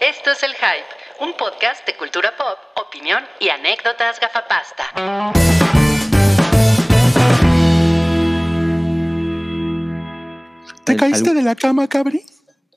Esto es El Hype, un podcast de cultura pop, opinión y anécdotas gafapasta. ¿Te caíste de la cama, cabri?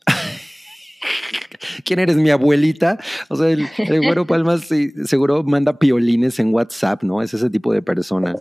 ¿Quién eres mi abuelita? O sea, el, el güero Palmas sí, seguro manda piolines en WhatsApp, ¿no? Es ese tipo de persona.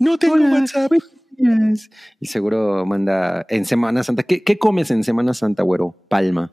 No tengo Hola, WhatsApp. Yes. Y seguro manda en Semana Santa. ¿Qué, qué comes en Semana Santa, güero? Palma.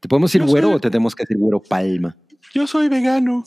¿Te podemos decir güero o te tenemos que decir güero palma? Yo soy vegano.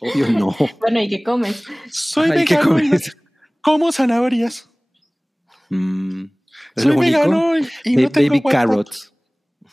Obvio no. Bueno, ¿y qué comes? Soy Ay, ¿qué vegano y no- comes? como zanahorias. Mm, ¿es Soy vegano y, y no tengo Baby carrots.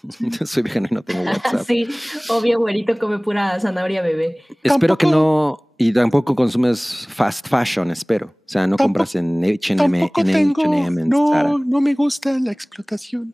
Soy vegano y no tengo WhatsApp. Sí, obvio, güerito come pura zanahoria bebé. Espero que no, y tampoco consumes fast fashion, espero. O sea, no Tampoco- compras en H&M, en. H&M, Zara. No, no me gusta la explotación.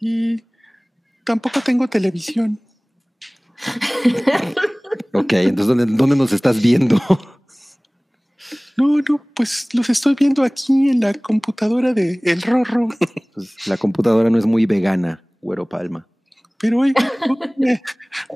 Y tampoco tengo televisión. Ok, entonces ¿dónde, dónde nos estás viendo? No, no, pues los estoy viendo aquí en la computadora de El Rorro. Pues, la computadora no es muy vegana, güero palma. Pero hoy, hoy, me,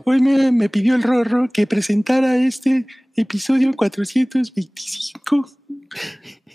hoy me- me pidió el Rorro que presentara este episodio 425,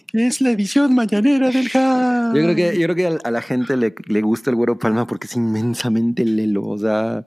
que es la edición mañanera del Hype. Yo creo que, yo creo que a, a la gente le, le gusta el güero palma porque es inmensamente lelo. O sea,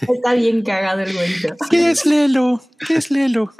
Está bien cagado el güerito. ¿Qué es Lelo? ¿Qué es Lelo?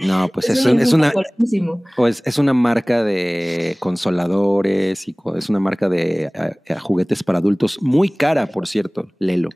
No, pues es, un un- es una, o es, es una marca de consoladores y es una marca de eh, eh, juguetes para adultos muy cara, por cierto, Lelo.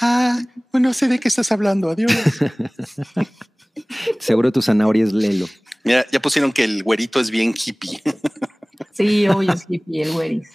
Ah, no sé de qué estás hablando. Adiós. Seguro tu zanahoria es Lelo. Mira, ya pusieron que el güerito es bien hippie. Sí, obvio, es hippie, el güeris.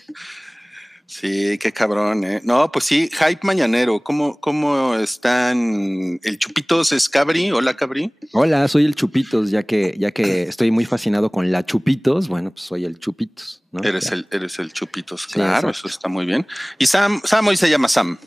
Sí, qué cabrón, ¿eh? No, pues sí, hype mañanero. ¿Cómo, cómo están? El Chupitos es Cabri. Hola, Cabri. Hola, soy el Chupitos, ya que, ya que estoy muy fascinado con la Chupitos, bueno, pues soy el Chupitos. ¿no? Eres el, eres el Chupitos. Sí, claro, exacto. eso está muy bien. Y Sam, Sam hoy se llama Sam.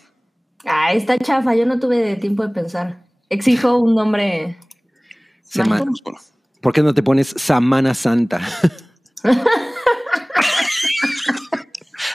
Ah, está chafa, yo no tuve tiempo de pensar. Exijo un nombre. Semana. ¿Por qué no te pones Samana Santa?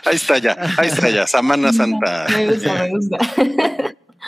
ahí está ya, ahí está ya, Samana Santa. Me gusta, me gusta.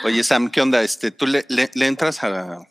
Oye, Sam, ¿qué onda? Este, ¿Tú le, le- le entras a...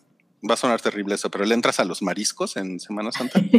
Va a sonar terrible eso, pero ¿le entras a los mariscos en Semana Santa?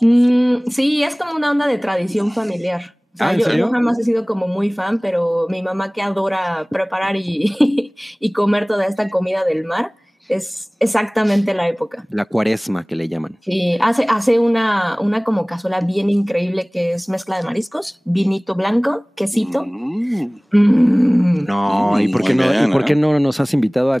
Mm, sí, es como una onda de tradición familiar. O sea, Ah, ¿en yo, yo jamás he sido como muy fan, pero mi mamá que adora preparar y, y comer toda esta comida del mar, es exactamente la época. La cuaresma que le llaman. Sí, hace, hace una, una como cazuela bien increíble que es mezcla de mariscos, vinito blanco, quesito. Mm. Mm. No, ¿y por qué, no, bien, ¿y por qué no nos has invitado a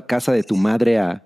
casa de tu madre a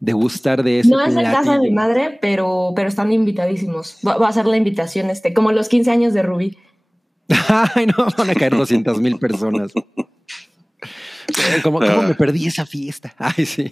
degustar de ese No es de casa de mi madre, pero, pero están invitadísimos. Va, va a ser la invitación, este, como los 15 años de Rubí. Ay, no, van a caer 200 mil personas. Eh, ¿Cómo, cómo me perdí esa fiesta? Ay, sí.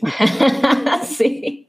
sí.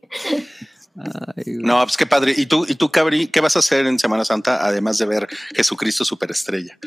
Ay. No, pues qué padre. ¿Y tú, y tú, Cabri, qué vas a hacer en Semana Santa además de ver Jesucristo Superestrella?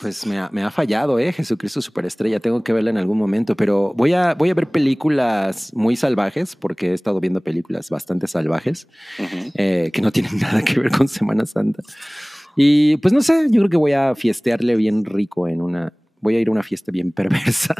Pues me ha, me ha fallado, ¿eh? Jesucristo Superestrella. Tengo que verla en algún momento, pero voy a, voy a ver películas muy salvajes, porque he estado viendo películas bastante salvajes, eh, que no tienen nada que ver con Semana Santa. Y pues no sé, yo creo que voy a fiestearle bien rico en una. Voy a ir a una fiesta bien perversa.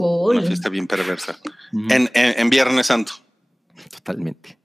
Cool. Una fiesta bien perversa. En, en- en Viernes Santo. Totalmente.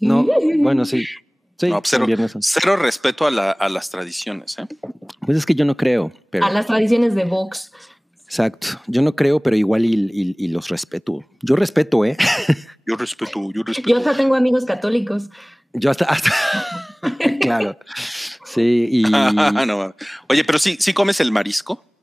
No, bueno, sí. Sí, No, cero, en Viernes Santo. cero respeto a, la- a las tradiciones. ¿eh? Pues es que yo no creo, pero A las tradiciones de Vox. exacto. Yo no creo, pero igual y, y- y los respeto. Yo respeto, ¿eh? Yo respeto, yo respeto. Yo hasta tengo amigos católicos. Yo hasta, hasta- claro. Sí, y No, Oye, pero sí, sí comes el marisco.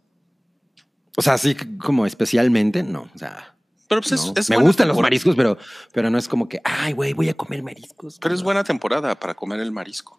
O sea, sí como especialmente, no. O sea, Pero pues es- no. es, me gustan los mariscos, pero, pero no es como que, ay, güey, voy a comer mariscos. Pero es buena temporada para comer el marisco.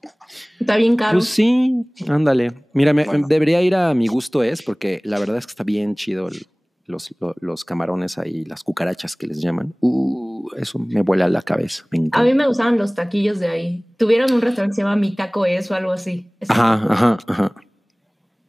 Está bien caro. Pues sí, ándale. Mira, me- Bueno. debería ir a mi gusto es, porque la verdad es que está bien chido el- los, lo- los camarones ahí, las cucarachas que les llaman. Uh, eso me vuela la cabeza. Me A mí me gustaban los taquillos de ahí. Tuvieron un restaurante que se llama Mi Taco Es o algo así. Ajá, ajá, ajá.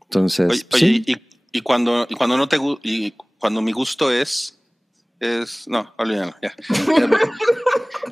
Entonces, Oye, sí. oye, y, cuando, y cuando no te y cuando mi gusto es, es. No, olvídalo, ya.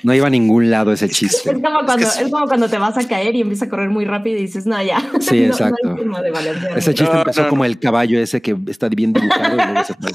No iba a ningún lado ese Es chiste. como, cuando, es- es como cuando te vas a caer y empiezas a correr muy rápido y dices, no, ya. Sí, No- no hay exacto. de. Ese chiste No, empezó no, como el caballo ese que está bien dibujado y luego se fue,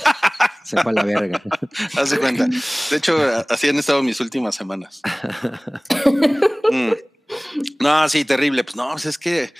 se fue a la verga. Haz de cuenta. De hecho, así han estado mis últimas semanas. Mm. No, sí, terrible. Pues no, pues es que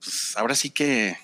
pues, ahora sí que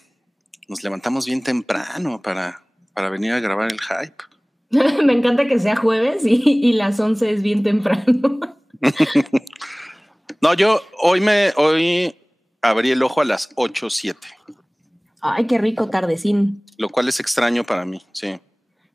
nos levantamos bien temprano para, para venir a grabar el hype. Me encanta que sea jueves y, y las 11 es bien temprano. No, yo hoy me hoy abrí el ojo a las 8 7, Ay, qué rico tardecín. lo cual es extraño para mí. Sí,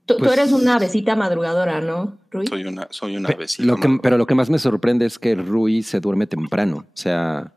Tú, tú Pues- eres una besita madrugadora, ¿no, Rui? soy una, soy una. Lo que, pero lo que más me sorprende es que Rui se duerme temprano. O sea,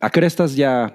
¿a qué hora estás ya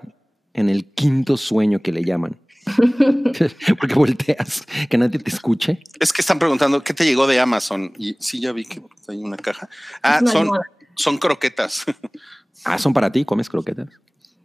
en el quinto sueño que le llaman? Porque volteas, que nadie te escuche. Es que están preguntando qué te llegó de Amazon y sí, ya vi que hay una caja. Ah, son, son croquetas. Ah, son para ti, comes croquetas.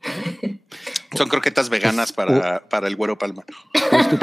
son croquetas veganas para, para el güero palma. Pues tu,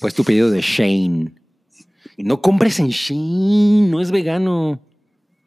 pues tu pedido de Shane. No compres en Shane, no es vegano.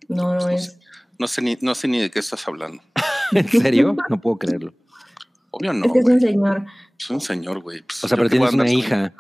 No, no es. No sé ni, no sé ni de qué estás hablando. ¿En serio? No puedo creerlo. Obvio no. es que es un señor. Es un señor, güey. Pues, O sea, pero tienes una hija.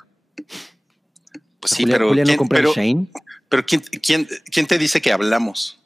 Pues sí, Julia, pero, Julia no ¿quién, pero, Shane. pero ¿quién, quién, quién te dice que hablamos?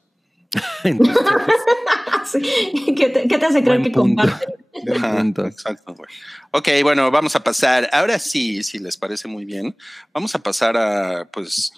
Entonces, Sí. ¿Qué, te, qué te hace creer Buen que punto. comparten? Ajá. Exacto, güey. Ok, bueno, vamos a pasar. Ahora sí, si les parece muy bien, vamos a pasar a, pues,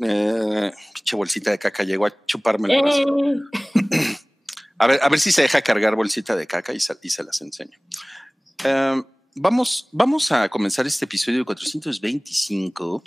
eh, pinche bolsita de caca. Llegó a chuparme el brazo. Eh, A ver, a ver si se deja cargar bolsita de caca y se, y se las enseño. Eh, vamos, vamos a comenzar este episodio 425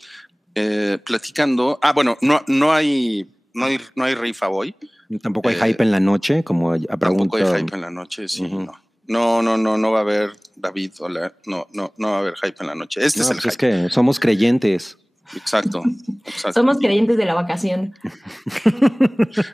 eh, platicando. Ah, bueno, no, no hay, no hay, no hay rifa hoy. Tampoco hay Eh, hype en la noche, como a Tampoco hay hype en la noche. Sí, Ujú. no. No, no, no, no va a haber David. Hola. No, no, no va a haber hype en la noche. Este No, es el pues es hype. que somos creyentes. Exacto. exacto. somos creyentes de la vacación.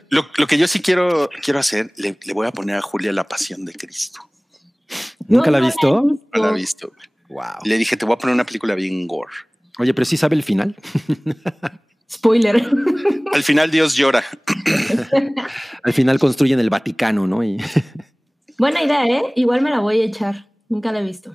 Lo, lo que yo sí quiero, quiero hacer, le, le voy a poner a Julia la pasión de Cristo. ¿Nunca No, la no visto? he visto. No la ha visto. Wow. Le dije, te voy a poner una película bien gore. Oye, pero sí sabe el final. Spoiler. Al final Dios llora. Al final construyen el Vaticano, ¿no? Y Buena idea, ¿eh? Igual me la voy a echar. Nunca la he visto.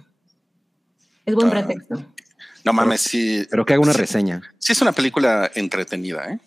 Es buen Ah. pretexto. No mames, sí. pero que haga una sí, reseña. sí es una película entretenida, ¿eh?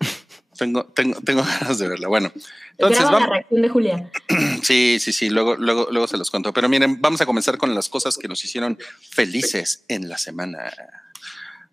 Tengo, tengo, tengo ganas de verla. Bueno, entonces Graba la vamos. reacción de Julia. Sí, sí, sí. Luego, luego, luego se los cuento. Pero miren, vamos a comenzar con las cosas que nos hicieron felices en la semana.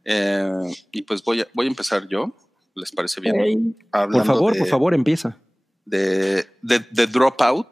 Eh, y pues voy a, voy a empezar yo. ¿Les parece bien? Por favor, de- por favor, empieza. de, de, de Dropout,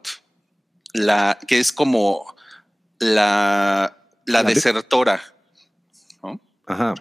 la, que es como la, la La de- desertora. Ajá.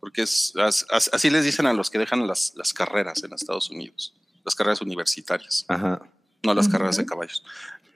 Porque es, as- as- así les dicen a los que dejan las, las carreras en Estados Unidos, las carreras universitarias, Ajá. no las carreras de caballos.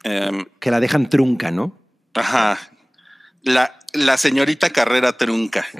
Em, Que la dejan trunca, ¿no? ajá. La, la señorita carrera trunca.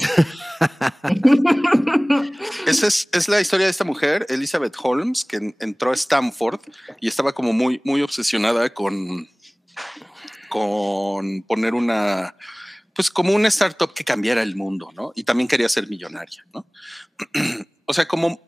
Esa es, es la historia de esta mujer, Elizabeth Holmes, que en- entró a Stanford y estaba como muy, muy obsesionada con, con poner una, pues como una startup que cambiara el mundo, ¿no? Y también quería ser millonaria, ¿no? o sea, como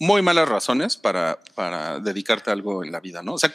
muy malas razones para, para dedicarte a algo en la vida, ¿no? O sea,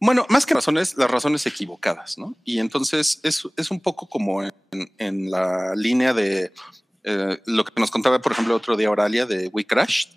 bueno, más que razones, las razones equivocadas, ¿no? Y entonces es, es un poco como en, en la línea de eh, lo que nos contaba, por ejemplo, otro día Oralia de We Crashed,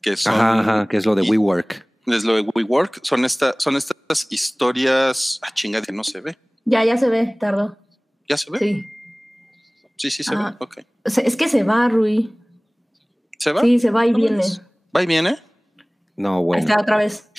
que son, Ajá, ajá, que es lo de y- WeWork. es lo de WeWork, son, esta, son estas historias, ah, chinga, que no se ve. Ya, ya se ve, tardó. ¿Ya se ve? Sí, Sí. sí, se ve. Ok. O sea, es que se va, Rui. ¿Se va? Sí, se va y viene. Va y viene. No, Ahí bueno. está otra vez.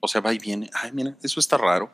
O sea, va y viene. Ay, mira, eso está raro.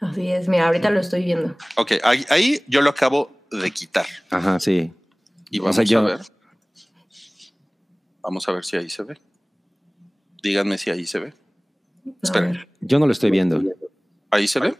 Así es. Mira, ahorita lo estoy viendo. Ok, ahí, ahí yo lo acabo de quitar. Ajá, sí. Y O vamos sea, yo- a ver. Vamos a ver si ahí se ve. Díganme si ahí se ve. Esperen. Yo no lo estoy viendo. ¿Ahí se ve?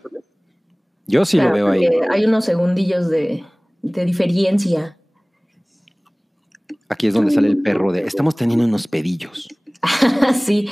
Yo sí lo veo ahí. Hay unos segundillos de, de diferencia. Aquí es donde sale el perro de. Estamos teniendo unos pedillos. sí.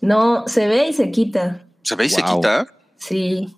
No, se ve y se quita. ¿Se ve y se quita? Sí.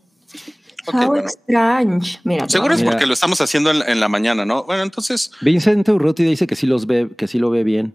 How bueno. strange. Mira, Seguro es Mira. porque lo estamos haciendo en, en la mañana, ¿no? Bueno, entonces Vincent Urruti dice que sí los ve, que sí lo ve bien.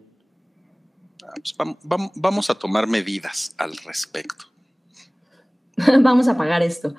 ah, pues, vam- vam- vamos a tomar medidas al respecto. Vamos a pagar esto.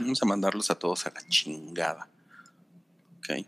Vamos a mandarlos a todos a la chingada. Ok.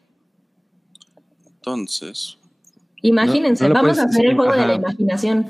Entonces, Imagínense, No- no lo vamos puedes- a hacer el juego de la imaginación.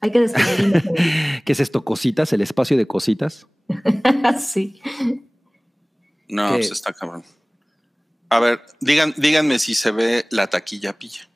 Hay que descubrirlo. ¿Qué es esto? ¿Cositas? ¿El espacio de cositas? sí. no, ¿Qué? pues está cabrón. A ver, digan, díganme si se ve la taquilla pilla.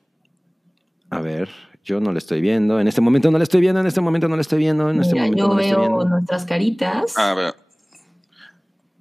A ver, yo no lo estoy viendo. En este momento no lo estoy viendo. En este momento no lo estoy viendo. En este Mira, momento yo no lo estoy veo viendo. nuestras caritas. A ver.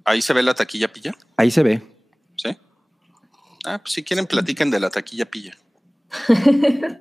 Ahí se ve la taquilla pilla, Ahí se ve. ¿sí? Ah, pues si quieren platiquen de la taquilla pilla.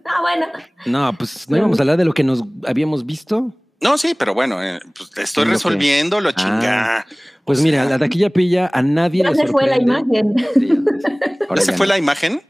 Ah, bueno. No, pues no íbamos a hablar de lo que nos habíamos visto. No, sí, pero bueno, eh, pues estoy resolviendo lo chinga. Pues O mira, sea, la taquilla pilla a nadie Ya le se fue la imagen. Sí, ya- ahora ¿Esa ya fue no. la imagen?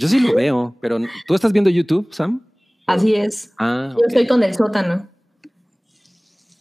Yo sí lo veo, pero ¿tú estás viendo YouTube, Sam? Así es. Ah, Yo estoy con el sótano.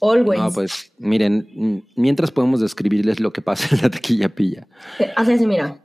Always. No, pues miren, mientras podemos describirles lo que pasa en la taquilla pilla. Eh, Así mira.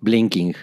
Blinking.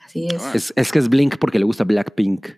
Así es. Es, es que es Blink porque le gusta Blackpink.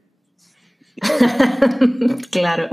claro.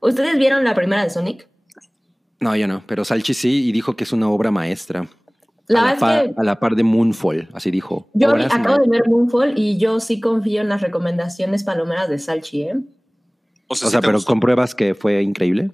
¿Ustedes vieron la primera de Sonic? No, yo no, pero Salchi sí y dijo que es una obra maestra. La a, la par, es que a la par de Moonfall, así dijo. yo vi- acabo de ver Moonfall y yo sí confío en las recomendaciones palomeras de Salchi, ¿eh? O sea, O ¿sí sea, te pero gustó? compruebas que fue increíble.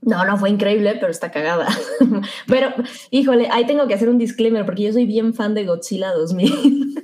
No, no fue increíble, pero está cagada. pero, híjole, ahí tengo que hacer un disclaimer porque yo soy bien fan de Godzilla 2000.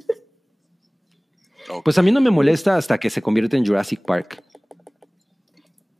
Pues a mí no me molesta hasta que se convierte en Jurassic Park.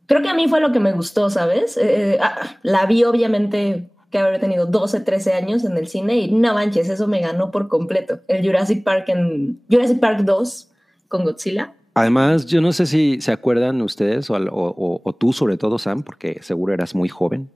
Creo que a mí fue lo que me gustó, ¿sabes? Eh, ah, la vi obviamente que haber tenido 12, 13 años en el cine y no manches, eso me ganó por completo. El Jurassic Park en Jurassic Park 2 con Godzilla. Además, yo no sé si se acuerdan ustedes o, o- o- tú sobre todo, Sam, porque seguro eras muy joven.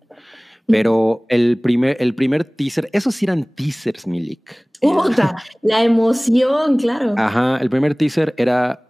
Pero el primer, el primer teaser, esos eran teasers, Milik. Puta, la emoción, claro. Ajá, el primer teaser era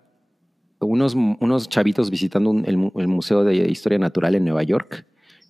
unos, unos chavitos visitando un- el, el Museo de Historia Natural en Nueva York.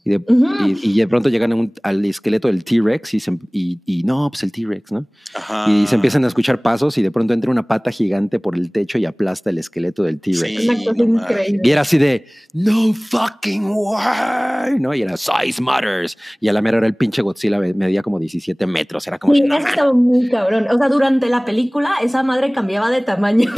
Y de, Ujú. y, y de pronto llegan un- al esqueleto del T-Rex y, se- y, y no, pues el T-Rex, ¿no? Ajá. Y se empiezan a escuchar pasos y de pronto entra una pata gigante por el techo y aplasta el esqueleto del T-Rex. Sí, no. Y era así de, no fucking way, ¿no? Y era size matters. Y a la mera hora el pinche Godzilla me- medía como 17 metros. Era como, Sí, no eso estaba muy cabrón. O sea, durante la película esa madre cambiaba de tamaño.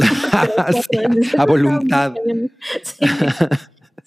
Sí, a voluntad. Sí.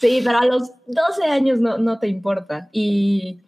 Sí, pero a los 12 años no, no te importa. Y,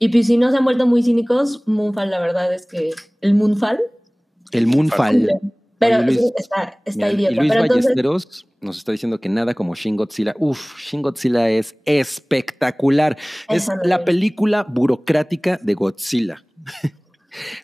y pues si no se han vuelto muy cínicos, Moonfall, la verdad es que el Moonfall, el Moonfall. pero Luis, está, está Mira, idiota. y Luis pero entonces, Ballesteros nos está diciendo que nada como Shin Godzilla. Uf, Shin Godzilla es espectacular. Es la película burocrática de Godzilla.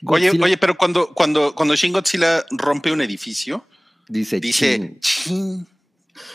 Oye, Godzilla oye, pero cuando, cuando, cuando Shin Godzilla rompe un edificio, dice, dice.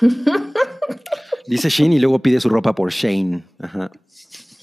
Dice Shin y luego pide su ropa por Shane. Ajá.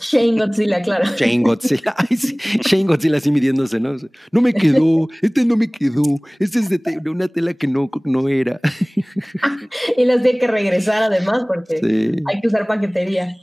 Shane Godzilla, claro. Shane Godzilla. Ay, sí. Shane Godzilla así midiéndose, ¿no? No me quedó, este no me quedó, este es de, te- de una tela que no, no era. Y las tiene que regresar además porque Sí. hay que usar paquetería.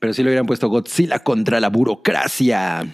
Pero sí lo hubieran puesto Godzilla contra la burocracia.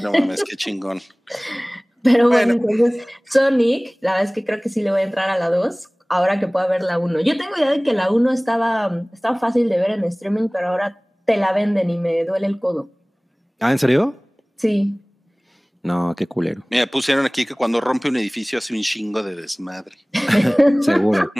no mames, qué chingón. Pero bueno, Bueno. entonces Sonic, la verdad es que creo que sí le voy a entrar a la 2, ahora que pueda ver la 1. Yo tengo idea de que la 1 estaba, estaba fácil de ver en streaming, pero ahora te la venden y me duele el codo. ¿Ah, en serio? Sí. No, qué culero. Mira, pusieron aquí que cuando rompe un edificio hace un chingo de desmadre. Seguro.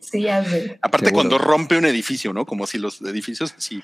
Sí, hace. Aparte, Seguro. cuando rompe un edificio, ¿no? Como si los edificios así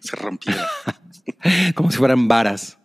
se rompieran. Como si fueran varas.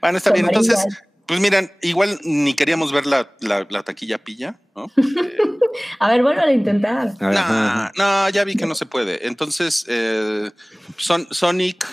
Bueno, está bien. Entonces. Pues miran, igual ni queríamos ver la, la- la taquilla pilla, ¿no? A ver, vuelvo a intentar. A ver, No, ajá, no, ya vi que no se puede. Entonces, eh, Son- Sonic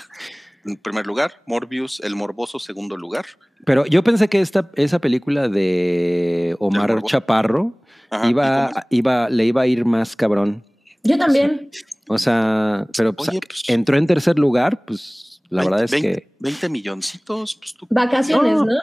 en primer lugar, Morbius el morboso segundo lugar. Pero yo pensé que esta, esa película de Omar. Chaparro Ajá, ¿y iba, iba, le iba a ir más cabrón. Yo también. O sea, pero pues, Oye, pues- entró en tercer lugar, pues la 20, verdad es 20, que 20 milloncitos, pues tú. Vacaciones, No. ¿no?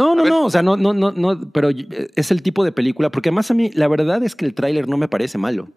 No, no, no, o sea, no, no, no, no, pero es el tipo de película, porque además a mí, la verdad es que el tráiler no me parece malo.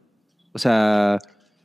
O sea,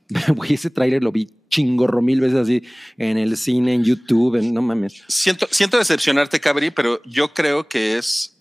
güey, ese tráiler lo vi chingorro mil veces así en el cine, en YouTube, en- no mames. Siento, siento decepcionarte, Cabri, pero yo creo que es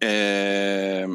eh,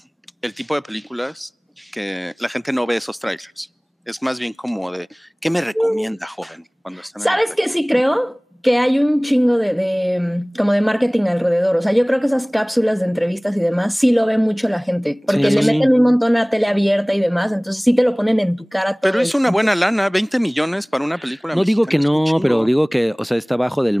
el tipo de películas que la gente no ve esos trailers. Es más bien como de, ¿qué me recomienda, joven? Cuando están ¿Sabes qué sí creo? Que hay un chingo de, de, mm, como de marketing alrededor. O sea, yo creo que esas cápsulas de entrevistas y demás sí lo ve mucho la gente. Porque Sí, le sí. meten un montón a tele abierta y demás. Entonces sí te lo ponen en tu cara. todo Pero es una buena lana, 20 millones para una película. No digo que no, pero digo que, o sea, está abajo del,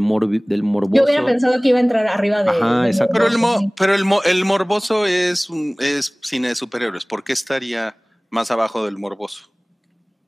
morbi- del morboso. Yo hubiera pensado que iba a entrar arriba de. Ajá, de exacto. Pero el, Morboso, mo- pero el, mo- el morboso es, un, es cine de superhéroes. ¿Por qué estaría más abajo del morboso?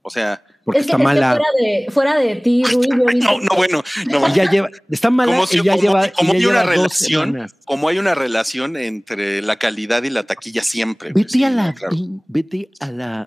O sea, Porque Es que, está es que mala. fuera, de, fuera de ti, Rui, no, no, bueno, no, Y ya lleva, está mala como, si- y ya como- lleva, y como ya hay una lleva relación, como hay una relación entre la calidad y la taquilla siempre. Vete sí, a la, claro. vete a la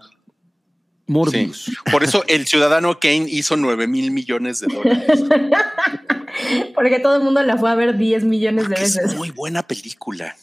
Morbius. Sí. Por eso el ciudadano Kane hizo 9 mil millones de dólares. Porque todo el mundo la fue a ver 10 millones de Porque es veces. muy buena película.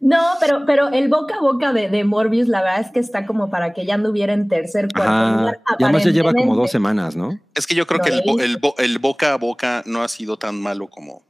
No, pero, pero el boca a boca de, de Morbius, la verdad es que está como para que ya anduviera en tercer cuarto Ajá. lugar. Y además ya lleva como dos semanas, ¿no? Es que yo creo No que el, bo- el bo- el boca a boca no ha sido tan malo como,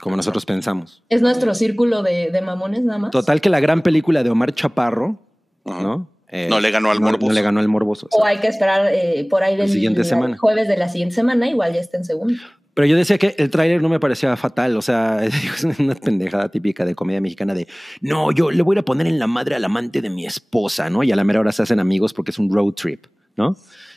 Como nosotros pensamos. Es nuestro círculo de, de mamones nada más. Total que la gran película de Omar Chaparro, Ajá. ¿no? Eh, No le ganó al no- morboso. No le ganó al morboso. O hay que esperar eh, por ahí del siguiente la- semana. jueves de la siguiente semana, igual ya está en segundo. Pero yo decía que el tráiler no me parecía fatal, o sea, es una pendejada típica de comedia mexicana de, no, yo le voy a poner en la madre al amante de mi esposa, ¿no? Y a la mera hora se hacen amigos porque es un road trip, ¿no?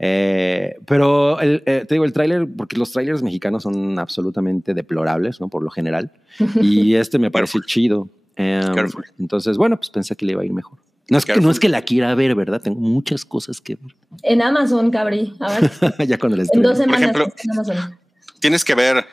Eh, pero el, eh, te digo, el tráiler, porque los trailers mexicanos son absolutamente deplorables, ¿no? Por lo general. Y este me pareció chido. Em, Careful. entonces, bueno, pues pensé que le iba a ir mejor. No es, que, no es que la quiera ver, ¿verdad? Tengo muchas cosas que En Amazon, Cabri. A ver, ver. ya cuando les en dos semanas ejemplo, en Amazon tienes que ver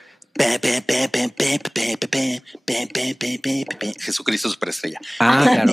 Jesucristo Superestrella. Ah, claro.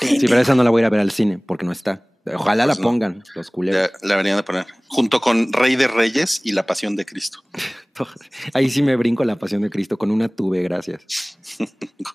sí, pero esa no la voy a ir a ver al cine porque no está. Ojalá pues la pongan no. los culeros. La, venían a poner junto con Rey de Reyes y la Pasión de Cristo. Ahí sí me brinco la Pasión de Cristo con una tube, gracias.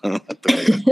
con una tube.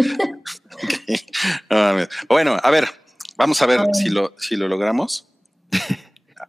okay. Bueno, a ver, vamos a ver, a ver. si lo si lo logramos.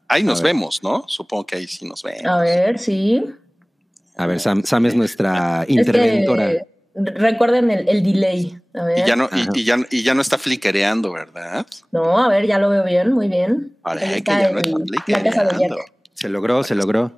Ahí nos vemos, ¿no? Supongo que ahí sí nos vemos. A ver, sí. A ver, Sam, Sam es nuestra Es que, interventora. recuerden el, el delay. A ver. Y ya, no, Ajá. y, y ya, y ya no está fliquereando, ¿verdad? No, a ver, ya lo veo bien, muy bien. Ahora, Ahí que ya no está fliquereando. Se logró, se logró.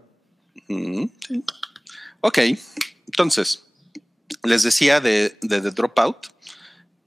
Ok, entonces, les decía de, de The Dropout.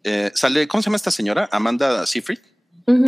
Eh, sale, ¿cómo se llama esta señora? Amanda Seyfried.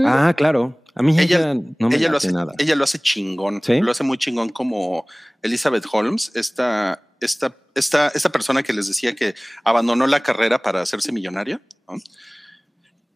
Ah, claro. A mí ella, Ella, no me ella lo hace, nada. ella lo hace chingón. ¿Sí? Lo hace muy chingón como Elizabeth Holmes, esta, esta, esta, esta persona que les decía que abandonó la carrera para hacerse millonaria. ¿no?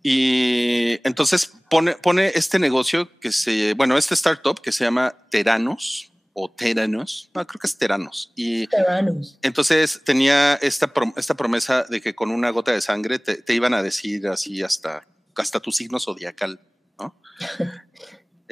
Y entonces pone, pone este negocio que se, bueno, este startup que se llama Teranos o Teranos, no, creo que es Teranos. Y Terranus. entonces tenía esta, prom- esta promesa de que con una gota de sangre te, te iban a decir así hasta, hasta tu signo zodiacal.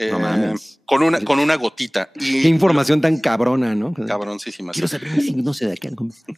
Eh, mames. con una, con una gotita. Y Qué información tan cabrona, ¿no? cabroncísima. Quiero saber mi signo acá,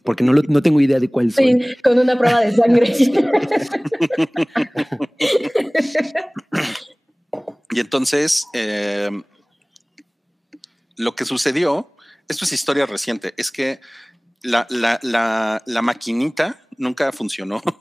porque no, lo- no tengo idea de cuál soy. Sí, con una prueba de sangre. Y entonces, eh, lo que sucedió, esto es historia reciente, es que la, la, la, la maquinita nunca funcionó.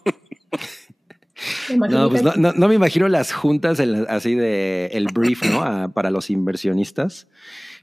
No, pues no, no- no me imagino las juntas en la- así de el brief, ¿no? A- para los inversionistas.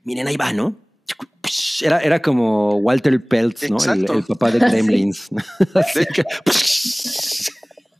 Miren, ahí va, ¿no? Era, era como Walter Peltz, ¿no? El, papá de Gremlins.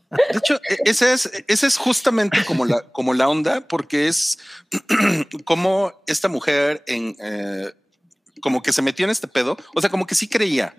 De- hecho, e- esa es, esa es justamente como la, como la onda, porque es como esta mujer en eh, como que se metió en este pedo. O sea, como que sí creía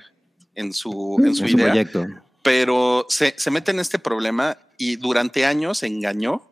en su, en su en su idea, proyecto. Pero se, se mete en este problema y durante años engañó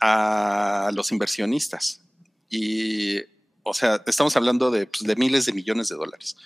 a los inversionistas. Y, o sea, estamos hablando de, pues, de miles de millones de dólares.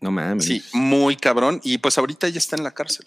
No mames. Sí, muy cabrón. Y pues ahorita ya está en la cárcel.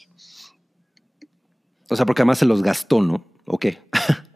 O sea, porque además se los gastó, ¿no? ¿O qué?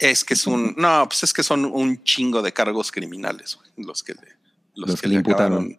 Es que es un, no, pues es que son un chingo de cargos criminales güey, los que le, los Los que que le imputaron. acabaron,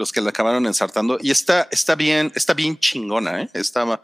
los que le acabaron ensartando. Y está, está bien, está bien chingona, ¿eh? Está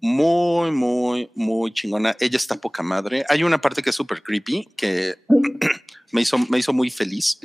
muy, muy, muy chingona. Ella está poca madre. Hay una parte que es súper creepy que me hizo, me hizo muy feliz.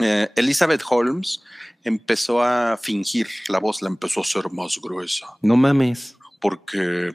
Eh, Elizabeth Holmes empezó a fingir la voz, la empezó a hacer más gruesa No mames. porque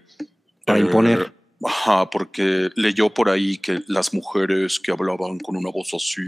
Para eh, imponer. Ajá, porque leyó por ahí que las mujeres que hablaban con una voz así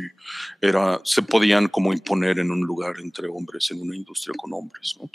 era, se podían como imponer en un lugar entre hombres, en una industria con hombres. ¿no?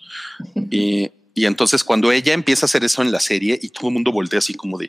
Y, y entonces cuando ella empieza a hacer eso en la serie y todo el mundo voltea así como de,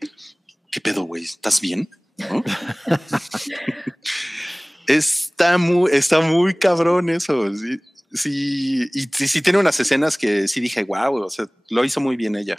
¿qué pedo, güey? ¿Estás bien? ¿No? está, muy, está muy cabrón eso. Sí, sí, y sí, sí tiene unas escenas que sí dije, wow, o sea, lo hizo muy bien ella.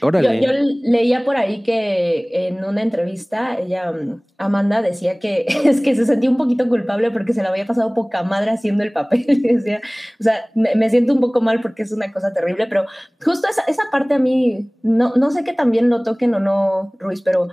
Yo, yo leía por ahí que en una entrevista, ella, mm, Amanda, decía que es que se sentía un poquito culpable porque se la había pasado poca madre haciendo el papel. Decía, o sea, me, me siento un poco mal porque es una cosa terrible, pero justo esa, esa parte a mí, no, no sé que también lo toquen o no, Ruiz, pero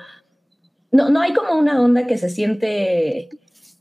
no, no hay como una onda que se siente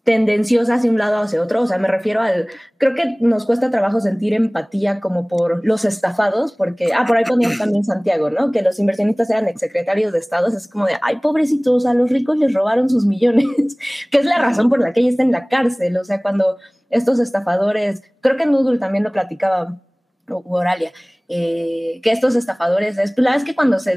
tendenciosa hacia un lado o hacia otro. O sea, me refiero al. Creo que nos cuesta trabajo sentir empatía como por los estafados, porque. Ah, por ahí ponías también Santiago, ¿no? Que los inversionistas eran exsecretarios de Estados. Es como de, ay, pobrecitos, a los ricos les robaron sus millones, que es la razón por la que ella está en la cárcel. O sea, cuando estos estafadores. Creo que Noodle también lo platicaba, o Oralia. Eh, que estos estafadores es, pues la verdad es que cuando se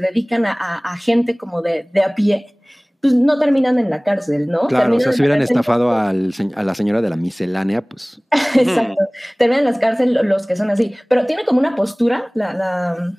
dedican a, a, a gente como de, de a pie, pues no terminan en la cárcel, ¿no? Claro, o Terminan sea, en si la hubieran estafado al a la señora de la miscelánea, pues Exacto. Terminan en las cárceles los que son así. Pero tiene como una postura, la, la...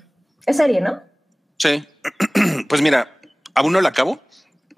es serie, ¿no? Sí. Pues mira, aún no la acabo,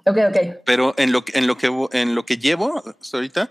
Ok, ok. pero en lo, que- en lo que en lo que llevo hasta ahorita,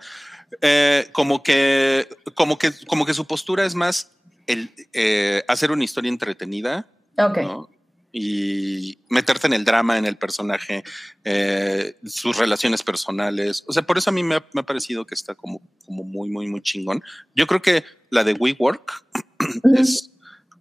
eh, como que como que como que su postura es más el eh, hacer una historia entretenida, Ok. ¿no? Y meterte en el drama, en el personaje, eh, sus relaciones personales. O sea, por eso a mí me ha, me ha parecido que está como, como muy, muy, muy chingón. Yo creo que la de WeWork es,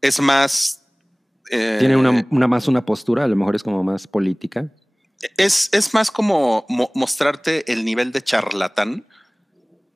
es más. eh, tiene una, una más una postura, a lo mejor es como más política. Es, es más como mo- mostrarte el nivel de charlatán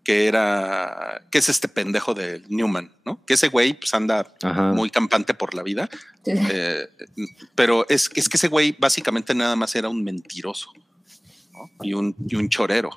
que era, que es este pendejo de Newman, ¿no? Que ese güey pues anda Ajá. muy campante por la vida, eh, pero es, es que ese güey básicamente nada más era un mentiroso ¿no? y, un, y un chorero.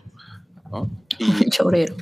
¿no? Y Chorero.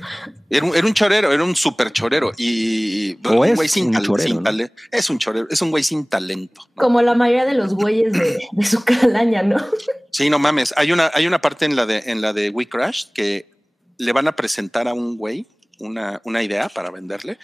era un, era un chorero, era un súper chorero y O un es güey sin, un tal- chorero, sin ¿no? tale- es un chorero, es un güey sin talento. ¿no? Como la mayoría de los güeyes de, de su calaña, ¿no? Sí, no mames. Hay una, hay una parte en la de en la de We Crash que le van a presentar a un güey una, una idea para venderle.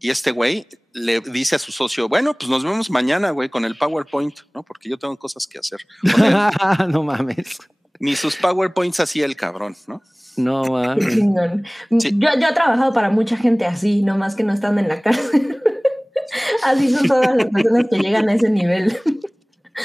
Y este güey le dice a su socio, bueno, pues nos vemos mañana, güey, con el PowerPoint, ¿no? Porque yo tengo cosas que hacer. No mames. ni sus PowerPoints hacía el cabrón, ¿no? No mames. Sí. Yo, yo he trabajado para mucha gente así, nomás que no están en la cárcel. así son todas las personas que llegan a ese nivel.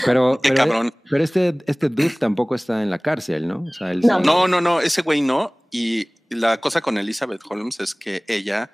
Pero, Qué pero, cabrón. pero este, este dude tampoco está en la cárcel, ¿no? O sea, él No. No, no, no, ese güey no. Y la cosa con Elizabeth Holmes es que ella,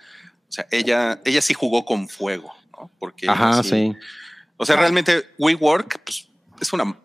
o sea, ella, ella sí jugó con fuego, ¿no? Porque Ajá, sí. O sea, Ah. realmente WeWork pues, es una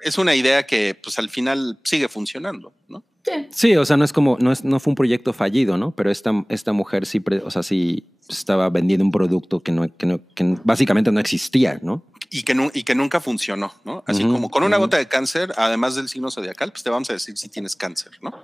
es una idea que pues al final sigue funcionando, ¿no? Sí. Sí, o sea, no es como, no, es, no fue un proyecto fallido, ¿no? Pero esta, esta mujer sí, pre- o sea, sí estaba vendiendo un producto que, no, que, no, que básicamente no existía, ¿no? Y que, nu- y que nunca funcionó, ¿no? Así como con una gota de cáncer, además del signo zodiacal, pues te vamos a decir si tienes cáncer, ¿no?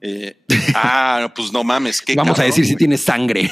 Eh, ah, pues no mames. qué Vamos a decir si güey. tienes sangre.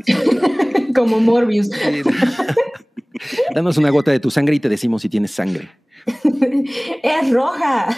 Como Morbius. Danos una gota de tu sangre y te decimos si tienes sangre. es roja.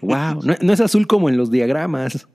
Wow, no, no es azul como en los diagramas.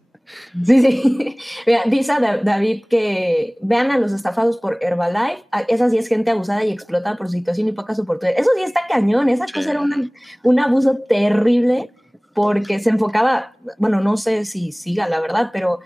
Sí, sí. Mira, dice Da- David que vean a los estafados por Herbalife. A- Esa sí es gente abusada y explotada por su situación y pocas oportunidades. Eso sí está cañón. Esa Sí. cosa era una- un abuso terrible porque se enfocaba, bueno, no sé si siga la verdad, pero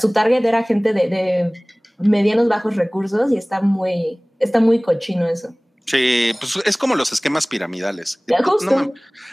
su target era gente de, de medianos bajos recursos y está muy, está muy cochino eso. Sí, pues es como los esquemas piramidales. No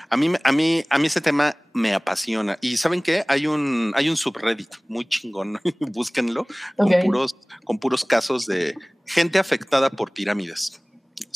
a mí, a mí, a mí ese tema me apasiona. Y saben qué? Hay un, hay un subreddit muy chingón. Búsquenlo con puros, con puros casos de gente afectada por pirámides.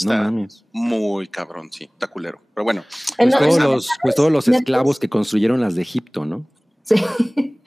No mames. muy cabrón, sí, está culero. Pero bueno, Eh, Pues no, todos esa- los, pues todos los esclavos que construyeron las de Egipto, ¿no? Sí.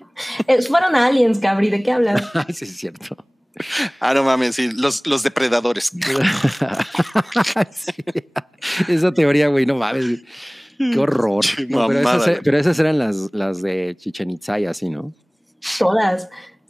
Fueron aliens, cabri, ¿de qué hablas? sí, es cierto. Ah, no mames, sí, los, los depredadores. Sí. Esa teoría, güey, no mames. Qué horror. No, pero, esas, güey. pero esas eran las, las de Chichen Itza y así, ¿no? Todas.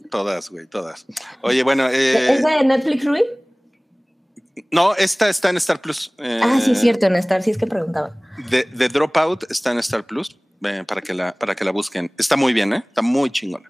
Todas, güey, todas. Oye, bueno, ¿Es eh, de Netflix, Rui? No, esta está en Star Plus. Eh, Ah, sí, es cierto, en Star, sí es que preguntaba. The, The Dropout está en Star Plus eh, para, que la, para que la busquen. Está muy bien, ¿eh? Está muy chingona.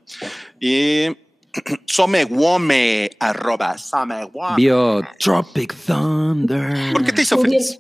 Y somewome, arroba somewome. Vio Tropic Thunder. ¿Por qué te hizo feliz?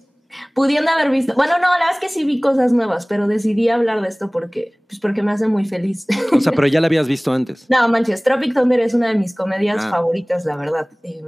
Pudiendo haber visto. Bueno, no, la verdad es que sí vi cosas nuevas, pero decidí hablar de esto porque, pues porque me hace muy feliz. O sea, pero ya la habías visto antes. No, manches, Tropic Thunder es una de mis comedias Ah. favoritas, la verdad. Eh,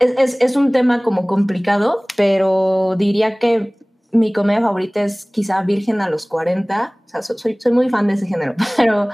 Es, es- es un tema como complicado, pero diría que mi comedia favorita es quizá Virgen a los 40. O sea, so- soy, soy muy fan de ese género, pero,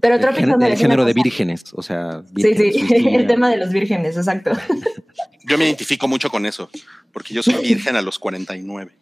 pero El, gen- Thunder el género de vírgenes. O sea, Sí, vírgenes, sí, el tema de los vírgenes, exacto. Yo me identifico mucho con eso, porque yo soy virgen a los 49.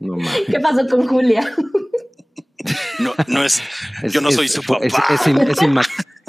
No. ¿Qué pasó con Julia? No, no es, Es- yo no es- soy su es- papá. es es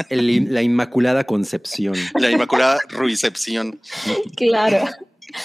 el la Inmaculada Concepción. La Inmaculada Ruicepción. claro.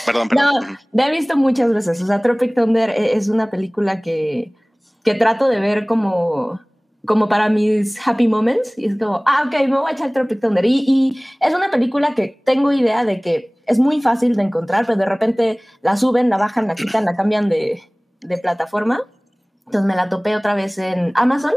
Perdón, perdón. No, la he visto muchas veces. O sea, Tropic Thunder e- es una película que, que trato de ver como, como para mis happy moments. Y es como, ah, ok, me voy a echar Tropic Thunder. Y, y es una película que tengo idea de que es muy fácil de encontrar, pero de repente la suben, la bajan, la quitan, la cambian de, de plataforma. Entonces me la topé otra vez en Amazon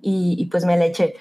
y, y pues me la eché.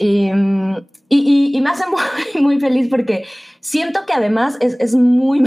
Mm, y- y- y me hace muy, muy feliz porque siento que además es, es muy...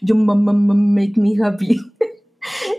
you ma- ma- ma- make me happy.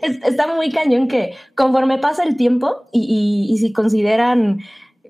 Es- está muy cañón que conforme pasa el tiempo y- y si consideran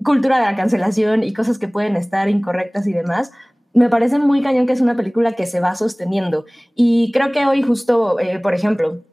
cultura de la cancelación y cosas que pueden estar incorrectas y demás, me parece muy cañón que es una película que se va sosteniendo. Y creo que hoy justo, eh, por ejemplo,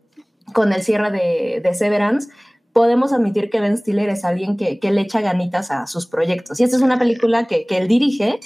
con el cierre de, de Severance, podemos admitir que Ben Stiller es alguien que, le echa ganitas a sus proyectos. Y esta es una película que, él dirige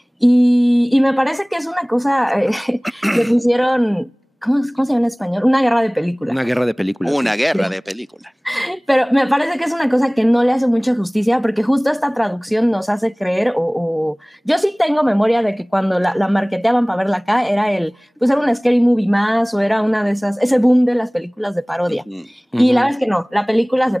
y, me parece que es una cosa eh, que pusieron, ¿cómo, ¿cómo se llama en español? Una guerra de películas. Una guerra de películas. Una guerra de película. Pero me parece que es una cosa que no le hace mucha justicia porque justo esta traducción nos hace creer o... o- yo sí tengo memoria de que cuando la, la marketeaban para verla acá era el, pues era un scary movie más o era una de esas, ese boom de las películas de parodia. Mm. Y la verdad es que no, la película se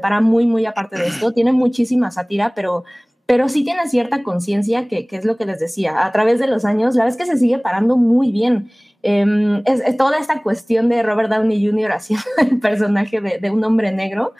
para muy, muy aparte de esto, tiene muchísima sátira, pero, pero sí tiene cierta conciencia, que, que es lo que les decía, a través de los años, la verdad es que se sigue parando muy bien. Em, es, es toda esta cuestión de Robert Downey Jr. haciendo el personaje de, de un hombre negro.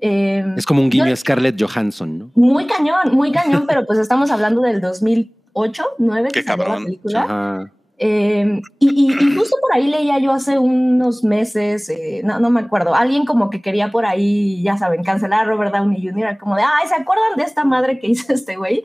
em, Es como un guiño a Scarlett Johansson, ¿no? muy cañón, muy cañón, pero pues estamos hablando del 2008, 9, Qué que salió la cabrón. película. Ajá. Eh, y, y- y justo por ahí leía yo hace unos meses, eh, no, no me acuerdo, alguien como que quería por ahí, ya saben, cancelar a Robert Downey Jr., como de, ay, ¿se acuerdan de esta madre que hizo este güey?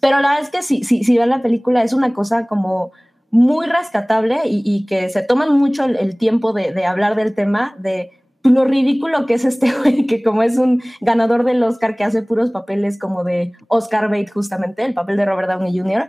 Pero la verdad es que sí, sí, si ven la película es una cosa como muy rescatable y, y que se toman mucho el, el tiempo de, de hablar del tema, de lo ridículo que es este güey, que como es un ganador del Oscar que hace puros papeles como de Oscar Bate justamente, el papel de Robert Downey Jr.,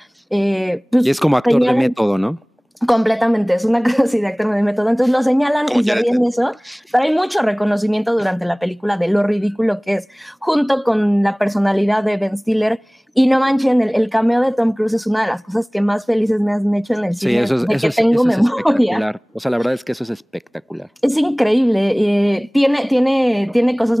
eh, pues Y es como actor de método, ¿no? Completamente, es una cosa así de actor de método. Entonces lo señalan y se ríen eso, pero hay mucho reconocimiento durante la película de lo ridículo que es, junto con la personalidad de Ben Stiller. Y no manchen, el, el cameo de Tom Cruise es una de las cosas que más felices me han hecho en el Sí, cine, eso es, de eso que es, tengo eso es memoria. espectacular. O sea, la verdad es que eso es espectacular. Es increíble. eh, tiene, tiene, tiene cosas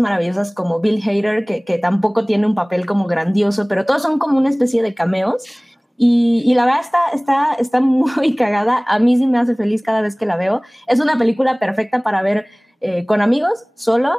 maravillosas como Bill Hader, que, que tampoco tiene un papel como grandioso, pero todos son como una especie de cameos. Y, y la verdad está, está, está muy cagada. A mí sí me hace feliz cada vez que la veo. Es una película perfecta para ver eh, con amigos, solo,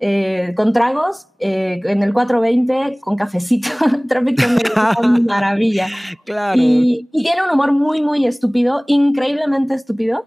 eh, con tragos, eh, en el 420, con cafecito. Una maravilla. Claro. Y, y tiene un humor muy, muy estúpido, increíblemente estúpido,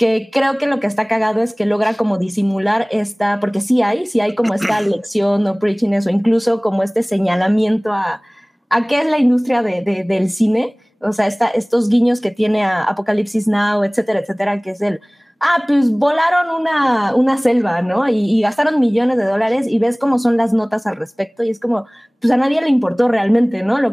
que creo que lo que está cagado es que logra como disimular esta, porque sí hay, sí hay como esta lección o preachiness o incluso como este señalamiento a, a qué es la industria de, de- del cine, o sea, esta, estos guiños que tiene a Apocalipsis Now, etcétera, etcétera, que es el, ah, pues volaron una, una selva, ¿no? Y, y gastaron millones de dólares y ves cómo son las notas al respecto y es como, pues a nadie le importó realmente, ¿no? Lo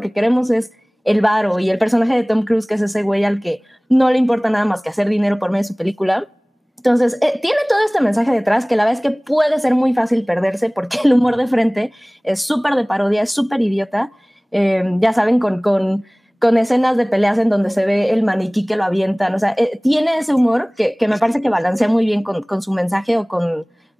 que queremos es el varo y el personaje de Tom Cruise, que es ese güey al que no le importa nada más que hacer dinero por medio de su película. Entonces, eh, tiene todo este mensaje detrás que la verdad es que puede ser muy fácil perderse porque el humor de frente es súper de parodia, es súper idiota. Eh, ya saben, con, con, con, escenas de peleas en donde se ve el maniquí que lo avientan. O sea, eh, tiene ese humor que, que, me parece que balancea muy bien con, con, su mensaje o con,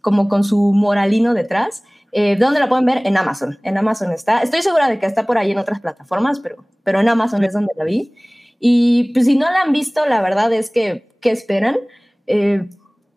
como con su moralino detrás. Eh, ¿Dónde la pueden ver? En Amazon. En Amazon está. Estoy segura de que está por ahí en otras plataformas, pero, pero en Amazon es donde la vi. Y pues si no la han visto, la verdad es que, ¿qué esperan?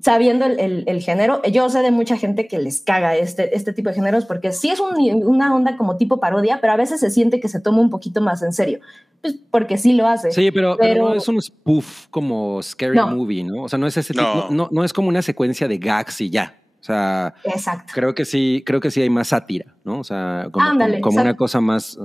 Sabiendo el, el, el, género, yo sé de mucha gente que les caga este, este tipo de géneros porque sí es un, una onda como tipo parodia, pero a veces se siente que se toma un poquito más en serio, pues porque sí lo hace. Sí, pero, pero, pero no es un spoof como Scary no. Movie, ¿no? O sea, no es ese no. Tipo, no, no, es como una secuencia de gags y ya. O sea, Exacto. creo que sí, creo que sí hay más sátira, ¿no? O sea, como, Ándale, como, como una cosa más,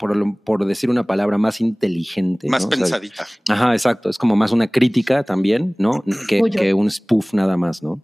por, por, decir una palabra, más inteligente. Más ¿no? pensadita. O sea, ajá, exacto. Es como más una crítica también, ¿no? Que, que, un spoof nada más, ¿no?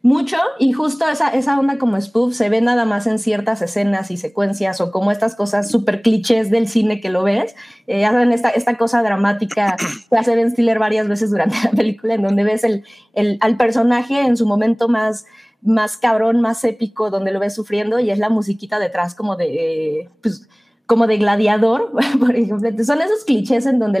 Mucho, y justo esa, esa onda como spoof se ve nada más en ciertas escenas y secuencias o como estas cosas súper clichés del cine que lo ves. Eh, hacen esta, esta cosa dramática que hace Ben Stiller varias veces durante la película, en donde ves el, el, al personaje en su momento más más cabrón, más épico, donde lo ves sufriendo y es la musiquita detrás como de, eh, pues, como de gladiador, por ejemplo. Son esos clichés en donde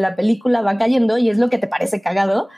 la película va cayendo y es lo que te parece cagado.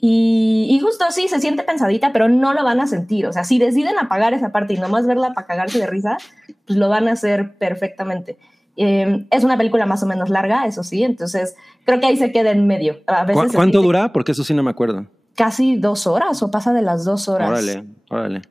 Y, y, justo sí, se siente pensadita, pero no lo van a sentir. O sea, si deciden apagar esa parte y nomás verla para cagarse de risa, pues lo van a hacer perfectamente. Eh, es una película más o menos larga, eso sí, entonces creo que ahí se queda en medio. A veces ¿Cu ¿Cuánto dura? Porque eso sí no me acuerdo casi dos horas o pasa de las dos horas. Órale, órale.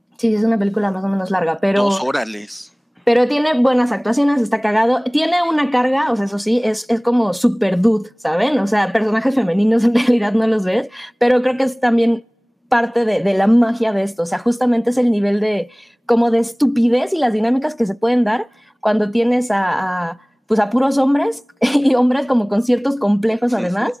Sí, es una película más o menos larga, pero... Dos órales. Pero tiene buenas actuaciones, está cagado. Tiene una carga, o sea, eso sí, es, es como super dude, ¿saben? O sea, personajes femeninos en realidad no los ves, pero creo que es también parte de, de la magia de esto. O sea, justamente es el nivel de como de estupidez y las dinámicas que se pueden dar cuando tienes a, a pues a puros hombres y hombres como con ciertos complejos además.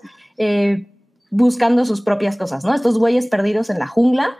Eh, buscando sus propias cosas, ¿no? Estos güeyes perdidos en la jungla.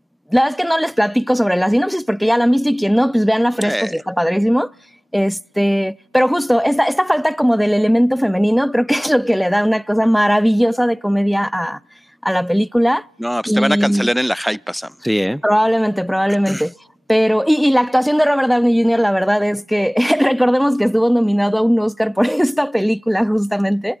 La verdad es que no les platico sobre la sinopsis porque ya la han visto y quien no, pues vean la fresca, eh. que está padrísimo. Este, pero justo, esta, esta falta como del elemento femenino creo que es lo que le da una cosa maravillosa de comedia a, a la película. No, pues te y... van a cancelar en la hype, Sam. Sí, ¿eh? Probablemente, probablemente. Pero, y, y, la actuación de Robert Downey Jr., la verdad es que recordemos que estuvo nominado a un Oscar por esta película, justamente.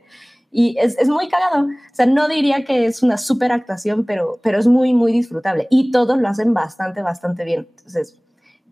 Y es, es, muy cagado. O sea, no diría que es una super actuación, pero, pero es muy, muy disfrutable. Y todos lo hacen bastante, bastante bien. Entonces,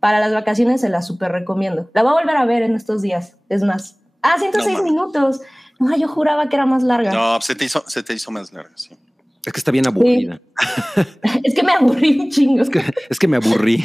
para las vacaciones se la super recomiendo. La voy a volver a ver en estos días. Es más. Ah, 106 no, minutos. No, yo juraba que era más larga. No, se te hizo, se te hizo más larga, sí. Es que está bien aburrida. Sí. es que me aburrí un chingo. Es que, es que me aburrí.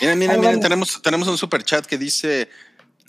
miren, miren, miren, tenemos, tenemos un super chat que dice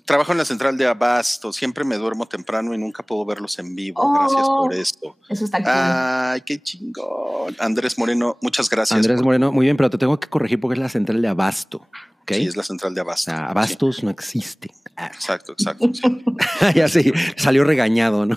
Trabajo en la central de Abasto. Siempre me duermo temprano y nunca puedo verlos en vivo. Oh, gracias por esto. Eso está cool. Ay, qué chingón. Andrés Moreno, muchas gracias. Andrés por... Moreno, muy bien, pero te tengo que corregir porque es la central de Abasto. ¿okay? Sí, es la central de Abasto. Sea, Abastos sí. no existe. Exacto, exacto. Sí. ya sí, salió regañado, ¿no?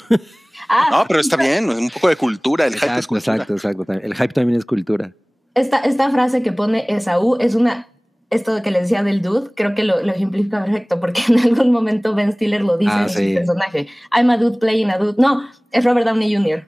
Ah, no, pero está bien, un poco de cultura. El exacto, hype es cultura. Exacto, exacto. El hype también es cultura. Esta, esta frase que pone Esaú es una esto que le decía del dude, creo que lo, lo, ejemplifica perfecto, porque en algún momento Ben Stiller lo dice ah, en sí. su personaje. I'm a dude playing a dude. No, es Robert Downey Jr.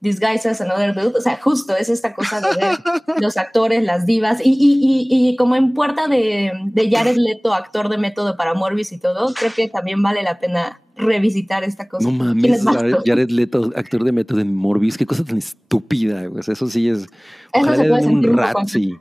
Disguise as another dude. O sea, justo es esta cosa de ver los actores, las divas. Y, y, y, y, como en puerta de, de Jared Leto, actor de método para Morbius y todo, creo que también vale la pena revisitar esta cosa. No mames, Jared Leto, actor de método en Morbius, qué cosa tan estúpida. Pues eso sí es. Eso se puede un rat, sí.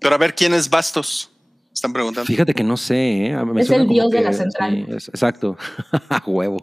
Pero a ver, ¿quién es Bastos? Están preguntando. Fíjate que no sé. ¿eh? Me es el dios que, de la central. Sí, es, exacto. huevo.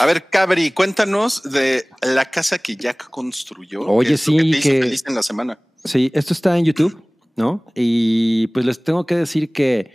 A ver, Cabri, cuéntanos de la casa que Jack construyó. Oye, sí. Que te hizo que, feliz en la semana. Sí, esto está en YouTube, ¿no? Y pues les tengo que decir que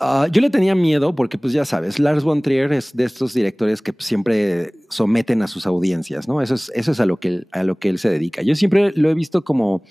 uh, yo le tenía miedo porque, pues ya sabes, Lars von Trier es de estos directores que pues, siempre someten a sus audiencias, ¿no? Eso es, eso es a, lo que, a lo que él se dedica. Yo siempre lo he visto como...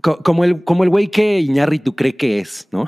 Como el, como el güey que Iñárritu cree que es, ¿no?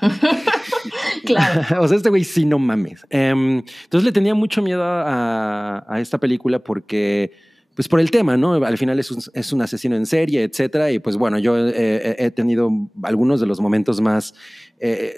claro. o sea, este güey sí no mames. Um, entonces le tenía mucho miedo a, a, esta película porque, pues por el tema, ¿no? Al final es un, es un asesino en serie, etcétera. Y pues bueno, yo eh, he tenido algunos de los momentos más eh,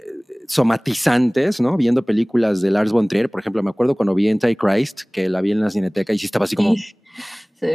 somatizantes, ¿no? Viendo películas de Lars von Trier. Por ejemplo, me acuerdo cuando vi Antichrist, que la vi en la cineteca y sí estaba así como... Sí.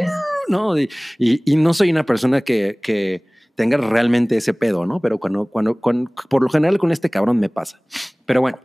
No, y, y, y no soy una persona que... que tenga realmente ese pedo, ¿no? Pero cuando, cuando, por lo general con este cabrón me pasa. Pero bueno,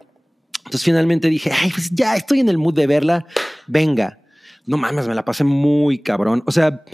entonces finalmente dije, ay, pues ya estoy en el mood de verla, venga. No mames, me la pasé muy cabrón. O sea,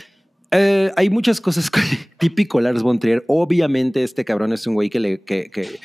eh, hay muchas cosas típico Lars von Trier. Obviamente este cabrón es un güey que, le, que, que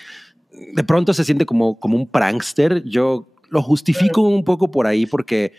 de pronto se siente como, como un prankster. Yo lo justifico un poco por ahí porque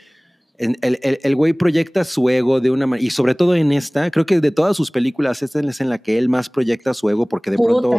el, el, el güey proyecta su ego de una manera, y sobre todo en esta, creo que de todas sus películas, esta es en la que él más proyecta su ego, porque de pronto,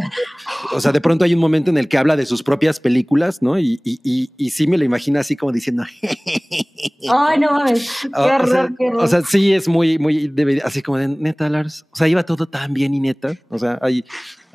o sea, de pronto hay un momento en el que habla de sus propias películas, ¿no? Y, y, y, y sí me lo imagino así como diciendo, Ay, no mames. Qué o, o horror, sea, qué horror. o sea, sí es muy, muy, así como de neta, Lars. O sea, iba todo tan bien y neta. O sea, hay,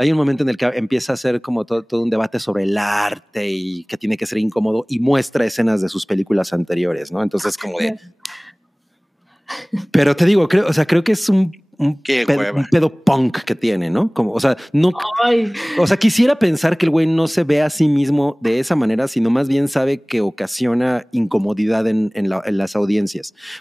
hay un momento en el que empieza a hacer como todo, todo un debate sobre el arte y que tiene que ser incómodo y muestra escenas de sus películas anteriores, ¿no? Entonces, como de. Pero te digo, creo, o sea, creo que es un, un, Qué pedo, hueva. un pedo punk que tiene, ¿no? Como, o sea, no, Ay, o sea, quisiera pensar que el güey no se ve a sí mismo de esa manera, sino más bien sabe que ocasiona incomodidad en, en la- en las audiencias,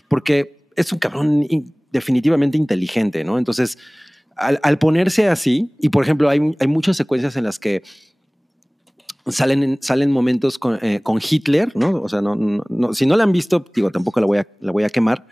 porque es un cabrón in- definitivamente inteligente, ¿no? Entonces, al, ponerse así, y por ejemplo, hay, muchas secuencias en las que salen, en- salen momentos con, eh, con Hitler, ¿no? O sea, no- si no la han visto, digo, tampoco la voy a, la voy a quemar.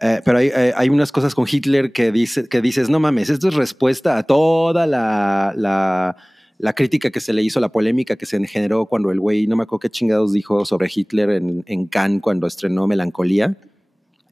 Eh, pero hay, eh, hay unas cosas con Hitler que, dice, que dices, no mames, esto es respuesta a toda la, la, la crítica que se le hizo, la polémica que se generó cuando el güey, no me acuerdo qué chingados dijo sobre Hitler en, en Cannes cuando estrenó Melancolía.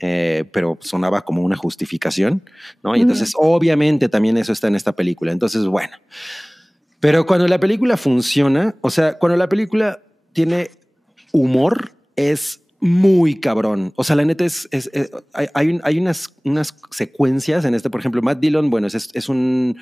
Eh, pero sonaba como una justificación, ¿no? Y Mm. entonces, obviamente, también eso está en esta película. Entonces, bueno. Pero cuando la película funciona, o sea, cuando la película tiene humor, es muy cabrón. O sea, la neta es, es- es- hay, hay unas, unas secuencias en este, por ejemplo, Matt Dillon, bueno, es, es un...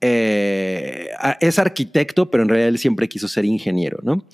eh, es arquitecto, pero en realidad él siempre quiso ser ingeniero, ¿no?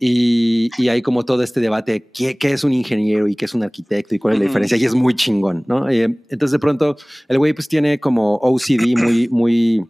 Y, y hay como todo este debate de qué, qué es un ingeniero y qué es un arquitecto y cuál es la diferencia. Y es muy chingón, ¿no? Eh, entonces, de pronto, el güey pues tiene como OCD muy, muy,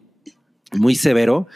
muy severo.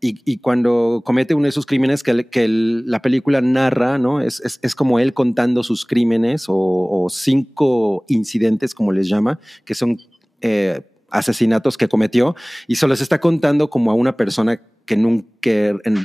Y, y cuando comete uno de sus crímenes que, el- que el- la película narra, ¿no? Es, es, es como él contando sus crímenes o, o cinco incidentes, como les llama, que son eh, asesinatos que cometió y se los está contando como a una persona que nunca, en,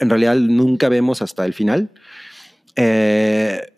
en realidad nunca vemos hasta el final. Eh,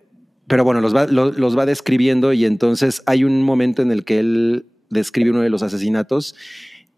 pero bueno, los va, lo- los va describiendo y entonces hay un momento en el que él describe uno de los asesinatos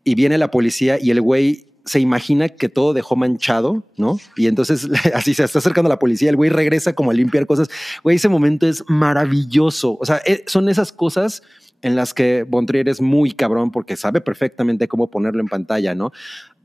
y viene la policía y el güey se imagina que todo dejó manchado, ¿no? Y entonces así se está acercando la policía, el güey regresa como a limpiar cosas. Güey, ese momento es maravilloso. O sea, eh, son esas cosas en las que Bontrier es muy cabrón porque sabe perfectamente cómo ponerlo en pantalla, ¿no?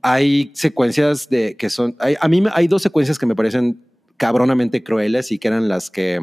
Hay secuencias de que son, hay, a mí hay dos secuencias que me parecen cabronamente crueles y que eran las que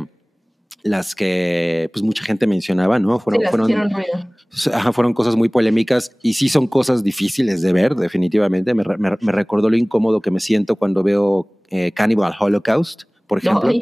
las que pues mucha gente mencionaba, ¿no? sí, Fueron, las fueron, ruido. Ajá, fueron cosas muy polémicas y sí son cosas difíciles de ver, definitivamente. Me, me- me recordó lo incómodo que me siento cuando veo eh, Cannibal Holocaust, por ejemplo.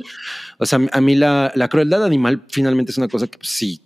O sea, a mí la, la crueldad animal finalmente es una cosa que pues, sí,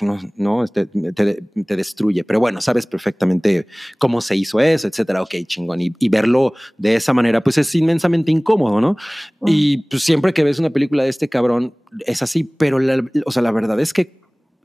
no, no este, te, te destruye. Pero bueno, sabes perfectamente cómo se hizo eso, etcétera. Ok, chingón. Y, y verlo de esa manera, pues es inmensamente incómodo, ¿no? Y pues siempre que ves una película de este cabrón, es así. Pero la, o sea, la verdad es que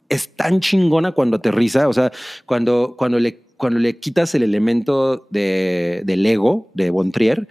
es tan chingona cuando aterriza. O sea, cuando, cuando, le, cuando le quitas el elemento de, del ego de Bontrier.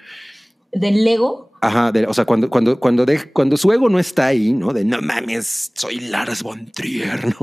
¿Del Lego? Ajá, de- o sea, cuando, cuando, cuando, de- cuando su ego no está ahí, ¿no? De no mames, soy Lars von Trier, ¿no?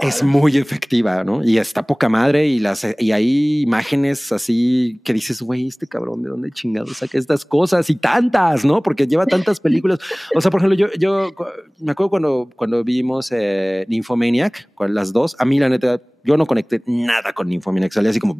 Es muy efectiva, ¿no? Y está poca madre y, las, y hay imágenes así que dices, güey, este cabrón, ¿de dónde chingado saca estas cosas? Y tantas, ¿no? Porque lleva tantas películas. O sea, por ejemplo, yo, yo me acuerdo cuando, cuando vimos eh, Nymphomaniac, con las dos, a mí la neta, yo no conecté nada con Nymphomaniac, salía así como,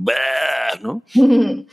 ¿no?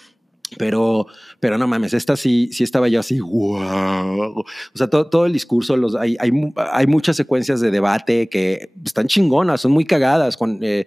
Pero, pero no mames, esta sí, sí estaba yo así, wow. O sea, todo, todo el discurso, los, hay, hay, hay muchas secuencias de debate que están chingonas, son muy cagadas, con, eh,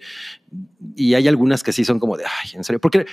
y hay algunas que sí son como de, ay, en serio, porque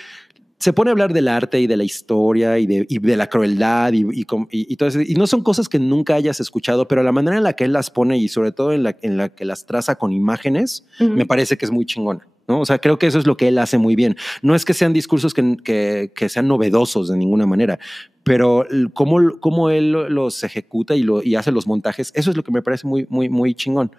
se pone a hablar del arte y de la historia y de, y de la crueldad y, y- y todo eso. Y no son cosas que nunca hayas escuchado, pero la manera en la que él las pone y sobre todo en la, en la que las traza con imágenes, me parece que es muy chingona. ¿No? O sea, creo que eso es lo que él hace muy bien. No es que sean discursos que, que, que sean novedosos de ninguna manera, pero cómo, cómo él lo- los ejecuta y, lo, y hace los montajes, eso es lo que me parece muy, muy, muy chingón.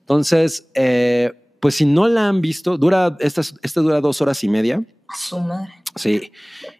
Entonces, eh, pues si no la han visto, dura, esta, esta dura dos horas y media. A su madre. Sí,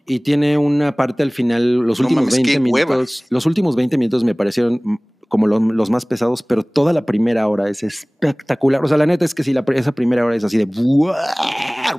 y tiene una parte al final, los No últimos mames, 20 qué hueva. minutos, los últimos 20 minutos me parecieron como lo- los más pesados, pero toda la primera hora es espectacular. O sea, la neta es que si esa primera hora es así de "Buah,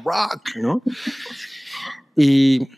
rock, ¿no? Y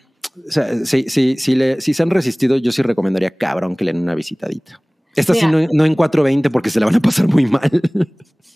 o sea, si, si, si, le- si se han resistido, yo sí recomendaría cabrón que le den una visitadita. Esta sí no, no en 420 porque se la van a pasar muy mal.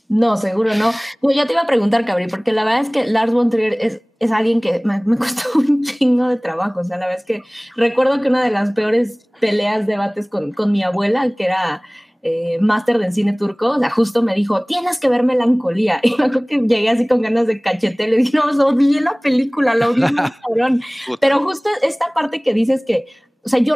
No, seguro no. Yo ya te iba a preguntar, Cabri, porque la verdad es que Lars von Trier es, es alguien que me, me costó un chingo de trabajo. O sea, la verdad es que recuerdo que una de las peores peleas, debates con, con mi abuela, que era eh, máster de cine turco, o sea, justo me dijo, tienes que ver Melancolía. Y me acuerdo que llegué así con ganas de cachete. Le dije, no, odié la película, la odié cabrón. Pero justo esta parte que dices que, o sea, yo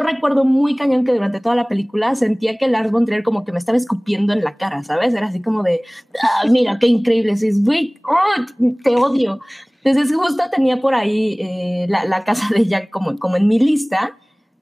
recuerdo muy cañón que durante toda la película sentía que Lars von Trier como que me estaba escupiendo en la cara, ¿sabes? Era así como de, ah, mira, qué increíble, es, güey, oh, te odio. Entonces justo tenía por ahí eh, la, la casa de Jack como, como en mi lista,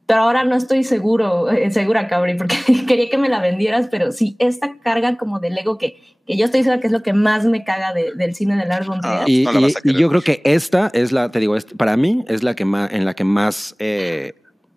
pero ahora no estoy seguro, eh, segura, Cabri, porque quería que me la vendieras, pero sí, esta carga como del ego que, que yo estoy segura que es lo que más me caga de- del cine de Lars von Trier. Ah, Y, no y- y yo creo que esta es la, te digo, para mí es la que más, en la que más eh,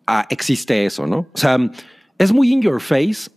ah, existe eso, ¿no? O sea, es muy in your face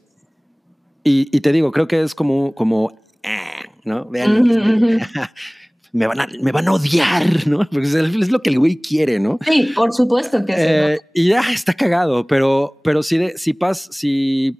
y, y te digo, creo que es como, como, eh, ¿no? Vean, Ujú, este, ujú. me, van a, me van a odiar, ¿no? Porque es, lo que el güey quiere, ¿no? Sí, por supuesto que sí. Eh, y ya está cagado, pero, pero si, de- si, pas, si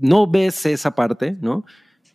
no ves esa parte, ¿no?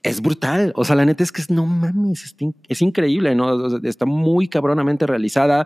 Es brutal. O sea, la neta es que es, no mames, es, in- es increíble, ¿no? O sea, está muy cabronamente realizada.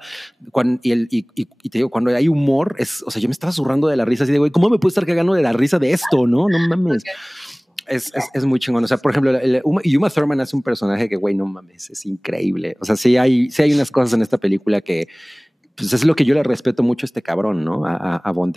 Cuan- y, el, y, y- y te digo, cuando hay humor, es, o sea, yo me estaba zurrando de la risa así de, güey, ¿cómo me puedo estar cagando de la risa de esto, no? No mames. Es, es, es muy chingón. O sea, por ejemplo, el- Uma, Thurman hace un personaje que, güey, no mames, es increíble. O sea, sí hay, sí hay unas cosas en esta película que, pues es lo que yo le respeto mucho a este cabrón, ¿no? A, a, a. Ok.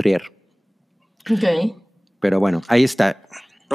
Pero bueno, ahí está.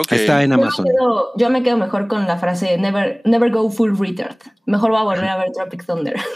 Está en Yo me, Amazon. quedo, yo me quedo mejor con la frase never, never go full retard. Mejor voy a volver a ver Tropic Thunder.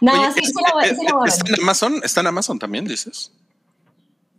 no, Oye, sí, es- sí la voy, eh, sí la voy a ¿Está ver. en Amazon? ¿Está en Amazon también, dices?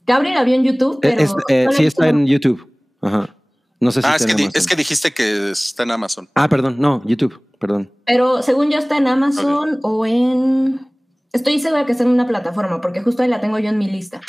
Gabriel la vio en YouTube, Eh, pero. es- eh, no la sí está en YouTube. Ajá. No sé si ah, es está que, en di- Amazon. es que dijiste que está en Amazon. Ah, perdón, no, YouTube, perdón. Pero según yo está en Amazon o en. Estoy segura que está en una plataforma, porque justo ahí la tengo yo en mi lista.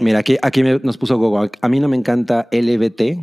Mira, aquí, aquí me- nos puso Gogo. A mí no me encanta LBT.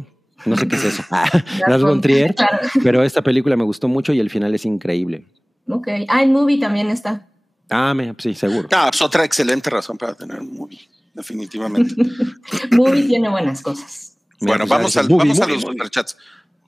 No sé qué es eso. Ah, von Trier. Claro. Pero esta película me gustó mucho y el final es increíble. Ok. Ah, en movie también está. Ah, me- sí, seguro. Ah, pues otra excelente razón para tener un movie, definitivamente. Movie tiene buenas cosas. Bueno, pues vamos, al- movie, vamos a los movie. superchats.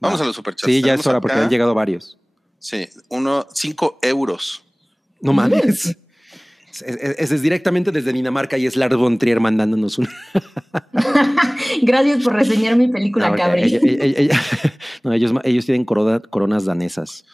Vamos a los superchats. Sí, ya es hora porque acá- han llegado varios. Sí, uno, cinco euros. No mames. Es, es- es directamente desde Dinamarca y es Lars von Trier mandándonos un. Gracias por reseñar mi película, No, porque Cabri. ella- ella- ella- no, ellos, ellos tienen corona- coronas danesas.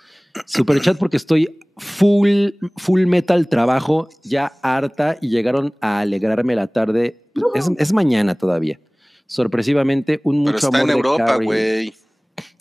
Super chat porque estoy full, full metal trabajo, ya harta y llegaron a alegrarme la tarde. Es, es mañana todavía. Sorpresivamente, un Pero mucho está amor en Europa, güey.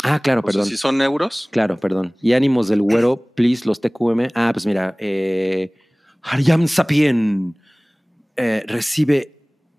Ah, claro, perdón. si son euros. Claro, perdón. Y ánimos del güero, please, los TQM. Ah, pues mira, eh, Haryam Sapien eh, recibe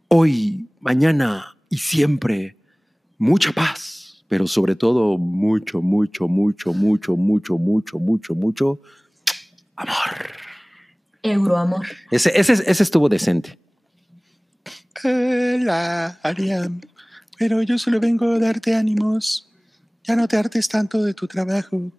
hoy, mañana y siempre mucha paz, pero sobre todo mucho, mucho, mucho, mucho, mucho, mucho, mucho, mucho amor. Euroamor. Ese, ese, ese estuvo decente. Hola, Ariam. Pero yo solo vengo a darte ánimos. Ya no te hartes tanto de tu trabajo.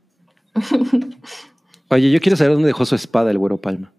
Oye, yo quiero saber dónde dejó su espada el güero Palma.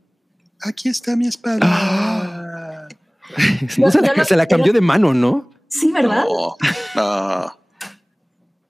Aquí está mi espada. Ah. No, se, la, se cambió de mano, ¿no? Sí, ¿verdad? No, no, A-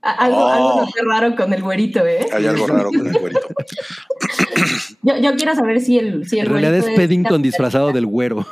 Algo, Oh. raro con el güerito, ¿eh? hay algo raro con el güerito. Yo, yo quiero saber si el, si el En realidad es güerito Paddington disfrazado del güero.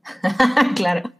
claro.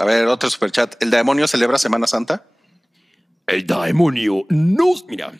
A ver, otro superchat. ¿El demonio celebra Semana Santa? El demonio no. Mira,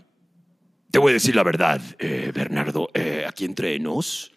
te voy a decir la verdad, eh, Bernardo. eh, aquí entre nos.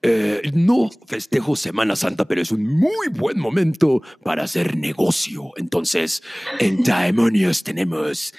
eh, no festejo Semana Santa, pero es un muy buen momento para hacer negocio. Entonces, en Demonios tenemos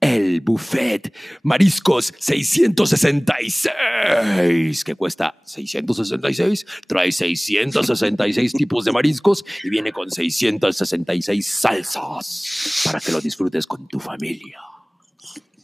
el buffet Mariscos 666, que cuesta 666, trae 666 tipos de mariscos y viene con 666 salsas para que lo disfrutes con tu familia.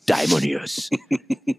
Daimonios,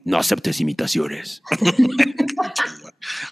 no aceptes imitaciones.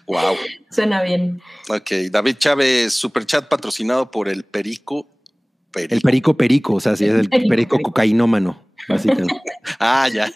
Wow. Suena bien. Ok, David Chávez, superchat patrocinado por el Perico. Perico. El perico perico, o sea, sí es el Perico, perico perico. cocainómano, básicamente. Ah, ya.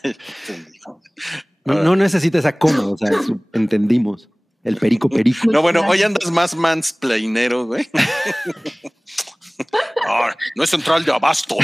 No, no necesita esa coma, o sea, su- entendimos. El perico perico. No, bueno, hoy andas más mansplainero, güey. Ah, no es central de abastos.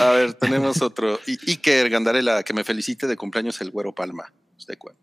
A ver, tenemos otro. I- Iker Gandarela, que me felicite de cumpleaños el güero Palma. ¿Usted cuál?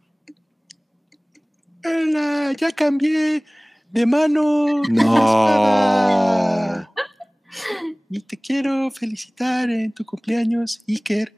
Hola, ya cambié de mano. No. Y te quiero felicitar en tu cumpleaños, Iker.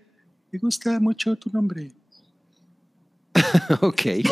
Me gusta mucho tu nombre. ok.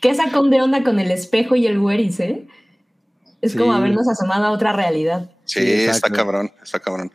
¿Qué sacón de onda con el espejo y el güeris, eh? Es como habernos asomado a otra realidad. Sí, Sí, está cabrón, está cabrón.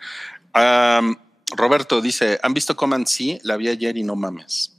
Roberto dice: ¿Han visto Command Sí? La vi ayer y no mames.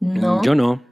No. Yo no,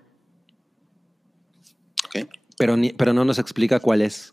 Ok. pero, ni- pero no nos explica cuál es.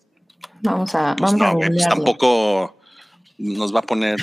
Vamos a, Pues vamos a no, güey, pues tampoco nos va a poner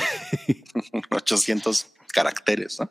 800 caracteres, ¿no?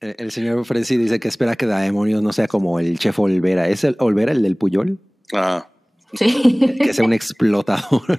El, el señor Fresi dice que espera que Daemonios no sea como el chef Olvera. ¿Es el Olvera el del Puyol? Ah, Sí. Que sea un explotador.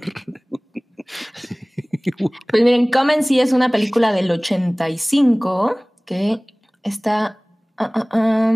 Pues miren, Comen sí es una película del 85 que está. ah, ah,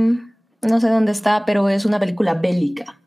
no sé dónde está, pero es una película bélica.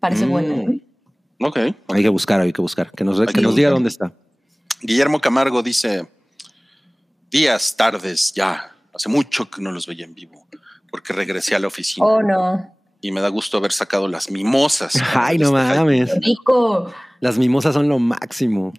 Parece Mm. buena. ¿eh? ok. hay que buscar, hay que buscar. Que nos, que que nos diga dónde está. Guillermo Camargo dice: Días, tardes, ya. Hace mucho que no los veía en vivo, porque regresé a la oficina Oh, no. Y me da gusto haber sacado las mimosas. Ay, no mames. Rico. Las mimosas son lo máximo.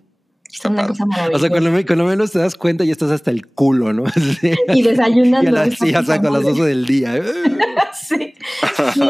está Son una cosa O sea, cuando, cuando menos te das cuenta y estás hasta el culo, ¿no? Sí. y desayunando. Y a las, sí, puta exacto, a las madre. 12 del día. Sí. Sí,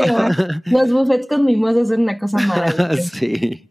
Los buffets con mimosas son una cosa maravillosa. sí.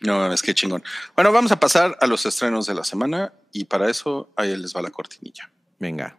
No, es que chingón. Bueno, vamos a pasar a los estrenos de la semana y para eso ahí les va la cortinilla. Venga.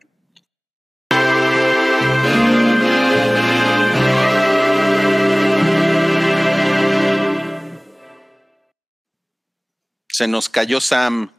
Se nos cayó Sam,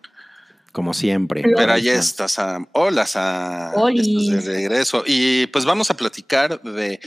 Como siempre. Hola. pero ahí está Sam. Hola Sam. Estás de regreso. Y pues vamos a platicar de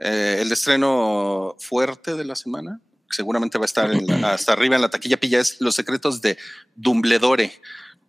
eh, el estreno fuerte de la semana. que Seguramente va a estar en la- hasta arriba en la taquilla pilla. Es Los secretos de Dumbledore.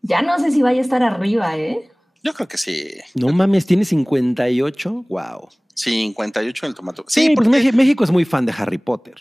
Ya no sé si vaya a estar arriba, ¿eh? Yo creo que sí. No mames, tiene 58. Wow. 58 en el tomato. Sí, Sí, pues porque- México, México es muy fan de Harry Potter.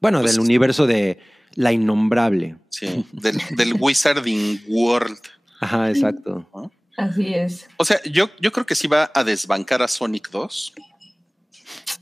Bueno, Pues del universo de La Innombrable. sí, del, del Wizarding World. Ajá, exacto. Así es. O sea, yo, yo creo que sí va a desbancar a Sonic 2.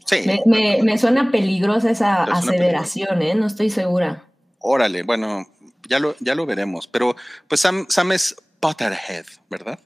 Sí, Me, me- me suena peligrosa esa suena aseveración, ¿eh? No estoy segura. órale, bueno, ya lo, ya lo veremos. Pero pues Sam, Sam es Potterhead, ¿verdad?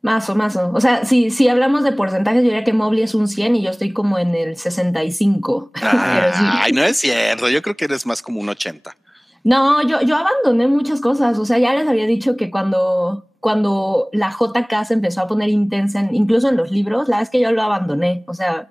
Más o más. o- sea, si, si hablamos de porcentajes, yo diría que Mobley es un 100 y yo estoy como en el 65. Pero sí. Ay, no es cierto. Yo creo que eres más como un 80. No, yo, yo abandoné muchas cosas. O sea, ya les había dicho que cuando, cuando la JK se empezó a poner intensa, en- incluso en los libros, la verdad es que yo lo abandoné. O sea,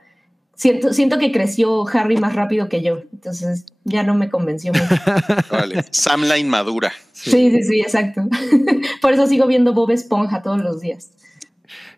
siento, siento que creció Harry más rápido que yo. Entonces ya no me convenció mucho. Vale. Sam la inmadura. Sí, sí, sí, exacto. Por eso sigo viendo Bob Esponja todos los días.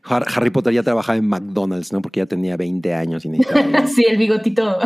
Har- Harry Potter ya trabajaba en McDonald's, ¿no? Porque ya tenía 20 años y necesitaba. Sí, el bigotito.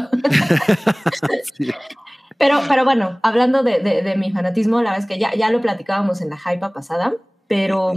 Sí. Pero, pero bueno, hablando de, de- de mi fanatismo, la verdad es que ya, ya lo platicábamos en la hype pasada, pero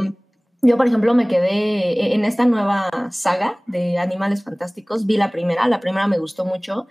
yo, por ejemplo, me quedé en esta nueva saga de Animales Fantásticos. Vi la primera, la primera me gustó mucho,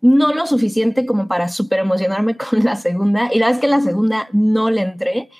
no lo suficiente como para súper emocionarme con la segunda, y la es que la segunda no le entré.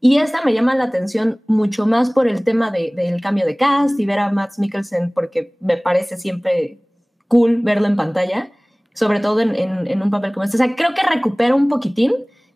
Y esta me llama la atención mucho más por el tema de- del cambio de cast y ver a Matt Mikkelsen, porque me parece siempre cool verlo en pantalla, sobre todo en, en- en un papel como este. O sea, creo que recupera un poquitín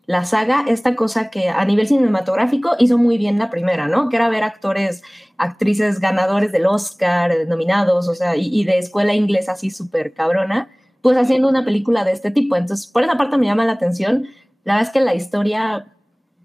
la saga, esta cosa que a nivel cinematográfico hizo muy bien la primera, ¿no? Que era ver actores, actrices ganadores del Oscar, nominados, o sea, y, y de escuela inglesa así súper cabrona, pues haciendo una película de este tipo. Entonces, por esa parte me llama la atención. La verdad es que la historia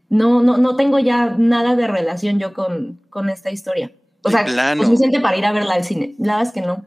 No, no, no tengo ya nada de relación yo con, con esta historia. O sea, plano. suficiente para ir a verla al cine. La verdad es que no.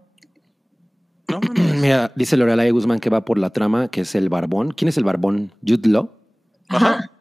Mira, dice Lorelai Guzmán que va por la trama, que es el barbón. ¿Quién es el barbón? Jude Law. Ajá.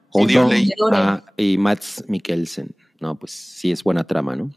Ah, y Mads Mikkelsen. No, pues sí es buena trama, ¿no?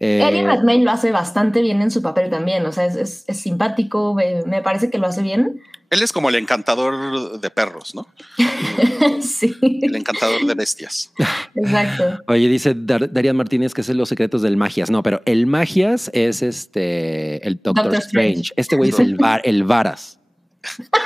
Eh, Eddie Redmayne lo hace bastante bien en su papel también. O sea, es, es- es simpático, me, me parece que lo hace bien. Él es como el encantador de perros, ¿no? sí, El encantador de bestias. exacto. Oye, dice Dar- Darian Martínez que es Los secretos del Magias. No, pero el Magias es este el Doctor, Doctor Strange. Strange. Este güey es el, var- el Varas.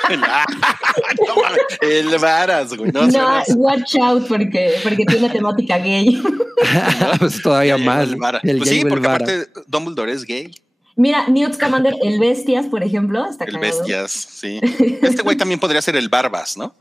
El varas, güey. No, No, watch out porque, porque tiene temática gay. pues todavía más. El Pues gay sí, porque Vara. aparte Dumbledore es gay. Mira, Newt Scamander, el Bestias, por ejemplo, está El cagado. bestias, sí. Este güey también podría ser el Barbas, ¿no?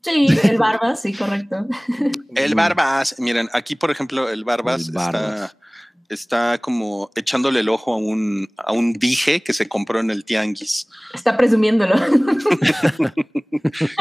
Sí, el Barbas, sí, correcto. El Barbas, miren, aquí por ejemplo el Barbas, El Barbas. Está, está como echándole el ojo a un, a un dije que se compró en el tianguis. Está presumiéndolo.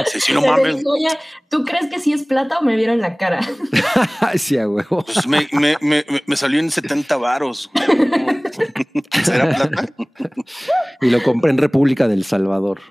Sí, sí, no mames. Oye, ¿tú crees que sí es plata o me vieron la cara? sí, a huevo. Pues me, me, me, me salió en 70 varos. ¿Será plata? Y lo compré en República del Salvador.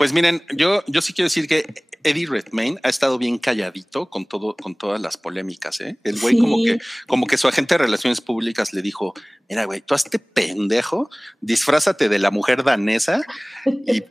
Pues miren, yo, yo sí quiero decir que Eddie Redmayne ha estado bien calladito con todo, con todas las polémicas. ¿eh? El güey Sí. como que, como que su agente de relaciones públicas le dijo: Mira, güey, tú hazte pendejo, disfrázate de la mujer danesa y, y-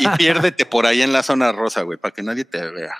y piérdete por ahí en la zona rosa, güey, para que nadie te vea.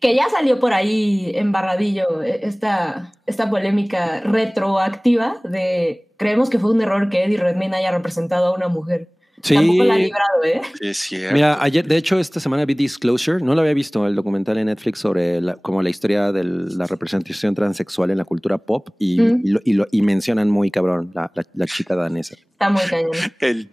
Que ya salió por ahí embarradillo eh, esta, esta polémica retroactiva de creemos que fue un error que Eddie Redmayne haya representado a una mujer. Sí. Tampoco la ha librado, ¿eh? Sí, es cierto. Mira, ayer, de hecho, esta semana vi Disclosure. No lo había visto, el documental en Netflix sobre la, como la historia de la representación transexual en la cultura pop y, Mm. y, lo- y lo- y mencionan muy cabrón la, la- la chica danesa. Está muy cañón. el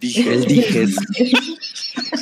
dije. El dijes.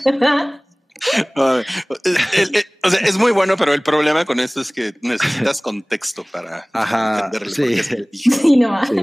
Ay, el- el- o sea, es muy bueno, pero el problema con esto es que necesitas contexto para Ajá, sí. por qué es el dije. Sí, no más. Sí.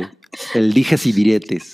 El dijes y diretes.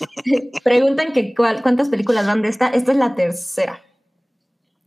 Preguntan que cuál- cuántas películas van de esta. Esta es la tercera.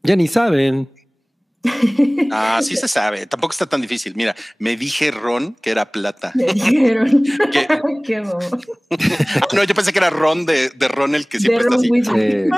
Ya ni saben. Ah, sí se sabe. Tampoco está tan difícil. Mira, me dije Ron que era plata. Me dijeron. ¿Qué? Qué bobo. Ah, No, yo pensé que era Ron de, de Ron el que De siempre está Ron así.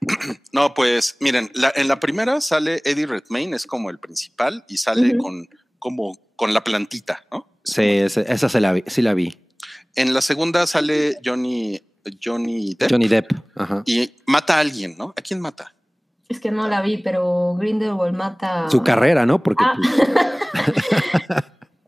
No, pues miren, la- en la primera sale Eddie Redmayne, es como el principal y sale con como con la plantita, ¿no? Sí, esa, esa se la vi, sí la vi. En la segunda sale Johnny Johnny Depp Johnny Depp. Ajá. y mata a alguien, ¿no? ¿A quién mata? Es que no la vi, pero Grindelwald mata. Su carrera, ¿no? Porque Ah. pues,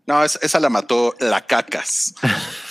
No, es- esa la mató la cacas.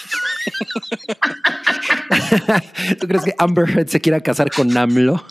¿tú crees que Amber Heard se quiera casar con AMLO?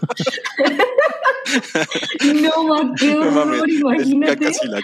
No, ma, qué No mames, imagínate. cacas y la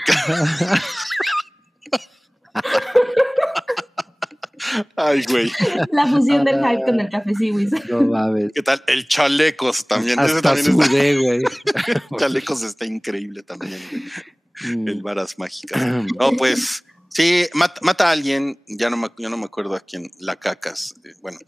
Ay, güey. La fusión del hype con el café Siwis. No mames. ¿Qué tal? El chalecos también. Ese Hasta también está- sudé, güey. chalecos está increíble también. güey. Mm. El varas mágicas. No, pues sí, mata, mata a alguien. Ya no, me, yo no me acuerdo a quién. La cacas. eh, Bueno,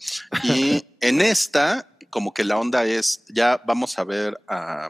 y en esta, como que la onda es ya vamos a ver a,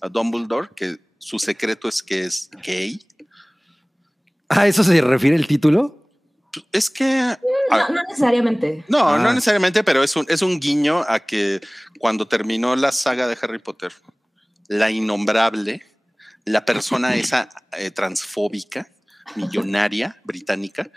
a Dumbledore, que su secreto es que es gay. Ah, ¿eso se refiere el título? Es que a- No, no necesariamente. No, Ah. no necesariamente, pero es un, es un guiño a que cuando terminó la saga de Harry Potter, la innombrable, la persona esa eh, transfóbica, millonaria, británica,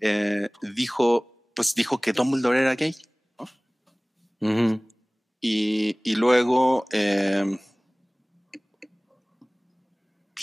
eh, dijo, pues dijo que Dumbledore era gay. Ujú. Y, y luego... eh,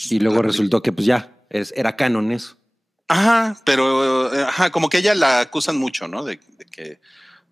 Y luego resultó que pues ya, es- era canon eso. Ajá, pero eh, ajá, como que ella la acusan mucho, ¿no? De, de que,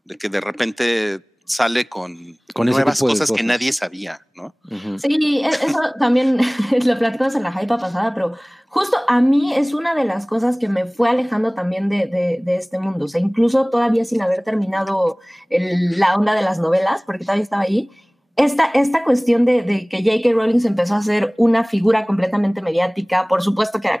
de que de repente sale con, Con nuevas cosas, que nadie sabía, ¿no? Sí, e- eso también lo platicamos en la hype pasada, pero justo a mí es una de las cosas que me fue alejando también de, de- de este mundo. O sea, incluso todavía sin haber terminado el- la onda de las novelas, porque todavía estaba ahí, esta, esta cuestión de, de que J.K. Rowling se empezó a hacer una figura completamente mediática, por supuesto que era,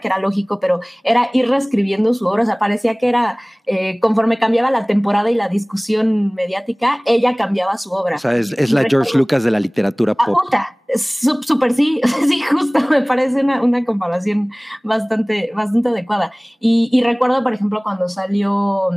que era lógico, pero era ir reescribiendo su obra, o sea, parecía que era, eh, conforme cambiaba la temporada y la discusión mediática, ella cambiaba su obra. O sea, es, es la George Lucas de la literatura Ah, pop. puta, sú- súper sí, sí, justo, me parece una, una comparación bastante, bastante adecuada. Y, y recuerdo, por ejemplo, cuando salió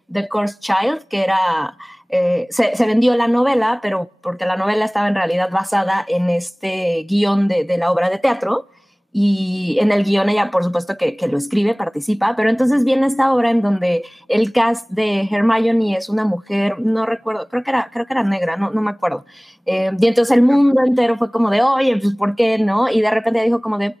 The Cursed Child, que era, eh, se, vendió la novela, pero porque la novela estaba en realidad basada en este guion de, la obra de teatro. Y en el guion ella, por supuesto, que, que lo escribe, participa, pero entonces viene esta obra en donde el cast de Hermione es una mujer, no recuerdo, creo que era, creo que era negra, no, no me acuerdo. Eh, y entonces el mundo entero fue como de, oye, pues ¿por qué no? Y de repente dijo como de, pues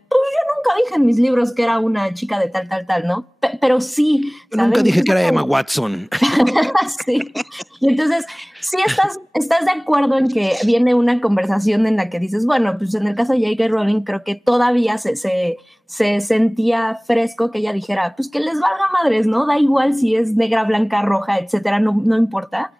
yo nunca dije en mis libros que era una chica de tal, tal, tal, ¿no? Pe- pero sí. Nunca dije que era Emma Watson. sí. Y entonces, sí estás, estás de acuerdo en que viene una conversación en la que dices, bueno, pues en el caso de J.K. Rowling creo que todavía se, se, se sentía fresco que ella dijera, pues que les valga madres, ¿no? Da igual si es negra, blanca, roja, etcétera, no, no importa.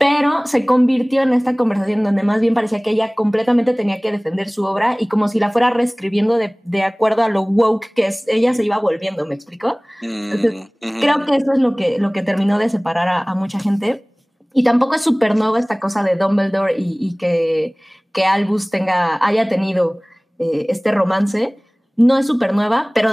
Pero se convirtió en esta conversación donde más bien parecía que ella completamente tenía que defender su obra y como si la fuera reescribiendo de, de acuerdo a lo woke que es, ella se iba volviendo, ¿me explico? Mm, Entonces, ujú. Creo que eso es lo que, lo que terminó de separar a, a mucha gente. Y tampoco es supernova esta cosa de Dumbledore y, y que, que Albus tenga, haya tenido eh, este romance. No es supernova, pero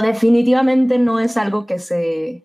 definitivamente no es algo que se,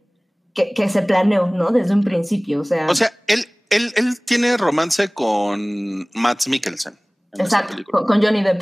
que, que se planeó, ¿no? Desde un principio. O sea, O sea, él, él, él tiene romance con Matt Mikkelsen. exacto, con, Johnny Depp.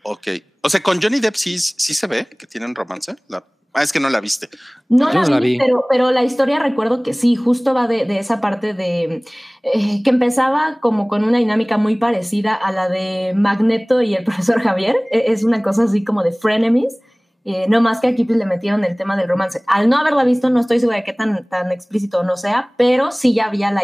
Ok. O sea, con Johnny Depp sí, sí se ve que tienen romance. La- ah, es que no la viste. No la, no la vi. Pero, pero la historia recuerdo que sí, justo va de, de esa parte de eh, que empezaba como con una dinámica muy parecida a la de Magneto y el profesor Javier. E- Es una cosa así como de frenemies. Eh, no más que aquí pues, le metieron el tema del romance. Al no haberla visto, no estoy segura de qué tan, tan explícito no sea, pero sí ya había la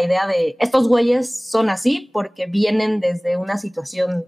idea de estos güeyes son así porque vienen desde una situación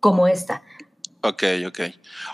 como esta. Ok, ok.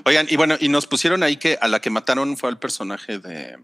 Oigan, y bueno, y nos pusieron ahí que a la que mataron fue al personaje de,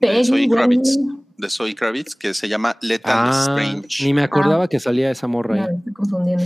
de Zoe Kravitz, güey. de Zoe Kravitz, que se llama Lethal Ah, Strange. ni me acordaba que salía esa morra ahí. estoy confundiendo.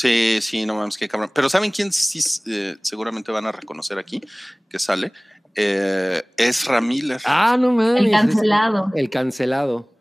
Sí, sí, no mames, qué cabrón. Pero ¿saben quién sí eh, seguramente van a reconocer aquí que sale? Eh, Ezra Miller. Ah, no mames. El cancelado. El cancelado.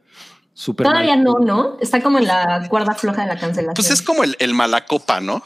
Super Todavía mal. no, ¿no? Está como en la cuerda floja de la cancelación. Pues es como el, el malacopa, ¿no?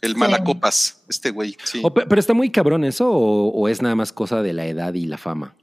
El Sí. malacopas, este güey. Sí. Pero está muy cabrón eso o, o es nada más cosa de la edad y la fama.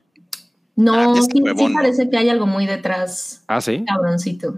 No, Ah, es sí, sí parece que hay algo muy detrás, Ah, sí. cabroncito.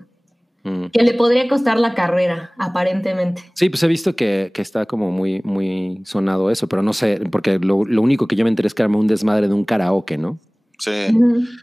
Mm. Que le podría costar la carrera, aparentemente. Sí, pues he visto que, que está como muy, muy sonado eso, pero no sé, porque lo, lo único que yo me enteré es que armó un desmadre de un karaoke, ¿no? Sí.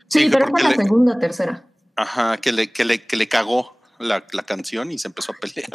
Sí, Sí, pero es la le- segunda o tercera. Ajá, que le, que le, que le cagó la, la canción y se empezó a pelear.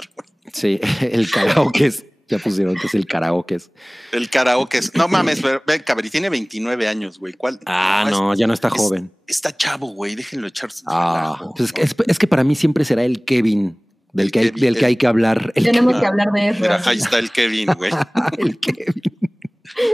Sí, el karaoke es, ya pusieron que es el karaoke. es- El karaoke es. No mames, pero, ve, Cabri tiene 29 años, güey. ¿Cuál? Ah, no, ya no está es- joven. Está chavo, güey. Déjenlo echarse. Ah, relajo, pues es, que, es, es que para mí siempre será el Kevin del, El que, hay, Kevin, del que el- hay que hablar. El, Tenemos que- que hablar de eso. Mira, ahí está el Kevin, güey. el Kevin.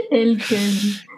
El que...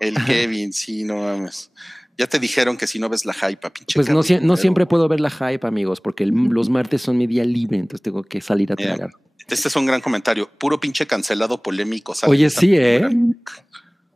El Kevin, sí, no mames. Ya te dijeron que si no ves la hype, pinche. Pues no, siempre puedo ver la hype, amigos, porque el- los martes son mi día libre, entonces tengo que salir a tragar. Este es un gran comentario. Puro pinche cancelado polémico. ¿sabes? Oye, sí, ¿eh?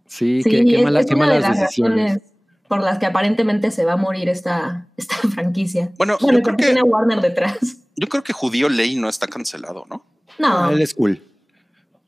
Sí, Sí, qué, qué es, mala- es qué de malas las decisiones. por las que aparentemente se va a morir esta, esta franquicia. Bueno, Bueno, yo creo porque que tiene Warner detrás. yo creo que Judío Ley no está cancelado, ¿no? No, Él es cool.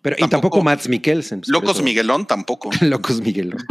Pero, y Tampoco- tampoco Max Mikkelsen. Locos. Miguelón tampoco. Locos Miguelón.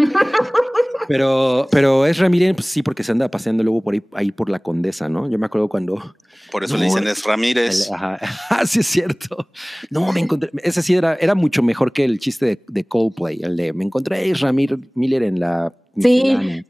Pero, pero es Ramírez, pues sí, porque se anda paseando luego por ahí, ahí por la condesa, ¿no? Yo me acuerdo cuando. Por eso No, le dicen es Ramírez. el- ajá. Ah, sí, es cierto. No, me encontré. Ese sí era, era mucho mejor que el chiste de, de Coldplay, el de me encontré a Ramírez Miller en la. Sí. miscelánea".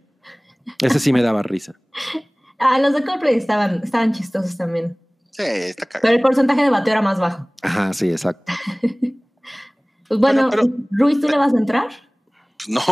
Ese sí me daba risa. ah, los de Coldplay estaban, estaban chistosos también. Sí, está cagado. Pero el porcentaje de bateo era más bajo. Ajá, sí, exacto. Pues bueno, Bueno, pero- Ruiz, ¿tú le vas a entrar? No,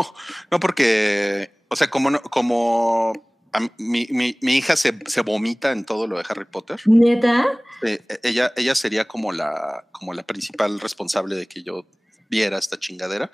no porque, o sea, como no- como a mi, mi- mi hija se, se vomita en todo lo de Harry Potter, Neta. eh, ella, ella sería como la, como la principal responsable de que yo viera esta chingadera.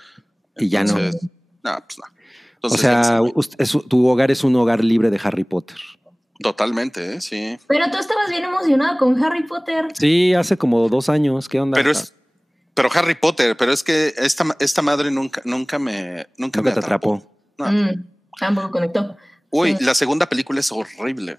Y ya no. Entonces, no, pues no. O Entonces, sea, ya- ust- es- tu hogar es un hogar libre de Harry Potter. Totalmente, ¿eh? sí. Pero tú estabas bien emocionado con Harry Potter. Sí, hace como dos años. ¿Qué onda? Pero es, pero Harry Potter, pero es que esta, esta madre nunca, nunca me, nunca, Nunca me te atrapó. No. Mm, tampoco conectó. Uy, Sí. la segunda película es horrible.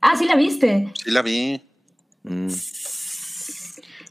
Ah, sí la viste. Sí la vi. Mm.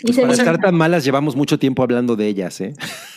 Y se Para estar tan malas, llevamos mucho tiempo hablando de ellas, ¿eh?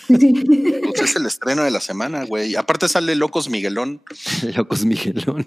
Sí. Pues es el estreno de la semana, güey. Aparte sale Locos Miguelón. Locos Miguelón.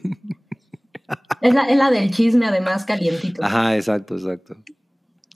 Es la, es la del chisme, además, calientito. Ajá, exacto, exacto.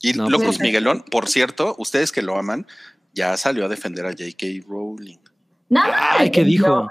Y No, Locos pues- Miguelón, por cierto, ustedes que lo aman, ya salió a defender a J.K. Rowling. Ay, ¿qué dijo?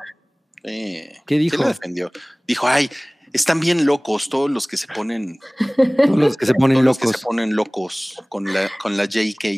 ¿Qué dijo? defendió. Dijo, ay, están bien locos todos los que se ponen, Todos los que se ponen todos los que locos. se ponen locos con la, con la J.K.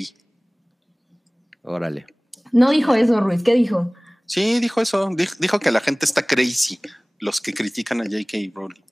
Órale. No dijo eso, Ruiz. ¿Qué dijo? Sí, dijo eso. Dijo, dijo que la gente está crazy, los que critican a J.K. Rowling.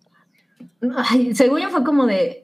Ay, según yo fue como de.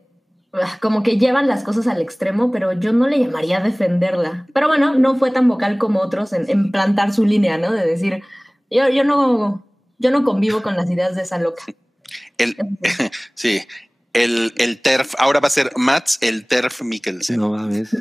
Ah, Como que llevan las cosas al extremo, pero yo no le llamaría a defenderla. Pero bueno, no fue tan vocal como otros en, en plantar su línea, ¿no? De decir, yo, yo no. Yo no convivo con las ideas de esa loca. El, sí, el, el TERF, ahora va a ser Mats el TERF Mikkelsen. No mames.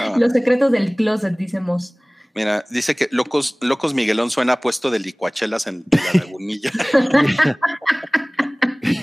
Ah, Los secretos del closet, dice Moss. mira, dice que Locos, Locos Miguelón suena a puesto de licuachelas en, en la lagunilla.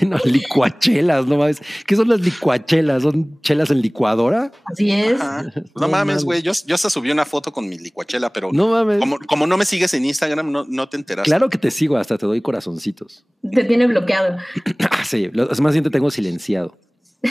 no, licuachelas, no mames. ¿Qué son las licuachelas? ¿Son chelas en licuadora? Así es. Ajá. No, No mames, güey. Yo, yo hasta subí una foto con mi licuachela, pero No mames. como, como no me sigues en Instagram, no, no te enteras. Claro que te sigo, hasta te doy corazoncitos. Te tiene bloqueado. Ah, sí, lo- es más bien te tengo silenciado.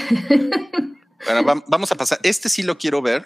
Bueno, vam- vamos a pasar. Este sí lo quiero ver.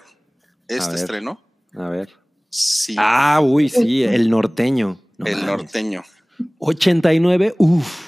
Este ver. estreno. A ver. Sí. Ah, uy, sí, el norteño. No el mames. norteño. 89, uff.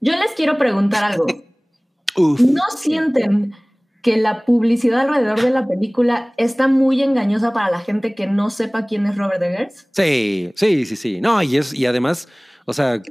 Yo les quiero preguntar algo. Uf. ¿No sienten que la publicidad alrededor de la película está muy engañosa para la gente que no sepa quién es Robert Eggers? Sí, sí, sí, sí. No, y es, y además, o sea,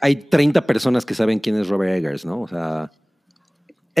hay 30 personas que saben quién es Robert Eggers, ¿no? O sea,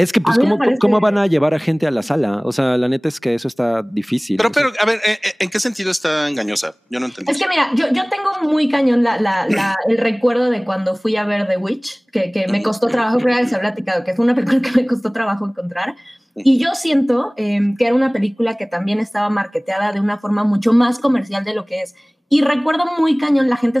es que, pues, ¿cómo, parece- ¿cómo van a llevar a gente a la sala? O sea, la neta es que eso está difícil. Pero, pero, a ver, ¿en, en qué sentido está engañosa? Yo no entendí. Es que mira, yo, yo tengo muy cañón la, la- la- el recuerdo de cuando fui a ver The Witch, que, que me costó trabajo, creo que se ha platicado, que fue una película que me costó trabajo encontrar. Y yo siento eh, que era una película que también estaba marketeada de una forma mucho más comercial de lo que es. Y recuerdo muy cañón la gente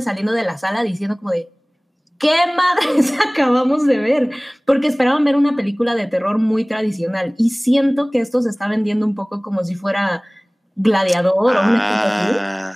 saliendo de la sala diciendo como de, ¿qué madres acabamos de ver? Porque esperaban ver una película de terror muy tradicional. Y siento que esto se está vendiendo un poco como si fuera Gladiador o una. Ah,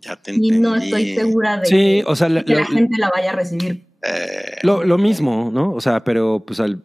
ya te Y entendí. no estoy segura de Sí, que, o sea, la- que la la- gente la vaya a recibir. Eh, lo, lo mismo, ¿no? O sea, pero pues al.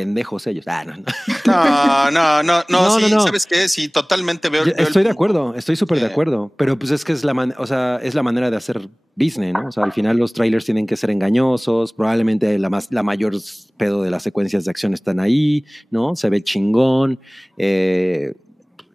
Pendejos ellos. Ah, no, no. no, no, no, no, No, sí, no, no. ¿sabes qué? Sí, totalmente veo. Yo veo el Estoy de punto. acuerdo, estoy súper de Sí. acuerdo. Pero pues es que es la, man- o sea, es la manera de hacer business, ¿no? O sea, al final los trailers tienen que ser engañosos. Probablemente la, más, la mayor pedo de las secuencias de acción están ahí, ¿no? Se ve chingón. eh,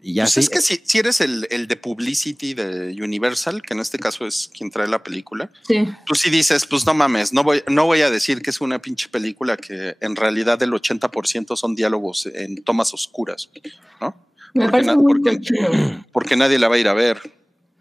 y ya Pues sí. es que si, si eres el, el de publicity de Universal, que en este caso es quien trae la película, Sí. tú sí dices, pues no mames, no voy, no voy a decir que es una pinche película que en realidad el 80% son diálogos en tomas oscuras, ¿no? Me Porque parece na- muy porque- nadie la va a ir a ver.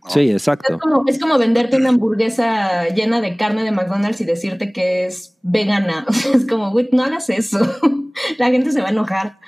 ¿no? Sí, Es exacto. como, es como venderte una hamburguesa llena de carne de McDonald's y decirte que es vegana. O sea, es como, güey, no hagas eso. La gente se va a enojar.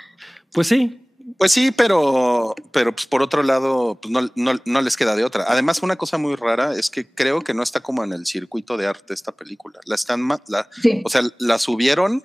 Pues sí. Pues sí, pero, pero pues por otro lado, pues no, no, no les queda de otra. Además, una cosa muy rara es que creo que no está como en el circuito de arte esta película. La están, la, Sí. o sea, la subieron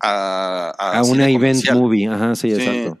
a, A una event comercial. movie. Ajá, sí, Sí. exacto.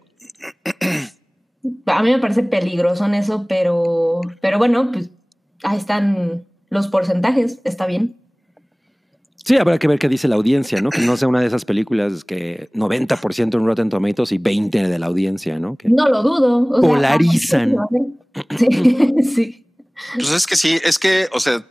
A mí me parece peligroso en eso, pero, pero bueno, pues ahí están los porcentajes. Está bien. Sí, habrá que ver qué dice la audiencia, ¿no? Que no sea una de esas películas que 90% en Rotten Tomatoes y 20% de la audiencia, ¿no? Que- No lo dudo. o sea, Polarizan. Sí, sí. Pues es que sí, es que, o sea,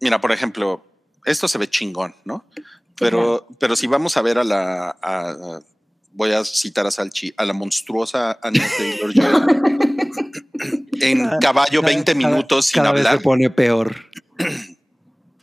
mira, por ejemplo, esto se ve chingón, ¿no? Pero, pero si vamos a ver a la, a- a- voy a citar a Salchi, a la monstruosa Anya Taylor-Joy en caballo 20 Cada- minutos sin cada vez hablar, se pone peor.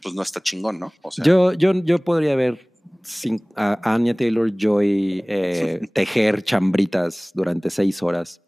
pues no está chingón, ¿no? O sea, Yo, yo, yo podría ver sin- a Anya Taylor Joy eh, tejer chambritas durante seis horas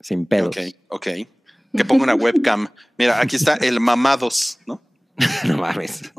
sin pedos. ok, ok. Que ponga una webcam. Mira, aquí está el mamados, ¿no? no mames.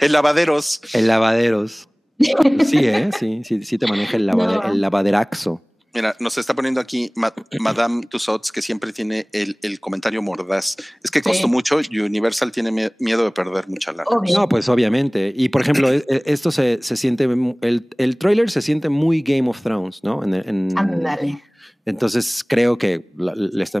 El lavaderos. El lavaderos. Sí, ¿eh? Sí, sí, sí te maneja el, lavade- No. el lavaderaxo. Mira, nos está poniendo aquí Ma- Madame Tussauds, que siempre tiene el, el comentario mordaz. Es que costó Sí. mucho y Universal tiene mie- miedo de perder mucha lana. Obvio. No, pues obviamente. Y por ejemplo, e- e- esto se, se siente, el, el trailer se siente muy Game of Thrones, ¿no? En, en- Ándale. Entonces creo que la- le está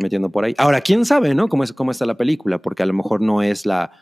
metiendo por ahí. Ahora, quién sabe, ¿no? Cómo, es, cómo está la película, porque a lo mejor no es la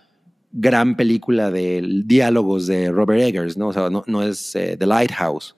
gran película de diálogos de Robert Eggers, ¿no? O sea, no, no es eh, The Lighthouse.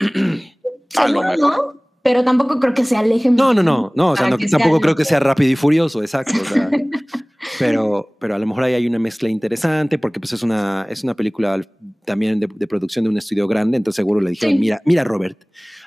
A lo mejor. no, pero tampoco creo que se aleje No, no, no, no, o sea, no- que tampoco creo que sea rápido y furioso, exacto. o sea, pero, pero a lo mejor ahí hay una mezcla interesante porque pues es una, es una película también de, de producción de un estudio grande, entonces seguro le dijeron, Sí. mira, mira Robert,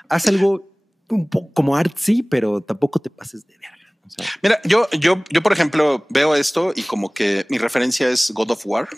haz algo un poco como artsy, pero tampoco te pases de verga. O sea, Mira, yo, yo, yo, por ejemplo, veo esto y como que mi referencia es God of War.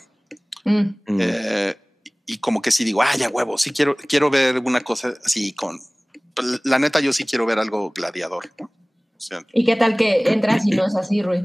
Mm. mm. Eh, y como que sí digo, ah, ya huevo, sí quiero, quiero ver una cosa así con. Pues, La neta, yo sí quiero ver algo gladiador. ¿no? O sea, ¿Y qué tal que entras y no es así, Rui?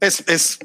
es, es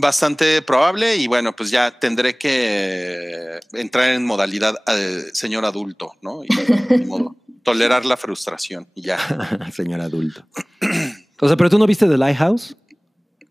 bastante probable y bueno, pues ya tendré que entrar en modalidad eh, señor adulto, ¿no? Y, modo, tolerar la frustración y ya. Señor adulto. O sea, pero tú no viste The Lighthouse?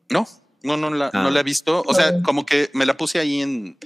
No, no, no la, Ah. no la he visto. O sea, Ah. como que me la puse ahí en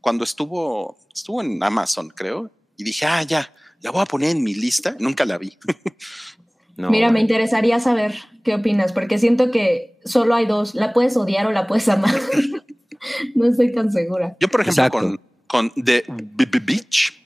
cuando estuvo, estuvo en Amazon, creo, y dije, ah, ya, la voy a poner en mi lista. Nunca la vi. No. Mira, me interesaría saber qué opinas, porque siento que solo hay dos. La puedes odiar o la puedes amar. no estoy tan segura. Yo, por ejemplo, Exacto. con, con The B- B- Beach,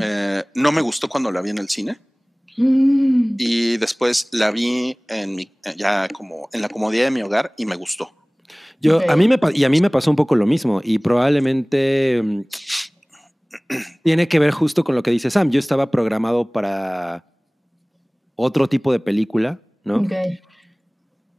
eh, no me gustó cuando la vi en el cine Mm. y después la vi en mi, ya como en la comodidad de mi hogar y me gustó. Yo, a mí me, y a mí me pasó un poco lo mismo y probablemente mm, tiene que ver justo con lo que dice Sam. Yo estaba programado para otro tipo de película, ¿no? Ok.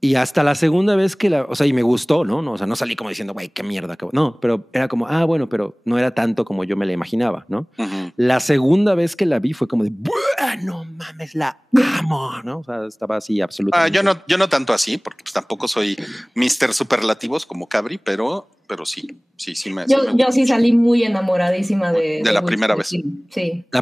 Y hasta la segunda vez que la, o sea, y me gustó, ¿no? no o sea, no salí como diciendo, güey, qué mierda. cabrón". No, pero era como, ah, bueno, pero no era tanto como yo me la imaginaba, ¿no? La segunda vez que la vi fue como de, "Buah, no mames, la amo, ¿no? O sea, estaba así Ah, absolutamente. yo no, yo no tanto así, porque pues, tampoco soy Mr. Superlativos como Cabri, pero, pero sí, sí, sí me. sí Yo, me yo sí salí muy enamoradísima de... De la primera vez. Sí. ¿La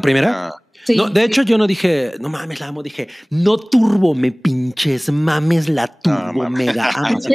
primera? Ah, sí. no, de hecho, yo no dije, no mames, la amo. Dije, no turbo, me pinches, mames, la turbo, mames. mega amo.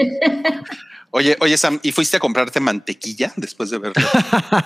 Oye, oye, Sam, ¿y fuiste a comprarte mantequilla después de verla?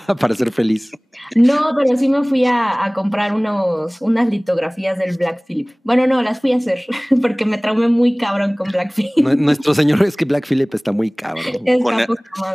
Para ser feliz. No, pero sí me fui a, a comprar unos, unas litografías del Black Phillip. Bueno, no, las fui a hacer porque me traumé muy cabrón con Black Phillip. Nue- Nuestro señor es que Black Phillip está muy cabrón. Está Con, madre.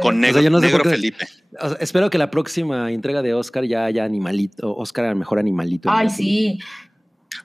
con negro, O sea, yo no sé negro por qué- Felipe. O sea, espero que la próxima entrega de Oscar ya haya animalito, Oscar al mejor animalito. Ay, sí.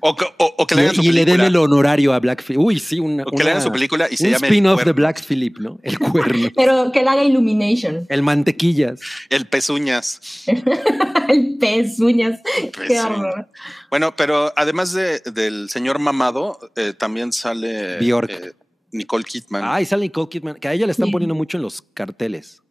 O, que- o- o que le hagan su Y, y le den el honorario a Black Phillip. Uy, sí, una, O que le hagan una- su película y se un llame spin-off El de Cuerno. Black Phillip, ¿no? El cuerno. Pero que la haga Illumination. El mantequillas. El pezuñas. El pez, uñas. Qué Pezuñas. horror. Bueno, pero además de, del señor mamado, eh, también sale Bjork. eh, Nicole Kidman. Ay, sale Nicole Kidman, que a ella le están Sí. poniendo mucho en los carteles.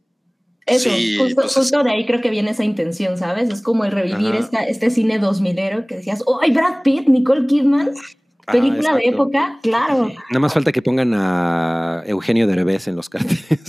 Eso, Sí, justo, pues, justo de ahí creo que viene esa intención, ¿sabes? Es como el revivir esta, este cine 2000ero que decías, ¡oh, ay, Brad Pitt, Nicole Kidman! Ah, Película de época, claro. Nada más falta que pongan a Eugenio Derbez en los carteles de,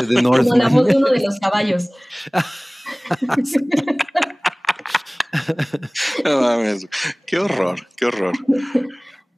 de, de Como la voz de uno de los caballos. No mames. Qué horror, qué horror.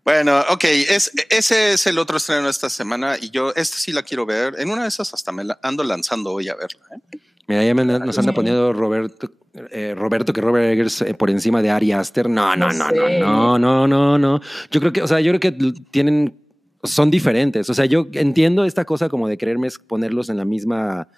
Bueno, ok, es, ese es el otro estreno de esta semana y yo, esta sí la quiero ver. En una de esas hasta me la ando lanzando hoy a verla. ¿eh? Mira, ya me- nos anda poniendo Roberto, eh, Roberto que Robert Eggers eh, por encima de Ari Aster. No, no, no, No no, no, no, no. Yo creo que, o sea, yo creo que tienen, son diferentes. O sea, yo entiendo esta cosa como de quererme ponerlos en la misma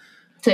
Sí.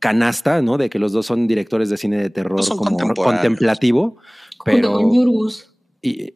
canasta, ¿no? De que los dos son directores de cine de terror como contemplativo, Junto pero, con Yurgus. y-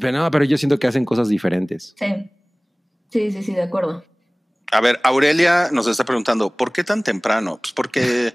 pero no, pero yo siento que hacen cosas diferentes. Sí. Sí, sí, sí, de acuerdo. A ver, Aurelia nos está preguntando, ¿por qué tan temprano? Pues porque...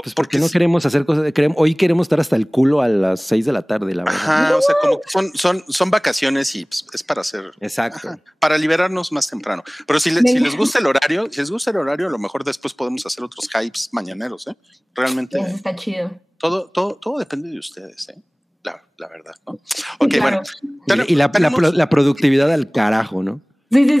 Pues porque no es- queremos hacer cosas, queremos, hoy queremos estar hasta el culo a las seis de la tarde, la verdad. Ajá, o sea, como que son, son, son vacaciones y pues, es para hacer... Exacto. Ajá, para liberarnos más temprano. Pero si, le- si les gusta el horario, si les gusta el horario, a lo mejor después podemos hacer otros hypes mañaneros, ¿eh? Realmente Eso está chido. todo, todo, todo depende de ustedes, ¿eh? La, la verdad, ¿no? Ok, Claro. bueno. Y, y la, la tenemos- pro- la productividad al carajo, ¿no? Sí, sí,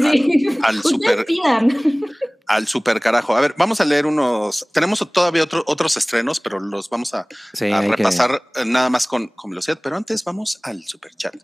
sí. al super- al super carajo. A ver, vamos a leer unos. Tenemos todavía otro- otros estrenos, pero los vamos a, Sí, a hay que- repasar eh, nada más con, con velocidad. Pero antes vamos al super chat.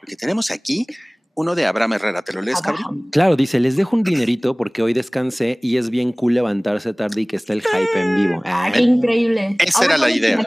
Porque tenemos aquí uno de Abraham Herrera. ¿Te lo lees, cabrón? Claro, dice, les dejo un dinerito porque hoy descansé y es bien cool levantarse tarde y que está el hype en vivo. Ah, Qué increíble. Esa Ahora era la idea.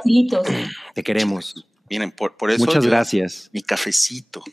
te queremos. Miren, por, por eso. Muchas yo- gracias. Mi cafecito.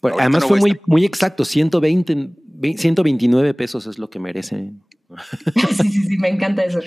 Pues, además no fue muy, muy exacto, 120, ve- 129 pesos es lo que merece. Sí, sí, sí, me encanta eso.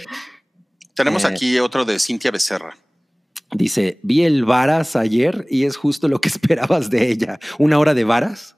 Tenemos Eh. aquí otro de Cintia Becerra. Dice, vi el Varas ayer y es justo lo que esperabas de ella. Una hora de Varas.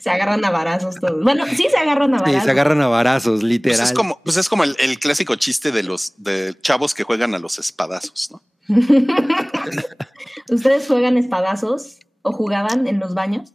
Se agarran a varazos todos. Bueno, sí se agarran a Sí, varazos. se agarran a varazos, Pues literal. es como, pues es como el, el clásico chiste de los de chavos que juegan a los espadazos, ¿no? ¿Ustedes juegan espadazos o jugaban en los baños?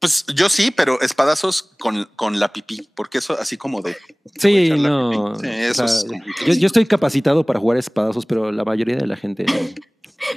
Pues yo sí, pero espadazos con, con la pipí, porque eso así como de. Sí, no. Sí, o eso sea, es yo, yo estoy capacitado para jugar espadazos, pero la mayoría de la gente.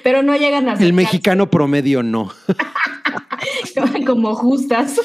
Pero no llegan a El mexicano promedio no. como justas.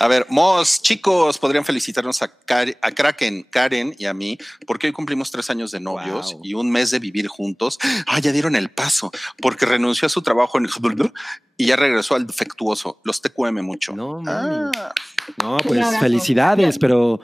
A ver, Mos, chicos, podrían felicitarnos a, Kar- a Kraken, Karen y a mí, porque hoy cumplimos tres años de novios Wow. y un mes de vivir juntos. Ah, ya dieron el paso, porque renunció a su trabajo en y ya regresó al defectuoso. Los TQM mucho. No, mami. Ah, No, pues felicidades, pero,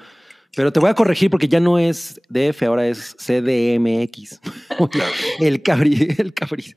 pero te voy a corregir porque ya no es DF, ahora es CDMX. el cabri, el cabri,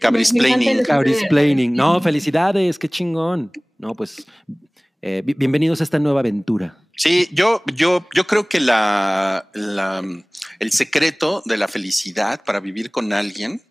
Cabris Me- me encanta Planning. el- cabrisplaining. No, felicidades, qué chingón. No, pues eh, bi- bienvenidos a esta nueva aventura. Sí, yo, yo, yo creo que la, la- el secreto de la felicidad para vivir con alguien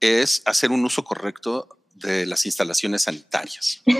es hacer un uso correcto de las instalaciones sanitarias.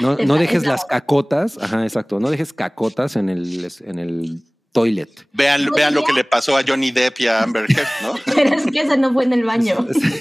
No, no dejes es la- las cacotas, ajá, exacto, no dejes cacotas en el, en el toilet. Vean, vean lo que le pasó a Johnny Depp y a Amber Heard, ¿no? Pero es que ese no fue en el baño.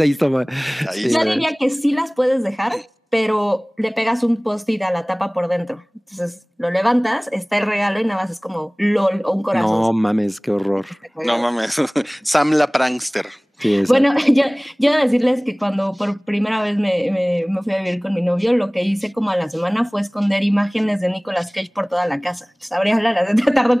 Ahí está ma- Ahí sí, Yo diría que sí las puedes dejar, pero le pegas un post-it a la tapa por dentro. Entonces lo levantas, está el regalo y nada más es como LOL o un No corazón. mames, qué horror. No mames. Sam la prankster. Sí. Bueno, yo, yo debo decirles que cuando por primera vez me, me- me fui a vivir con mi novio, lo que hice como a la semana fue esconder imágenes de Nicolas Cage por toda la casa. Sabría hablar, tardó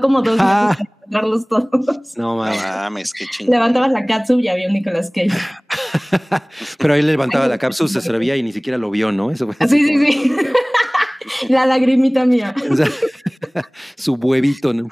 como dos meses Ah. en encontrarlos todos. no mames. qué chingón. Levantabas la catsup y había un Nicolas Cage. Pero ahí le levantaba la cápsula, se servía y ni siquiera lo vio, ¿no? Eso fue Sí, sí, sí. La lagrimita mía. O sea, su huevito. ¿no?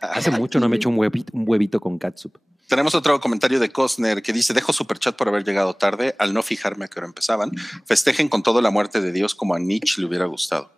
Hace mucho no me he hecho un huevito, un huevito con catsup. Tenemos otro comentario de Costner que dice: Dejo superchat por haber llegado tarde al no fijarme a qué hora empezaban. Festejen con todo la muerte de Dios como a Nietzsche le hubiera gustado.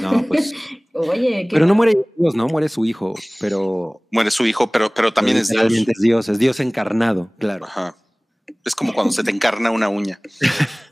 No, pues. Oye, qué Pero no muere Dios, ¿no? Muere su hijo, pero. Muere su hijo, pero, pero también es Dios. es Dios, es Dios encarnado, claro. Ajá. Es como cuando se te encarna una uña.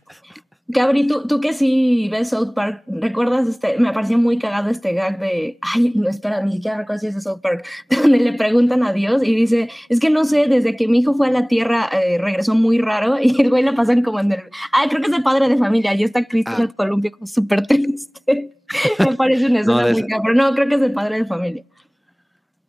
Gabri, tú, tú que sí ves South Park, ¿recuerdas este? Me parecía muy cagado este gag de. Ay, no, espera, ni siquiera recuerdo si es de South Park, donde le preguntan a Dios y dice: Es que no sé, desde que mi hijo fue a la tierra eh, regresó muy raro y el güey le pasan como en el. Ay, creo que es el padre de familia y está Cristo en Ah. el columpio como súper triste. Me parece una escena No, muy pero no, creo que es el padre de familia.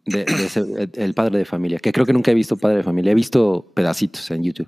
De, de ese- el padre de familia, que creo que nunca he visto padre de familia, he visto pedacitos en YouTube.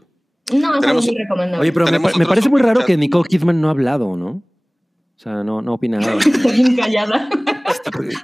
No, es Tenemos- algo muy recomendable. Oye, pero me, parece muy raro superchat. que Nicole Kidman no ha hablado, ¿no? O sea, no, no opina nada. Está bien callada.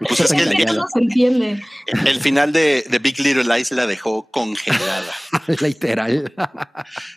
Pues es que el, No se entiende. el final de, de Big Little Lies la dejó congelada. Literal.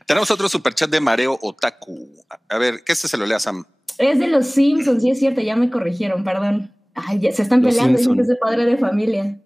Tenemos otro superchat de Mareo Otaku. A ver, ¿qué este se lo lea Sam? Es de los Simpsons, sí es cierto, ya me corrigieron, perdón. Ay, ya se están Los peleando, dicen Simpson. que es de padre de familia.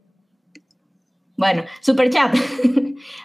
Bueno, super chat.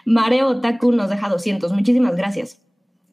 Mareo Otaku nos deja 200, muchísimas gracias.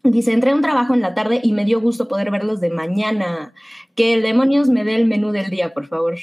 Dice, entré a un trabajo en la tarde y me dio gusto poder verlos de mañana. Que el demonios me dé el menú del día, por favor.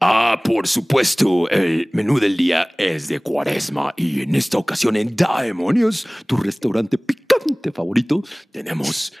Ah, por supuesto, el menú del día es de cuaresma y en esta ocasión en Daemonios, tu restaurante picante favorito, tenemos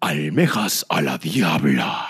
almejas a la diabla.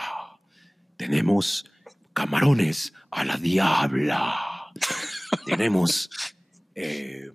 Tenemos camarones a la diabla. tenemos... eh,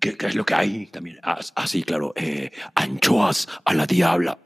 ¿qué, qué es lo que hay también? Ah, ah, sí, claro. eh, anchoas a la diabla.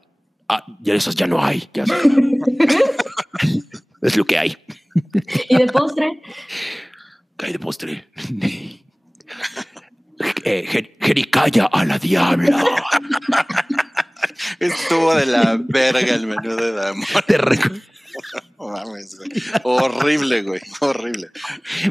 Ah, ya esas ya no hay. ya- es lo que hay. Y de postre, ¿Qué hay de postre? Eh, jer- jericaya a la diabla. Estuvo de la verga el menú de Damon. Te mames, güey. Horrible, güey. Horrible.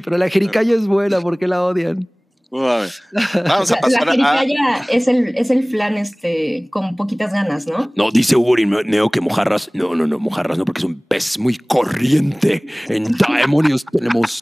Pero la jericaya es buena, ¿por qué la odian? No mames. Vamos a La, pasar la a. es el, es el flan este, con poquitas ganas, ¿no? No, dice Hugo Neo que mojarras. No, no, no, mojarras no, porque es un pez muy corriente. En Daemonios tenemos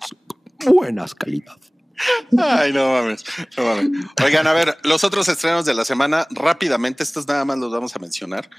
buenas calidades. Ay, no mames, no mames. Oigan, a ver, los otros estrenos de la semana, rápidamente, estos nada más los vamos a mencionar.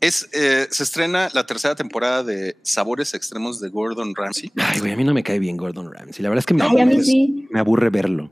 Es, eh, se estrena la tercera temporada de Sabores Extremos de Gordon Ramsay. Ay, güey, a mí no me cae bien Gordon Ramsay. La verdad es que me, Ay, a mí aburre, sí. me aburre verlo.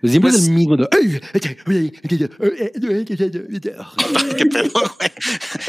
Pues siempre Pues- es el mismo. de, "Ay, ¿Qué pedo, güey?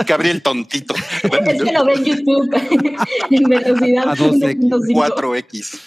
Gabriel Tontito. Es que lo ve en YouTube en velocidad A 2X, 1.5. 4X.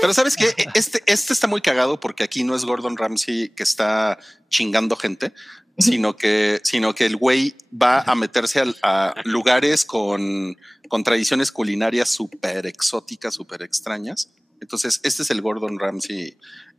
Pero sabes que este, este está muy cagado porque aquí no es Gordon Ramsay que está chingando gente, sino que, sino que el güey va a meterse al- a, lugares con, con tradiciones culinarias súper exóticas, súper extrañas. Entonces, este es el Gordon Ramsay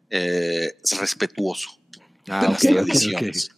eh, respetuoso. Ah, de ok, las tradiciones.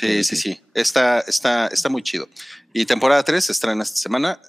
sí, sí, sí. Está, está, está muy chido. Y temporada 3 se estrena esta semana.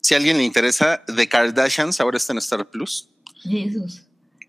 Si a alguien le interesa, The Kardashians ahora está en Star Plus. Jesús.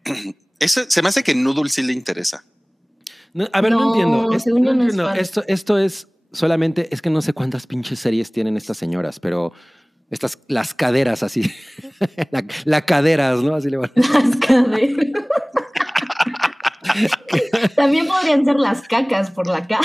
Ese, se me hace que Noodle sí le interesa. No, a ver, no, No, entiendo. No no. Esto, esto es solamente, es que no sé cuántas pinches series tienen estas señoras, pero estas, las caderas así. la, la caderas, ¿no? Así le van. Las caderas. También podrían ser las cacas por la K.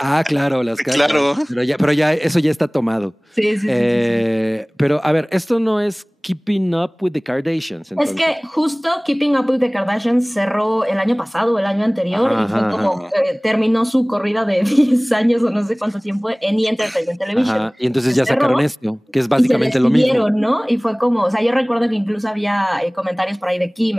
Ah, claro, las caderas. Claro. Pero ya, pero ya, eso ya está tomado. Sí, sí, sí, sí, sí. Eh, Pero a ver, esto no es Keeping Up with the Kardashians. Es entonces. que justo Keeping Up with the Kardashians cerró el año pasado, el año anterior, Ajá, y fue ajá, como ajá. eh, terminó su corrida de 10 años o no sé cuánto tiempo en E! Entertainment Television. Ajá, Y entonces ya Cerró sacaron esto, que es y básicamente se lo mismo. ¿no? Y fue como, o sea, yo recuerdo que incluso había eh, comentarios por ahí de Kim,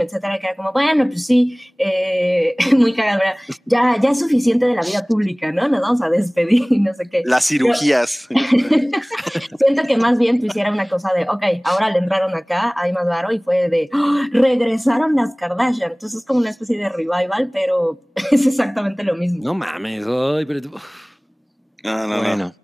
etcétera, que era como, bueno, pues sí, eh, muy cagado. Ya, ya es suficiente de la vida pública, ¿no? Nos vamos a despedir y no sé qué. Las cirugías. Siento que más bien pues hiciera una cosa de, ok, ahora le acá, hay más varo, y fue de, ¡oh! regresaron las Kardashian. Entonces es como una especie de revival, pero es exactamente lo mismo. No mames, ay, pero No, no, no. bueno.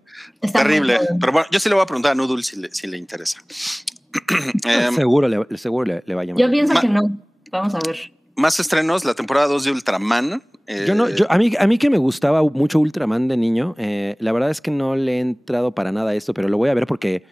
Está Terrible. Pero bueno, yo sí le voy a preguntar a Noodle si le, si le interesa. Em, seguro le, seguro le, le va a llamar. Yo pienso Ma- que no. Vamos a ver. más estrenos, la temporada 2 de Ultraman. eh, Yo no, yo, a, mí, a mí que me gustaba mucho Ultraman de niño, eh, la verdad es que no le he entrado para nada a esto, pero lo voy a ver porque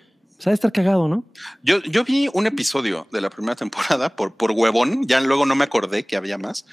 sabe estar cagado, ¿no? yo, yo vi un episodio de la primera temporada por, por huevón. Ya luego no me acordé que había más.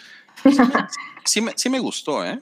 Sí me, sí me gustó, ¿eh?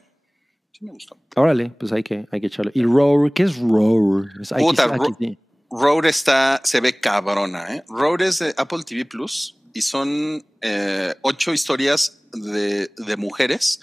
Sí me gustó. Órale, pues hay que, hay que echarlo. ¿Y Roar? ¿Qué es Roar? Es, Puta, aquí sí. Road está, se ve cabrona, ¿eh? Road es de Apple TV Plus y son eh, ocho historias de, de mujeres.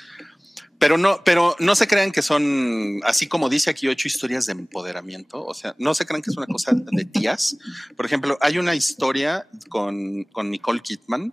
Pero no, pero no se crean que son, así como dice aquí, ocho historias de empoderamiento. O sea, no se crean que es una cosa de tías. Por ejemplo, hay una historia con, con Nicole Kidman,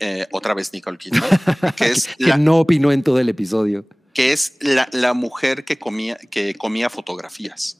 eh, otra vez Nicole Kidman, que es Que la, no opinó en todo el episodio. que es la, la mujer que comía, que comía fotografías.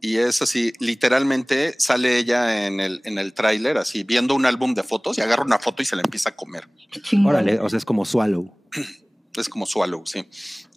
Y es así, literalmente sale ella en el, en el tráiler, así viendo un álbum de fotos y agarra una foto y se la empieza a comer. Qué chingón. Órale, o sea, es como Swallow. Es como Swallow, sí.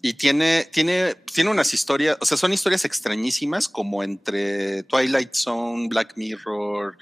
Y tiene, tiene, tiene unas historias, o sea, son historias extrañísimas como entre Twilight Zone, Black Mirror.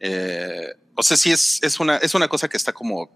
eh, o sea, sí es, es, una, es una cosa que está como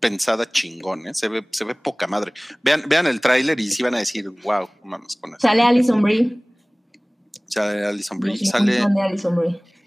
pensada chingón, ¿eh? se, ve, se ve poca madre. Vean, vean el tráiler y sí van a decir, wow, mames con eso. Sale Alison Brie. Sale Alison Brie, sale,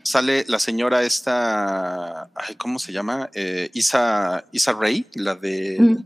sale la señora esta, ay, ¿cómo se llama? Eh, Isa, Isa Ray, la de, Mm.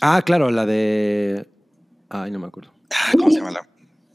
Ah, claro, la de. Ay, no me acuerdo. ¿cómo se llama la?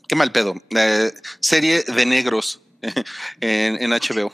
Qué mal pedo. Eh, serie de negros en, en HBO.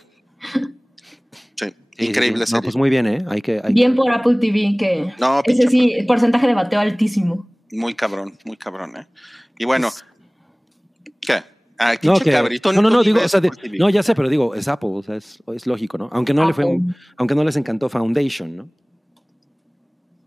Sí, increíble sí. No, serie. pues muy bien, ¿eh? Hay que. hay- Bien por Apple TV, que No, ese pinche sí, porcentaje de bateo altísimo. Muy cabrón, muy cabrón, ¿eh? Y bueno, ¿qué? Ah, No, pinche que- cabrito, no, no, digo, o sea, de- no, ya sé, pero digo, es Apple, o sea, es, es lógico, ¿no? Aunque no le fue, aunque no les encantó Foundation, ¿no?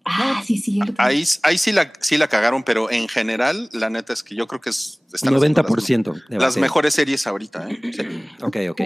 Ah, sí, cierto. Ahí, ahí sí, la, sí la cagaron, pero en general, la neta es que yo creo que es, están haciendo 90% de Las, las mejores series ahorita, ¿eh? Sí, Ok, ok.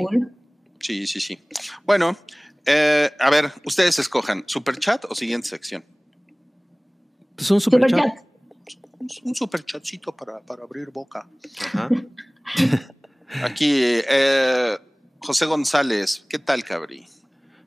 Sí, sí. sí. Bueno, eh, a ver, ustedes escojan, ¿super chat o siguiente sección? Pues un super, Super chat. chat. un, un super chatcito para, para abrir boca. Ajá. Aquí, eh, José González, ¿qué tal, Cabri?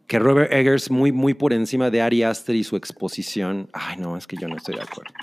Que Robert Eggers muy, muy por encima de Ari Aster y su exposición. Ay, no, es que yo no estoy de acuerdo.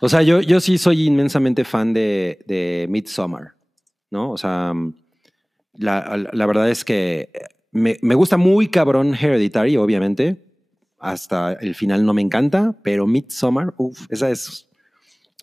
O sea, yo, yo sí soy inmensamente fan de, de Midsommar, ¿no? O sea, la, la verdad es que me, me gusta muy cabrón Hereditary, obviamente. Hasta el final no me encanta, pero Midsommar, uff, esa es,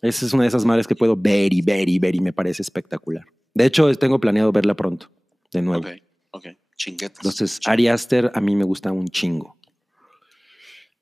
esa es una de esas madres que puedo ver y ver y ver y me parece espectacular. De hecho, tengo planeado verla pronto, de nuevo. Ok, ok, chinguetas. Entonces, Ari Aster a mí me gusta un chingo.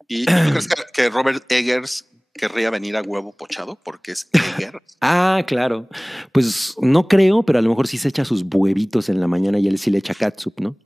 ¿Y tú crees que, que Robert Eggers querría venir a huevo pochado? Porque es Eggers. Ah, claro. Pues no creo, pero a lo mejor sí se echa sus huevitos en la mañana y él sí le echa catsup, ¿no?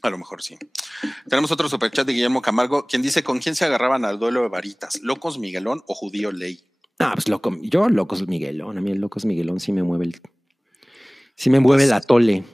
A lo mejor sí. Tenemos otro superchat de Guillermo Camargo, quien dice con quién se agarraban al duelo de varitas, locos Miguelón o judío Ley. Ah, pues loco. Yo, locos Miguelón. A mí el locos Miguelón sí me mueve el. Sí me mueve la tole.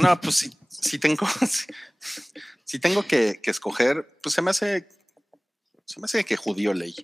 No, pues sí, sí tengo, sí tengo que, que escoger, pues se me hace, se me hace que judío Ley.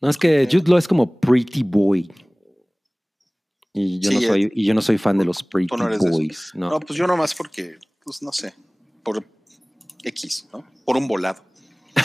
No, es que Jude Law es como pretty boy. Y yo, Sí, no, soy, y yo no soy fan de los pretty no boys. No. No, pues yo nomás porque, pues no sé, por X, ¿no? Por un volado.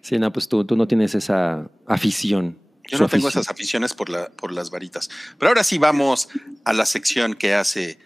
Sí, no, pues tú, tú no tienes esa afición. Yo no tengo esas aficiones por, la, por las varitas. Pero ahora sí vamos a la sección que hace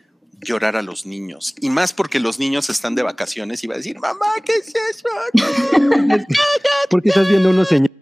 llorar a los niños. Y más porque los niños están de vacaciones y va a decir, mamá, ¿qué es eso? Porque estás viendo unos señores.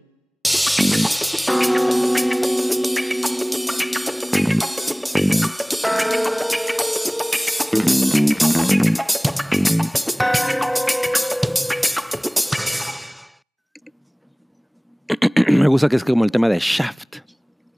Me gusta que es como el tema de Shaft.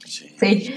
Sí, Sí,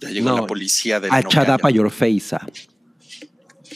ya llegó No, la policía del A no shut up a calla. your face. ah.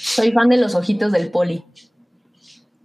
Soy fan de los ojitos del poli.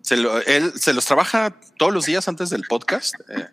Se lo- él se los trabaja todos los días antes del podcast. eh,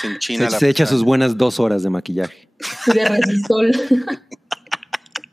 sin, China. Se, la- se echa sus buenas dos horas de maquillaje. De.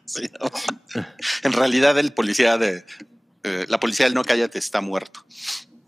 Sí, no. En realidad el policía de eh, la policía del no cállate está muerto.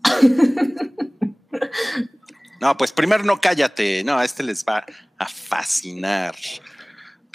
No, pues primero no cállate. No, a este les va a fascinar.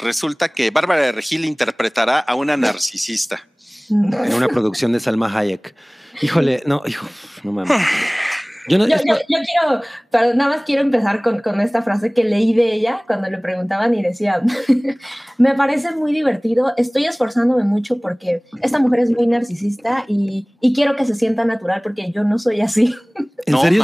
Resulta que Bárbara de Regil interpretará a una narcisista. En una producción de Salma Hayek. Híjole, no, hijo, no mames. Yo no, Yo, esto- yo- yo quiero, pero nada más quiero empezar con, con esta frase que leí de ella cuando le preguntaban y decía, me parece muy divertido, estoy esforzándome mucho porque esta mujer es muy narcisista y, y quiero que se sienta natural porque yo no soy así. ¿En No serio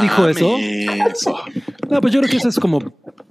dijo eso? No, pues yo creo que eso es como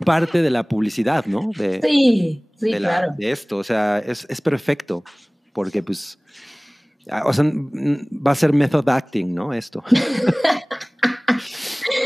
parte de la publicidad, ¿no? De, Sí, sí, de, la- claro. de esto. O sea, es, es perfecto. Porque, pues. ah, O sea, va a ser method acting, ¿no? Esto.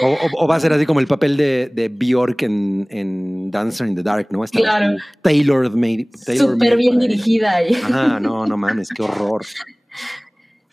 o, o- o va a ser así como el papel de, de Bjork en, en Dancer in the Dark, ¿no? Está Claro. Tailored made. tailor Súper bien dirigida. Y, Ajá, no, no mames, qué horror.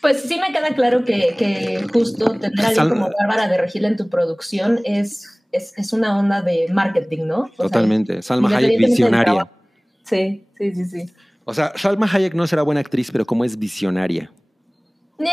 pues sí me queda claro que, que justo tener a alguien como Bárbara de Regil en tu producción es, es, es una onda de marketing, ¿no? O sea, Totalmente. Salma Hayek visionaria. Sí, sí, sí, sí. O sea, Salma Hayek no será buena actriz, pero como es visionaria. Eh,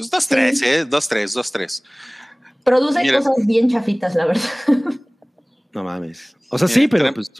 Pues dos, tres, ¿eh? Dos, tres, dos, tres. produce Mira. cosas bien chafitas, la verdad. No mames. O sea, Mira, sí, pero pues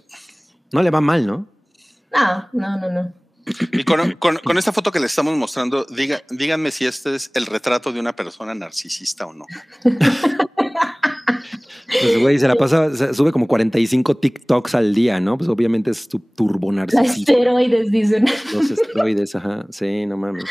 no le va mal, ¿no? No, no, no, no. Y con, con- con esta foto que les estamos mostrando, diga, díganme si este es el retrato de una persona narcisista o no. Pues, güey, se la pasa, se- sube como 45 TikToks al día, ¿no? Pues obviamente es tu turbo narcisista. esteroides, dicen. Los esteroides, ajá. Sí, no mames.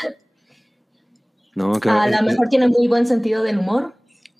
No, A lo mejor tiene muy buen sentido del humor.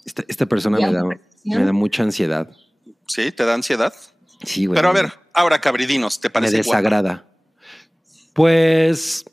esta, esta persona me da, me da mucha ansiedad. ¿Sí? ¿Te da ansiedad? Sí, güey. Pero a ver, ahora cabridinos, ¿te me parece guapa? desagrada. Pues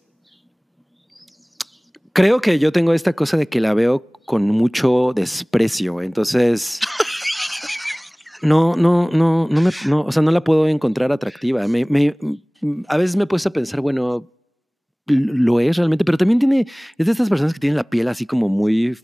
creo que yo tengo esta cosa de que la veo con mucho desprecio. Entonces, no, no, no, no me, no, o sea, no la puedo encontrar atractiva. Me, me- a veces me he puesto a pensar, bueno, lo es realmente, pero también tiene, es de estas personas que tienen la piel así como muy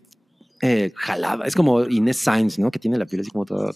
eh, jalada. Es como Inés Sainz, ¿no? Que tiene la piel así como toda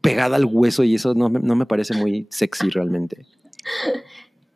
pegada al hueso y eso no, me- no me parece muy sexy realmente.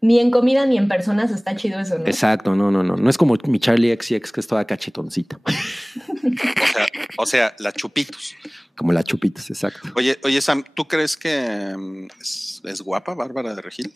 ni en comida ni en personas está chido eso, ¿no? Exacto, no, no, no. No es como mi Charlie XX que es toda cachetoncita. O sea, o sea, la chupitos. Como la chupitas, exacto. Oye, oye, Sam, ¿tú crees que mm, es, es guapa Bárbara de Regil?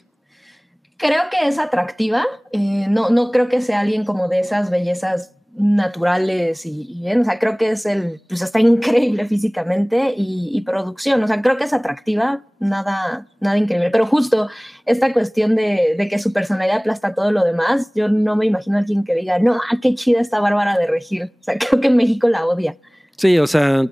Creo que es atractiva. eh, no, no creo que sea alguien como de esas bellezas naturales y, bien. O sea, creo que es el, pues está increíble físicamente y, producción. O sea, creo que es atractiva, nada, nada increíble. Pero justo esta cuestión de, de que su personalidad aplasta todo lo demás, yo no me imagino a alguien que diga, no, ah, qué chida está Bárbara de Regil. O sea, creo que México la odia. Sí, o sea,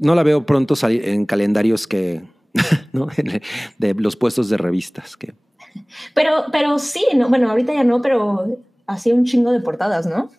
no la veo pronto en calendarios que, ¿no? De los puestos de revistas que Pero, pero sí, no, bueno, ahorita ya no, pero hacía un chingo de portadas, ¿no?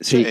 Sí,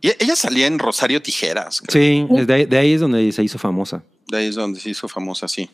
y ella salía en Rosario Tijeras. creo. sí, de, ahí- de ahí es donde se hizo famosa. De ahí es donde se hizo famosa, sí.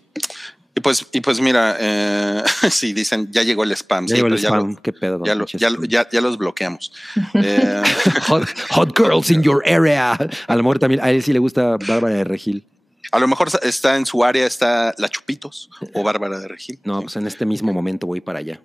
Y pues, y pues mira, eh, sí, dicen, ya llegó el spam. Ya sí, llegó el ya spam, lo- qué pedo. ya, lo- ya- ya los bloqueamos. Eh, Hot, hot girls in your area. A lo mejor también a él sí le gusta Bárbara de Regil. A lo mejor está en su área, está la Chupitos o Bárbara de Regil. No, Sí. pues en este mismo momento voy para allá.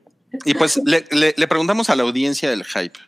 Y pues le, le- le preguntamos a la audiencia del hype.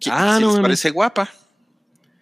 ¿qué- Ah, si no les parece guapa?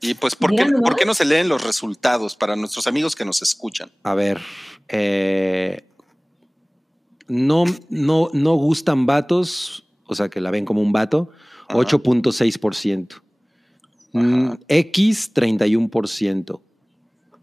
Y pues, ¿por qué. ¿por qué no se leen los resultados para nuestros amigos que nos escuchan? A ver, eh, no, no, no gustan vatos, o sea que la ven como un vato, Ajá. 8.6%. Mm, X, 31%.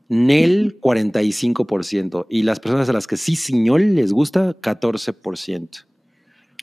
Nel, 45%. Y las personas a las que sí Siñol les gusta, 14%.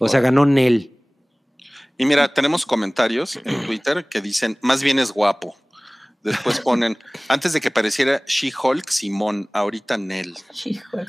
O sea, ganó Nel. Y mira, tenemos comentarios en Twitter que dicen, más bien es guapo. Después ponen, antes de que pareciera She-Hulk, Simón, ahorita Nel. Híjole.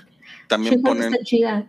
También She-Hulk ponen está chida.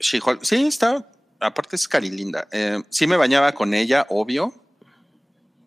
She-Hulk. Sí, está, aparte es cari linda. Eh, sí me bañaba con ella, obvio.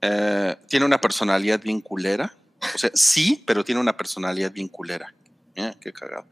Eh, tiene una personalidad bien culera. O sea, sí, pero tiene una personalidad bien culera. Mira, qué cagado.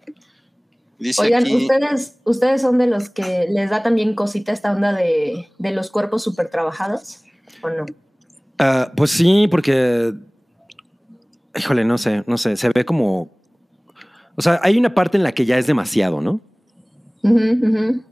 Dice Oigan, aquí, ¿ustedes, ¿ustedes son de los que les da también cosita esta onda de, de los cuerpos súper trabajados? ¿O no? Ah, pues sí, porque. Híjole, no sé, no sé. Se ve como. O sea, hay una parte en la que ya es demasiado, ¿no?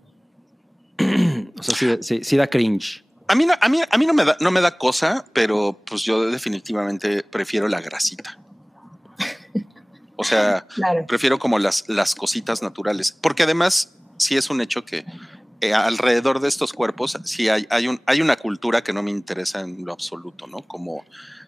O sea, sí, sí- sí da cringe. A mí, no, a mí, a mí no, me da, no me da cosa, pero pues yo definitivamente prefiero la grasita. O sea, Claro. prefiero como las, las cositas naturales, porque además sí es un hecho que eh, alrededor de estos cuerpos sí hay, hay, un, hay una cultura que no me interesa en lo absoluto, ¿no? Como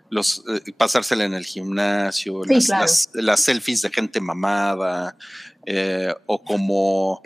los eh, pasársela en el gimnasio, Sí, las, claro. las- las selfies de gente mamada, eh, o como,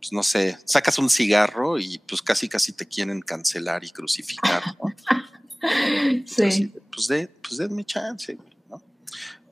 pues, no sé, sacas un cigarro y pues casi casi te quieren cancelar y crucificar, ¿no? Sí. Pues, de, pues denme chance, güey, ¿no?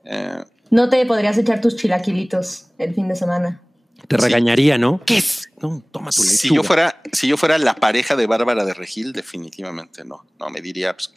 Eh, No te podrías echar tus chilaquilitos el fin de semana. Te Sí. regañaría, ¿no? ¿Qué es? No, toma tu lechuga. Si yo fuera, si yo fuera la pareja de Bárbara de Regil, definitivamente no. No, me diría, pues,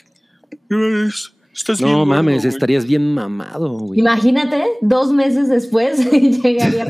"Eres- estás No mames, güey". estarías bien mamado, güey. Imagínate, dos meses después llegaría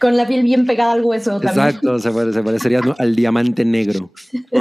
con la piel bien pegada al hueso también. Exacto, se, pare- se parecería ¿no? al diamante negro.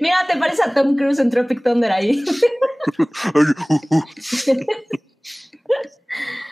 Mira, te parece a Tom Cruise en Tropic Thunder ahí.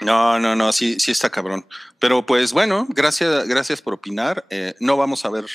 No, no, no, sí, sí está cabrón. Pero pues bueno, gracias, gracias por opinar. Eh, no vamos a ver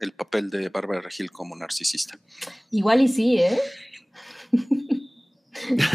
el papel de Bárbara Regil como narcisista. Igual y sí, ¿eh?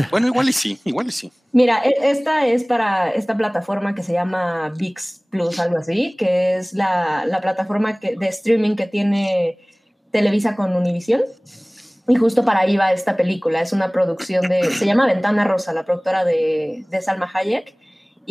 Bueno, igual y sí, igual y sí. Mira, e- esta es para esta plataforma que se llama VIX Plus, algo así, que es la, la plataforma que, de streaming que tiene Televisa con Univision. Y justo para ahí va esta película. Es una producción de. Se llama Ventana Rosa, la productora de, de Salma Hayek.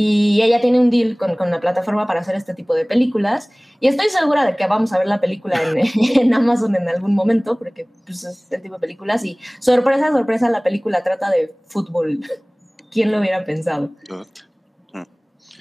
Y ella tiene un deal con, con la plataforma para hacer este tipo de películas. Y estoy segura de que vamos a ver la película en, en Amazon en algún momento, porque pues, es este tipo de películas. Y sorpresa, sorpresa, la película trata de fútbol. ¿Quién lo hubiera pensado?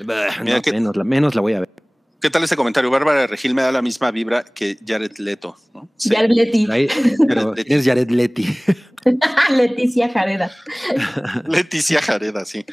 Bah, Mira no, que- menos, la, menos la voy a ver. ¿Qué tal ese comentario? Bárbara de Regil me da la misma vibra que Jared Leto. ¿no? Sí. Jared Leti. Ahí- pero es Jared Letty. Leticia Jareda. Leticia Jareda, sí.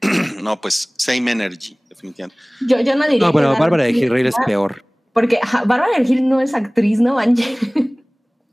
no, pues same energy, definitivamente. Yo, yo no diría. No, pero Bárbara de Leticia- Gil es peor. Porque Bárbara de Gil no es actriz, ¿no, Angie?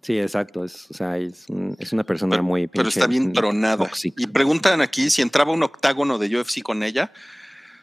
Sí, exacto. Es, o sea, es, un- es una persona Pero, muy pero está bien tronada. tóxica. Y preguntan aquí si entraba un octágono de UFC con ella.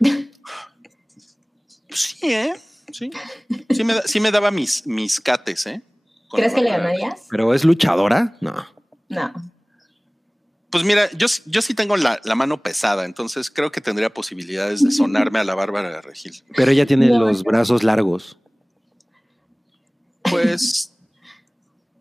Pues sí, ¿eh? Sí. Sí me, da- sí me daba mis, mis cates, ¿eh? Con ¿Crees que le ganarías? ¿Pero es luchadora? No. No. Pues mira, yo, sí- yo sí tengo la, la mano pesada, entonces creo que tendría posibilidades de sonarme a la Bárbara de Regil. Pero ella tiene No. los brazos largos. Pues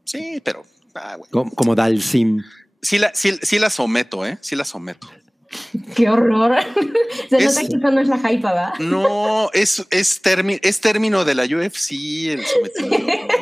sí, pero ah. Como, como Dalsim. sí, la, sí, sí la someto, ¿eh? Sí la someto. Qué horror. Se Es- nota que esa no es la hype, ¿verdad? No, es, es, termi- es término de la UFC, el sometimiento.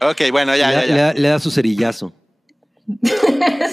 ok, bueno, ya, le, ya, da- ya. le da- le da su cerillazo.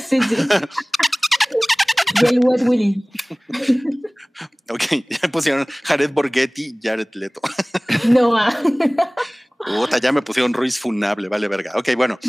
sí, sí. Y el Wet Willy. Ok, ya pusieron Jared Borghetti, Jared Leto. No va. Puta, ya me pusieron Ruiz funable, vale verga. Ok, bueno,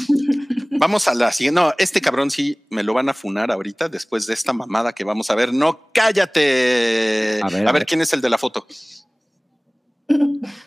vamos a la siguiente. No, este cabrón sí me lo van a funar ahorita después de esta mamada que vamos a ver. No, cállate. A A ver, ver, a ver. quién es el de la foto.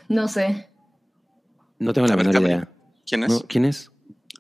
No sé. No tengo la menor cabrón. idea. ¿Quién es? No, ¿Quién es?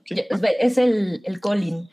¿Qué? Es el, el Colin.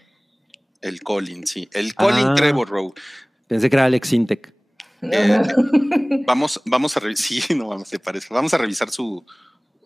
El Colin, sí. El Colin Ah. Trevorrow. Pensé que era Alex Intec. Eh, Vamos, vamos a revisar. Sí, no mames, te parece. Vamos a revisar su.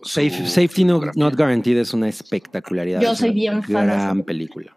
Su Safe- safety no-. Not Guaranteed es una espectacularidad. Yo Es soy una bien fan de Gran película.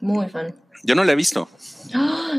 Muy fan. Yo no la he visto.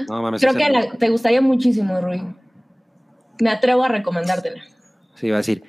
No mames. Creo que la- te gustaría muchísimo, Rui. Me atrevo a recomendártela. Sí, iba a decir.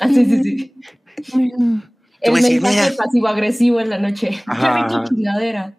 Ah, sí, sí, sí. El mensaje mira. pasivo-agresivo en la noche. Ajá, ajá. chingadera.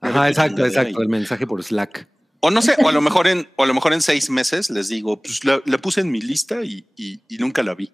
Ajá, exacto, exacto. El mensaje por Slack. O no sé, o a lo mejor en, o a lo mejor en seis meses les digo, pues la, la puse en mi lista y, y- y nunca la vi.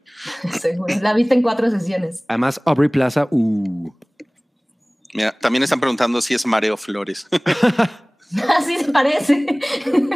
Seguro. La viste en cuatro sesiones. Además, Aubrey Plaza, uh, Mira, también están preguntando si es Mareo Flores, Así se parece.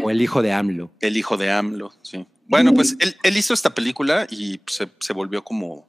o el hijo de AMLO. el hijo de AMLO. Sí. Bueno, pues él, él hizo esta película y se, se volvió como,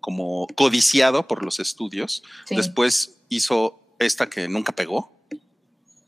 como codiciado por los estudios. Sí. Después hizo esta que nunca pegó,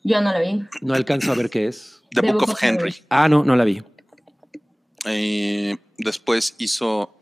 Yo no la vi. No alcanzo a ver qué es. The, Book, of Henry. Ah, no, no la vi. Eh, después hizo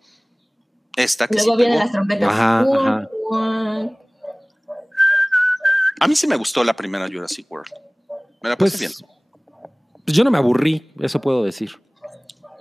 esta que Luego sí vienen las trompetas. Ajá. A mí sí me gustó la primera Jurassic World. Me la pasé Pues, bien. pues yo no me aburrí, eso puedo decir.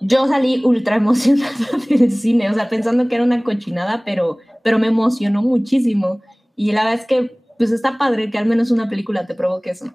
Yo salí ultra emocionada del cine, o sea, pensando que era una cochinada, pero, pero me emocionó muchísimo. Y la verdad es que, pues está padre que al menos una película te provoque eso.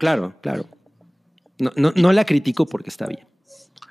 Claro, claro. No, no, no la critico porque está bien.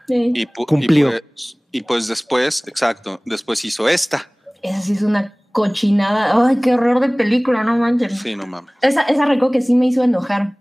Sí. Y, Cumplió. pues, y pues después, exacto, después hizo esta. Esa sí es una cochinada. Ay, qué horror de película, no manches. Sí, no mames. Esa, esa recuerdo que sí me hizo enojar.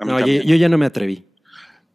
No, yo ya no me atreví.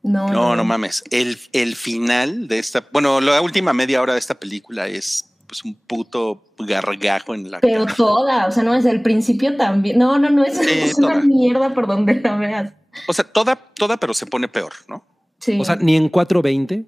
No, No, no mames. El, el final de esta, bueno, la última media hora de esta película es pues un puto gargajo en la Pero cara. toda, o sea, no desde el principio también. No, no, no, es, Sí, es una mierda por donde la veas. O sea, toda, toda, pero se pone peor, ¿no? Sí. O sea, ni en 420.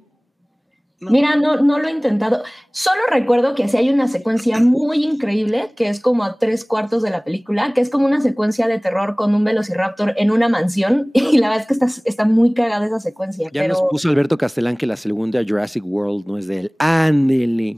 No. Mira, no, no lo he intentado. Solo recuerdo que sí hay una secuencia muy increíble, que es como a tres cuartos de la película, que es como una secuencia de terror con un velociraptor en una mansión. Y la verdad es que está, está muy cagada esa secuencia. Ya pero nos puso Alberto Castellán que la segunda Jurassic World no es de él. Ándele.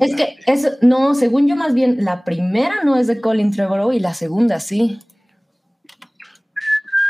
Es que es, no, según yo más bien, la primera no es de Colin Trevorrow y la segunda sí.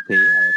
Sí, a ver.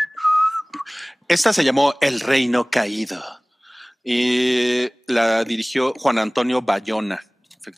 Esta se llamó El Reino Caído y la dirigió Juan Antonio Bayona.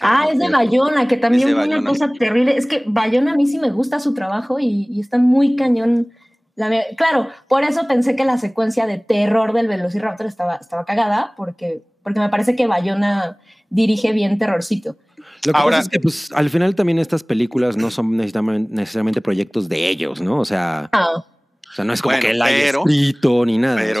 Ah, es de Bayona, que también Es una Bayona. cosa terrible. Es que Bayona a mí sí me gusta su trabajo y, y está muy cañón. La claro, por eso pensé que la secuencia de terror del Velociraptor estaba, estaba cagada, porque, porque me parece que Bayona dirige bien terrorcito. Lo que Ahora- pasa es que pues, al final también estas películas no son necesariamente, necesariamente proyectos de ellos, ¿no? O sea, Ah, o sea no es como Bueno, que él haya pero- escrito ni nada. Pero,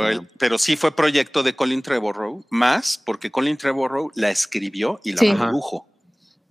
o sea. él- pero sí fue proyecto de Colin Trevorrow, más porque Colin Trevorrow la escribió y la Sí. produjo.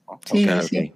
¿no? Sí, O sea, sí.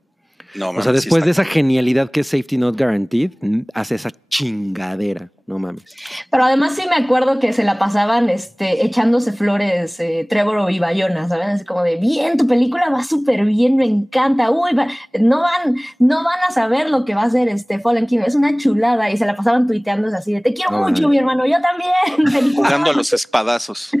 No, O mames, sea, sí después de esa genialidad que es Safety Not Guaranteed, mm, hace esa chingadera. No mames. pero además sí me acuerdo que se la pasaban este, echándose flores eh, Trevorrow y Bayona, ¿saben? Así como de, bien, tu película va súper bien, me encanta. Uy, va- no, van, no van a saber lo que va a hacer este Fallen King, es una chulada. Y se la pasaban tuiteándose así de, te quiero No, mucho, mi hermano, yo también. Jugando a los espadazos.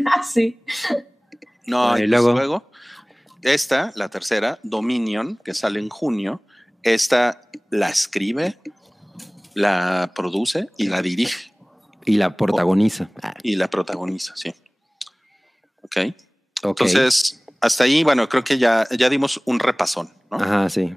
No, Ah, y y pues luego. luego. esta, la tercera, Dominion, que sale en junio, esta la escribe, la produce y la dirige. Y la protagoniza. Y la protagoniza, sí. Ok. ok. Entonces, hasta ahí, bueno, creo que ya, ya dimos un repasón, ¿no? Ajá, sí.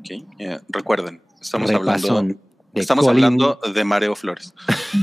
Ok, eh, recuerden, estamos Repasón hablando, de estamos Colin- hablando de Mareo Flores.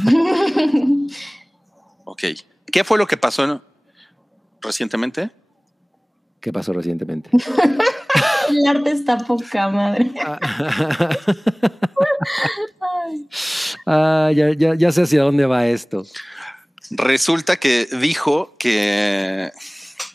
ok. ¿Qué fue lo que pasó recientemente? ¿Qué pasó recientemente? El arte está poca madre. ah, ya, ya, ya sé hacia dónde va esto. Resulta que dijo que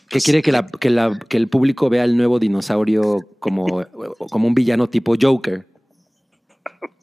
Que quiere que, la, que, la- que el público vea al nuevo dinosaurio como, como un villano tipo Joker.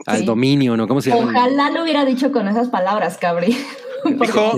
Al Sí. dominio, ¿no? ¿Cómo se llama? Ojalá lo hubiera dicho con esas palabras, Cabri. Dijo-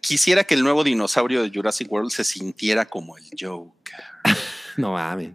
quisiera que el nuevo dinosaurio de Jurassic World se sintiera como el Joker. No mames.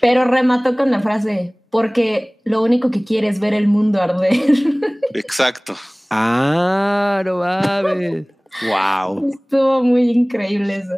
Pero remató con la frase, porque lo único que quiere es ver el mundo arder. Exacto. Ah, no mames. Wow. Estuvo muy increíble eso.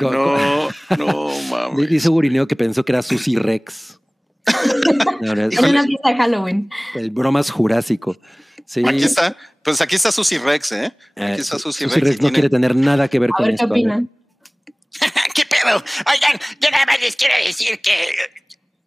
No, no, mames. Dice Gurineo que pensó que era Susy Rex. No, no, es una fiesta de Halloween. el bromas jurásico. Sí. Aquí está, pues aquí está Susy Rex, ¿eh? Eh, Aquí está Susy Susy Rex. Rex y no tiene- quiere tener nada que ver A con ver qué esto. a ver. Oigan, yo nada más les quiero decir que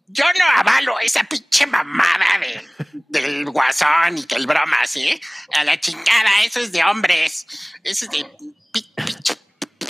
yo no avalo esa pinche mamada de, del guasón y que el broma, ¿sí? A la chingada, eso es de hombres. Eso es de pi-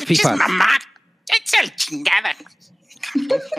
pinche- mamá. Esa es la chingada.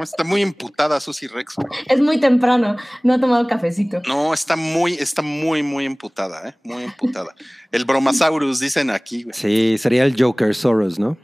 Está muy imputada Susy Rex. Es muy temprano, no ha tomado cafecito. No, está muy, está muy, muy imputada, ¿eh? Muy imputada. El Bromasaurus, dicen aquí, güey. Sí, sería el Joker Soros, ¿no?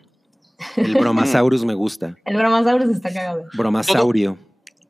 El Bromasaurus me gusta. El bromasaurus está cagado. Bromasaurio.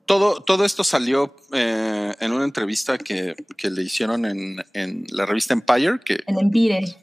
Todo, todo esto salió eh, en una entrevista que, que le hicieron en, en la revista Empire, que, En Empire.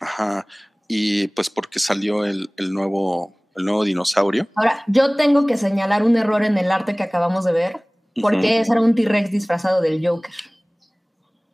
ajá, y pues porque salió el, el nuevo, el nuevo dinosaurio. Ahora, yo tengo que señalar un error en el arte que acabamos de ver, porque Ujú. ese era un T-Rex disfrazado del Joker.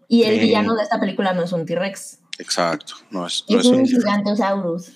Y el Sí. villano de esta película no es un T-Rex, Exacto, no es, no es es un un Gigantosaurus.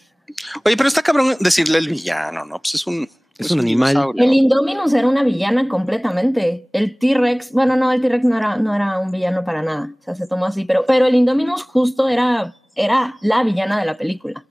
Oye, pero está cabrón decirle el villano, ¿no? Pues es un, Es un animal. dinosaurio. El Indominus era una villana completamente. El T-Rex, bueno, no, el T-Rex no era, no era un villano para nada. O sea, se tomó así, pero, pero el Indominus justo era, era la villana de la película.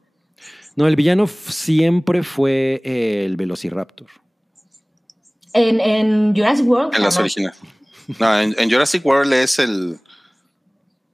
No, el villano siempre fue eh, el Velociraptor. En, en Jurassic World. En las originales. No, en, en Jurassic World es el.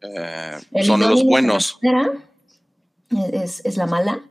eh, El son los buenos. Es, es la mala.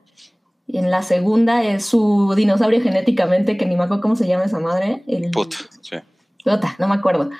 Y en la segunda es su dinosaurio genéticamente, que ni me acuerdo cómo se llama esa madre. El, Puta, sí. Puta, no me acuerdo.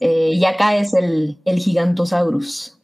Eh, y acá es el, el Gigantosaurus.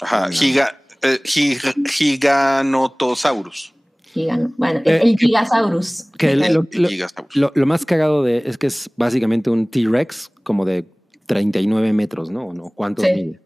Ajá, giga, eh, giga- Giganotosaurus. Gigano. Bueno, Eh, el Gigasaurus. Que el- lo, lo- Gigasaurus. lo- lo más cagado de es que es básicamente un T-Rex como de 39 metros, ¿no? ¿O no? ¿Cuántos Sí. mide?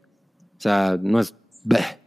O sea, no es... bleh.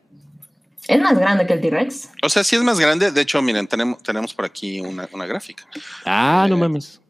Es más grande que el T-Rex. O sea, sí es más grande. De hecho, miren, tenemos, tenemos por aquí una, una gráfica. Ah, no Eh, mames.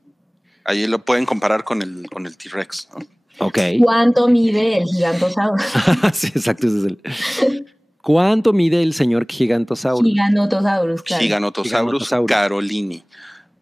Ahí lo pueden comparar con el, con el T-Rex. ¿no? Ok. ¿Cuánto mide el Gigantosaurus? sí, exacto. ese es el- ¿Cuánto mide el señor Gigantosaurus? Giganotosaurus, claro. Giganotosaurus Giganotosaurus. carolini.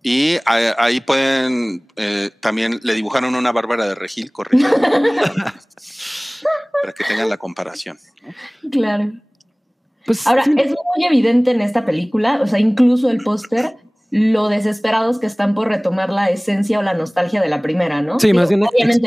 Y ahí, ahí pueden, eh, también le dibujaron una bárbara de regil corriendo. para que tengan la comparación. ¿no? Claro. Pues, Ahora, sí. es muy evidente en esta película, o sea, incluso el póster, lo desesperados que están por retomar la esencia o la nostalgia de la primera, ¿no? Sí, Digo, más bien,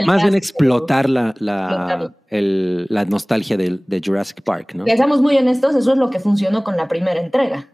más bien explotar la, la, el- la nostalgia del- de, Jurassic Park, ¿no? Que seamos muy honestos, eso es lo que funcionó con la primera entrega.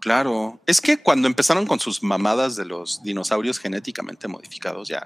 Claro. Es que cuando empezaron con sus mamadas de los dinosaurios genéticamente modificados, ya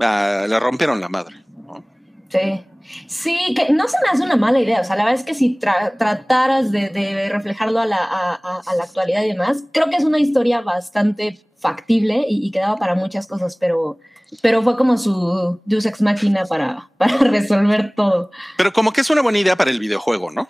ah, le rompieron la madre. ¿no? Sí. Sí, que no se me hace una mala idea. O sea, la verdad es que si tra- trataras de, de reflejarlo a la, a- a- a la actualidad y demás, creo que es una historia bastante factible y, y que daba para muchas cosas, pero, pero fue como su Deus Ex Máquina para, para resolver todo. Pero como que es una buena idea para el videojuego, ¿no?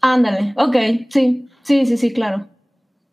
Ándale, ok, sí, sí, sí, sí, claro.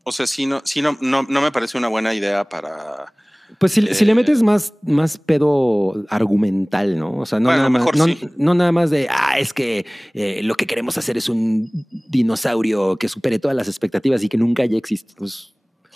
O sea, sí, no, sí no, no, no me parece una buena idea para. Pues si, si le Eh, metes más, más pedo argumental, ¿no? O sea, no, Bueno, nada, más, mejor no, sí. no nada más de, ah, es que eh, lo que queremos hacer es un dinosaurio que supere todas las expectativas y que nunca haya existido. Pues,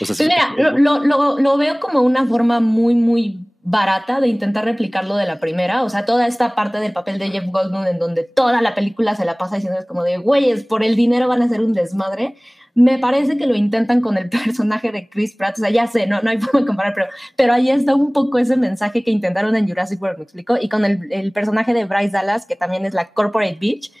o sea, Pues mira, lo, lo- lo- lo veo como una forma muy, muy barata de intentar replicarlo de la primera. O sea, toda esta parte del papel de Jeff Goldblum en donde toda la película se la pasa diciendo es como de, güeyes, por el dinero van a hacer un desmadre. Me parece que lo intentan con el personaje de Chris Pratt. O sea, ya sé, no, no hay forma de comparar, pero, pero ahí está un poco ese mensaje que intentaron en Jurassic World, ¿me explico? Y con el, el personaje de Bryce Dallas, que también es la corporate bitch.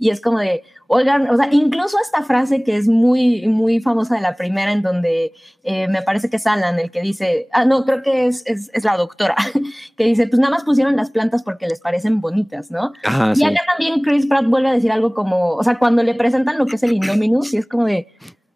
Y es como de, oigan, o sea, incluso esta frase que es muy, muy famosa de la primera, en donde eh, me parece que es Alan el que dice, ah, no, creo que es, es, es la doctora, que dice, pues nada más pusieron las plantas porque les parecen bonitas, ¿no? Ajá, Y sí. acá también Chris Pratt vuelve a decir algo como, o sea, cuando le presentan lo que es el Indominus, y es como de,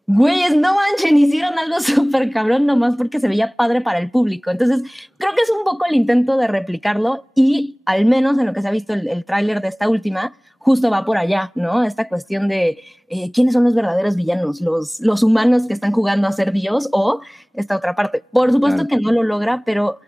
güeyes, no manchen, hicieron algo súper cabrón nomás porque se veía padre para el público. Entonces, creo que es un poco el intento de replicarlo y al menos en lo que se ha visto el, el tráiler de esta última, justo va por allá, ¿no? Esta cuestión de eh, quiénes son los verdaderos villanos, los, los humanos que están jugando a ser Dios o esta otra parte. Por supuesto Claro. que no lo logra, pero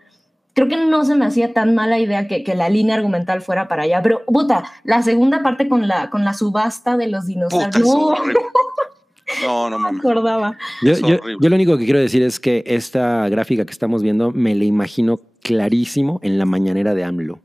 creo que no se me hacía tan mala idea que, que la línea argumental fuera para allá. Pero, puta, la segunda parte con la, con la subasta de los dinosaurios. Puta, no. No, no me mames. acordaba. Yo, lo único que quiero decir es que esta gráfica que estamos viendo me la imagino clarísimo en la mañanera de AMLO.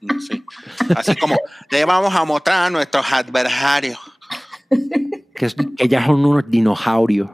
Mm, Sí. Así como le vamos a mostrar a nuestros adversarios. Que, es- que ya son unos dinosaurios.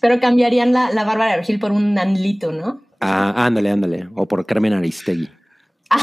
Pero cambiarían la, la Bárbara Regil por un anlito, ¿no? Ah, ándale, ándale. O por Carmen Aristegui.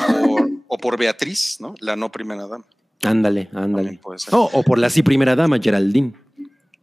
O, o por Beatriz, ¿no? La no primera dama. Ándale, ándale. Oh, o por la sí primera dama, Geraldine.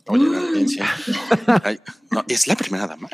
Oye. Ay, no, es la primera dama.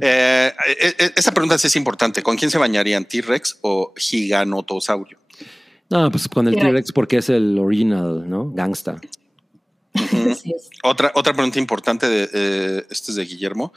Eh, eh, eh, esa pregunta sí es importante. ¿Con quién se bañarían? ¿T-Rex o giganotosaurio? No, pues con el T-Rex. Porque es el original, ¿no? Gangsta. Otra, otra pregunta importante de eh, este es de Guillermo.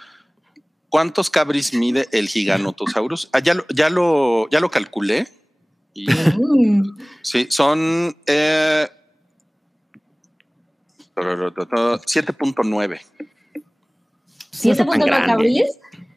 ¿Cuántos cabris mide el giganotosaurus? Ah, ya lo, ya lo, ya lo calculé. Y Mm. sí, son eh, 7.9. Si ese está tan punto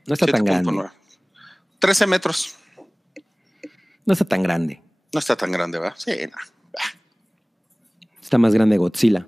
no está tan grande. 7.9. 13 metros. No está tan grande. No está tan grande, ¿va? Sí, no. Está más grande Godzilla.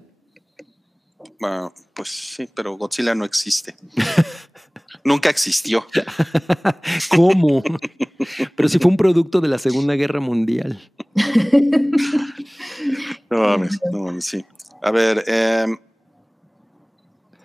Bueno, pues sí, pero Godzilla no existe. Nunca existió. ¿Cómo? Pero si fue un producto de la Segunda Guerra Mundial. No mames, no mames, sí. A ver, em,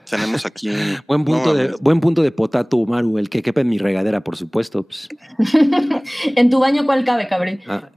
tenemos aquí. un- Buen punto, no de, buen punto de Potato Maru, el que quepa en mi regadera, por supuesto. Pues, en tu baño, ¿cuál cabe, cabrón? ah, eh,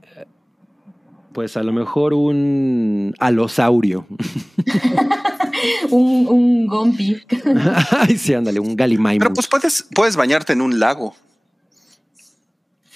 pues a lo mejor un alosaurio. Un, un gompi. Ay, sí, ándale, un Galimaimon. Pero pues puedes, puedes bañarte en un lago.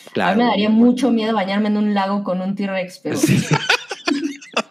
A claro. mí me daría mucho miedo bañarme en un lago con un T-Rex, pero. Sí.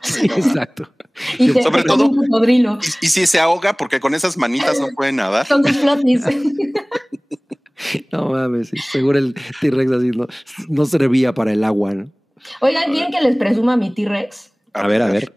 Sí, exacto. Y te, Sobre te todo- un Y, y si se ahoga, porque con esas manitas no puede nadar. con sus flotis. No mames, sí, seguro el T-Rex así no, no servía para el agua. ¿no? Oigan, ¿quieren que les presuma mi T-Rex? A ver, a ver.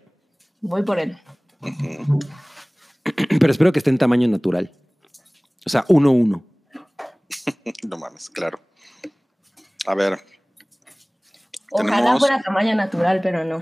Voy por él. Pero espero que esté en tamaño natural. O sea, uno uno. No mames, claro. A ver, Ojalá Tenemos- fuera tamaño natural, pero no.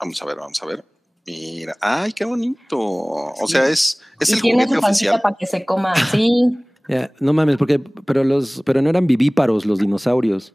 vamos a ver, vamos a ver. Mira, ay, qué bonito. O sea, es, es y el tiene juguete su pancita oficial. para que se coma. Sí. Ya, no mames, porque pero los pero no eran vivíparos los dinosaurios.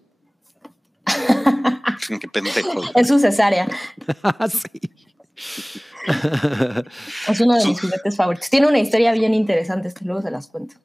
Qué pendejo. Es su cesárea. sí. Es uno de mis juguetes favoritos. Tiene una historia bien interesante, este luego se las cuento.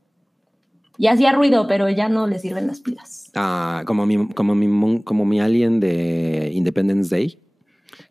Y hacía ruido, pero ya no le sirven las pilas. Ah, como mi como mi mon- como mi alien de Independence Day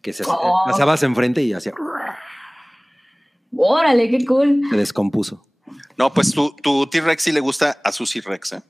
que se Oh. pasabas enfrente y hacía Órale, qué cool. se descompuso. No, pues tu, tu T-Rex sí le gusta a Susy Rex, ¿eh?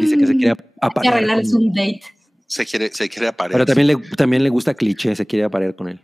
Dice que se quiere Hay que aparear. arreglarles con- un date. Se quiere, se quiere aparecer. Pero también le, también le gusta cliché, se quiere aparear con él.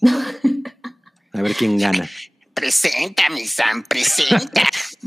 A ver quién gana. Presenta, mi Sam, presenta.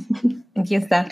Aquí está.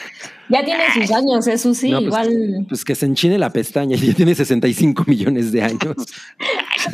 Ya tiene sus años, eso sí, No, pues, igual Pues que se enchine la pestaña, ya tiene 65 millones de años.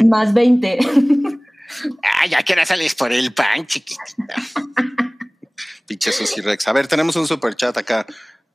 más 20. Ay, ya que ahora sales por el pan, chiquitita. Pinche Susy Rex. A ver, tenemos un super chat acá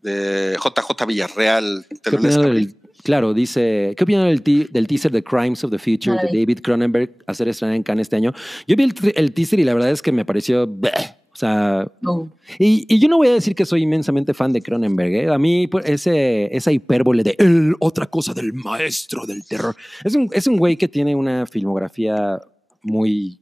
de JJ Villarreal. ¿Te ¿Qué lo lees, opinan Gabriel? del- claro, dice, ¿qué opinan del, del teaser de Crimes of the Future de vi. David Cronenberg a ser estrenada en Cannes este año? Yo vi el, tr- el teaser y la verdad es que me pareció... bleh. O sea, Oh. y, y yo no voy a decir que soy inmensamente fan de Cronenberg. ¿eh? A mí pues, ese, esa hipérbole de El otra cosa del maestro del terror. Es un, es un güey que tiene una filmografía muy,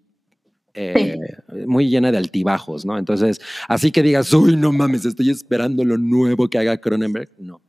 eh, muy llena de altibajos, ¿no? Entonces, así que digas, uy, no mames, estoy esperando lo nuevo que haga Cronenberg. No.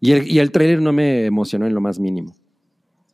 Y el, y el trailer no me emocionó en lo más mínimo.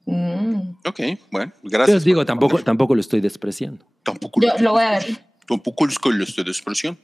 Mm. Ok, bueno, Pero gracias. digo, tampoco, tampoco lo estoy despreciando. Tampoco, Yo lo voy a ver. tampoco es que lo esté de expresión.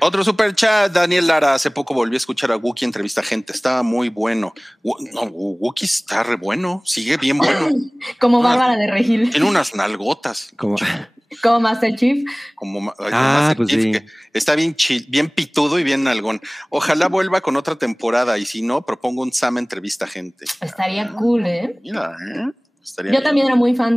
Otro super chat, Daniel Lara. Hace poco volví a escuchar a Wookie entrevista a gente. Estaba muy bueno. No, Wookie está re bueno. Sigue bien bueno. Como. Bárbara de Regil. Tiene unas nalgotas. Como, Como Master Chief. Como Ah, Master pues Chief, sí. que está bien chill, bien pitudo y bien nalgón. Ojalá vuelva con otra temporada y si no, propongo un Sam entrevista a gente. Estaría cool, ¿eh? Mira, ¿eh? Estaría Yo bien. también era muy fan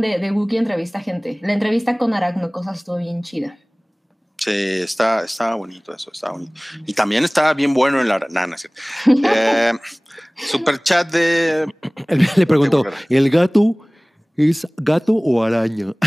de, de Wookiee entrevista a gente. La entrevista con Aracno Cosas estuvo bien chida. Sí, está, está bonito eso, está bonito. Y también estaba bien bueno en la... Nah, no es cierto. Eh, super chat de... le preguntó. ¿el gato es gato o araña?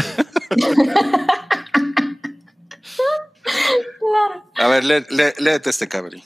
A ver, lé- lé- léete este cabri.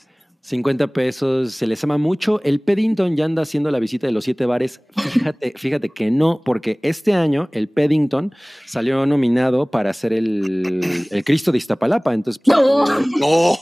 50 pesos, se les ama mucho. El Peddington ya anda haciendo la visita de los siete bares. Fíjate, fíjate que no, porque este año el Peddington salió nominado para ser el, el Cristo de Iztapalapa. Entonces, pues, No. no, No,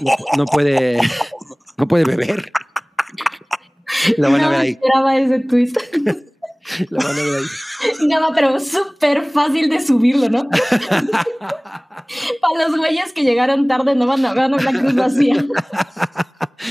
no- no puede, no puede beber. La van a no ver ahí. esperaba ese twist. La van a ver ahí. No, pero súper fácil de subirlo, ¿no? Para los güeyes que llegaron tarde no van a ver la cruz vacía.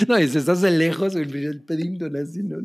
No, y si estás de lejos, el, el Peddington así, ¿no?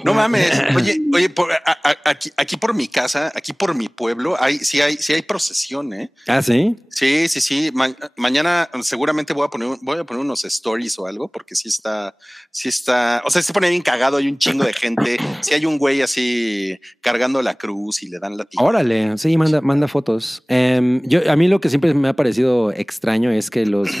no mames. Oye, oye, por- a- a- aquí, aquí por mi casa, aquí por mi pueblo, hay, sí hay, sí hay procesión, ¿eh? Ah, sí. Sí, sí, sí. Ma- mañana seguramente voy a poner, un- voy a poner unos stories o algo, porque sí está, sí está, o sea, se pone bien cagado, hay un chingo de gente. Si hay un güey así cargando la cruz y le dan la Órale, sí, manda, manda fotos. Em, yo, a mí lo que siempre me ha parecido extraño es que los,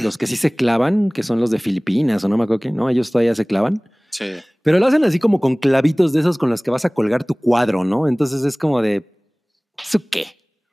los que sí se clavan, que son los de Filipinas o no me acuerdo qué, ¿no? Ellos todavía se clavan. Sí. Pero lo hacen así como con clavitos de esos con los que vas a colgar tu cuadro, ¿no? Entonces es como de, ¿eso qué?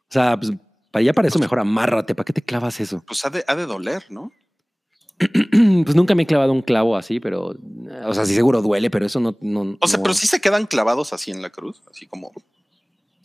O sea, pues para ya para eso mejor amárrate. ¿Para qué te clavas eso? Pues ha de, ha de doler, ¿no? pues nunca me he clavado un clavo así, pero, o sea, sí seguro duele, pero eso no. no O sea, no- pero sí se quedan clavados así en la cruz, así como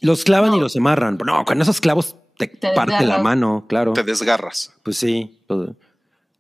Los clavan y los amarran. No, con esos clavos te, Te parte la mano, claro. te desgarras. Pues sí, los,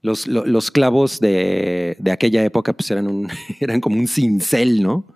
los, lo- los clavos de, de aquella época pues eran, un, eran como un cincel, ¿no?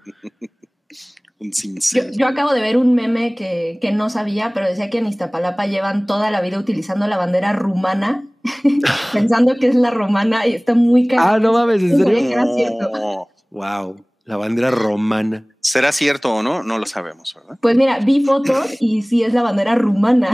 Un Yo, cincel. yo acabo de ver un meme que, que no sabía, pero decía que en Iztapalapa llevan toda la vida utilizando la bandera rumana, pensando que es la romana y está muy cagado. Ah, no mames, ¿en serio? No. Wow, la bandera romana. ¿Será cierto o no? No lo sabemos, ¿verdad? Pues mira, vi fotos y sí es la bandera rumana.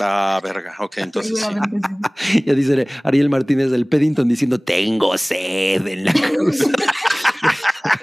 Ah, verga. Ok, entonces sí. Seguramente sí. Ya dice Ariel Martínez del Peddington diciendo, tengo sed en la cruz.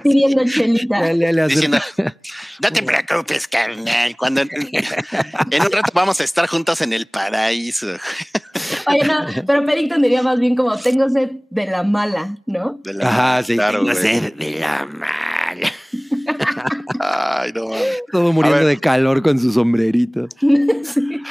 Pidiendo chelita. Le- le- le hace- Diciendo, No te preocupes, carnal. cuando en, en un rato vamos a estar juntos en el paraíso. Oye, no, pero Paddington diría más bien como tengo sed de la mala, ¿no? De la- Ajá, sí, claro, tengo güey. sed de la mala. Ay, no. Todo muriendo de calor con su sombrerito. Sí.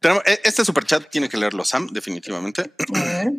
Tenemos- e- Este superchat tiene que leerlo Sam, definitivamente. A ver.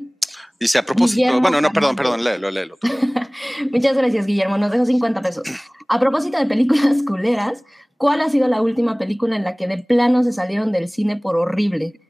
Dice a propósito. Guillermo bueno, no, perdón, perdón, léelo, léelo. Muchas gracias, Guillermo. Nos dejó 50 pesos. A propósito de películas culeras, ¿cuál ha sido la última película en la que de plano se salieron del cine por horrible?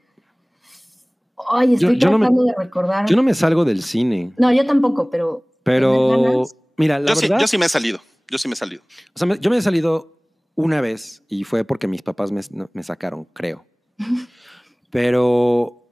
Ay, Yo- estoy yo no me- tratando de recordar. Yo no me salgo del cine, No, yo tampoco, pero. pero mira, la Yo sí, verdad, yo sí me he salido. Yo sí me he salido. o sea, me- yo me he salido una vez y fue porque mis papás me, me sacaron, creo. Pero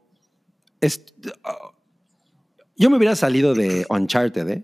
es- yo me hubiera salido de Uncharted, ¿eh?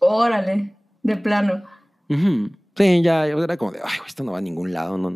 Órale, de plano. Sí, ya yo era como de, ay, güey, esto no va a ningún lado, no,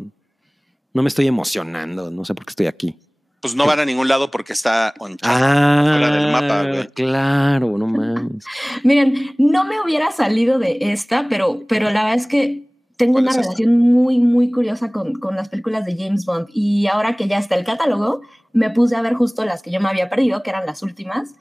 no me estoy emocionando, no sé por qué estoy aquí. Pues no van a ningún lado porque está on. Ah, fuera del mapa, güey. Claro, no mames. Miren, no me hubiera salido de esta, pero, pero la verdad es que tengo ¿Cuál una es esta? relación muy, muy curiosa con, con las películas de James Bond. Y ahora que ya está el catálogo, me puse a ver justo las que yo me había perdido, que eran las últimas.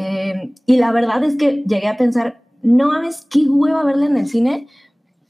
Eh, y la verdad es que llegué a pensar, no mames, qué hueva verla en el cine.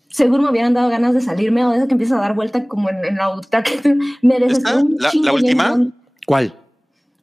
seguro me hubieran dado ganas de salirme o de eso que empieza a dar vuelta como en, en la butaca. Me desesperó un ¿La- la última? ¿Cuál?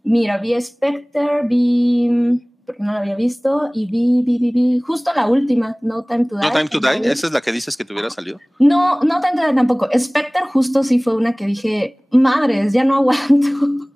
Mira, vi Spectre, vi... porque no la había visto, y vi, vi, vi, vi, justo la última, No Time to Die. No Time to Die, esa es la que dices que te hubiera salido. No, no Time to Die tampoco. Spectre justo sí fue una que dije, madres, ya no aguanto.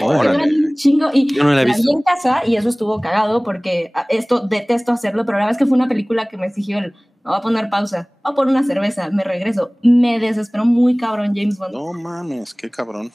Un chingo y Yo no la he vi en casa y eso estuvo cagado porque ah, esto detesto hacerlo, pero la verdad es que fue una película que me exigió el, "Me voy a poner pausa, voy a poner una cerveza, me regreso. Me desesperó muy cabrón James Bond. No mames, qué cabrón.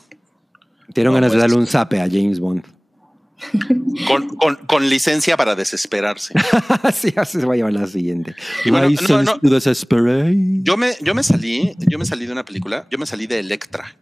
Dieron No, ganas de pues- darle un zape a James Bond. Con, con, con licencia para desesperarse. Así ya se va a llevar la siguiente. Y bueno, no, no. Yo me, yo me salí, yo me salí de una película, yo me salí de Electra.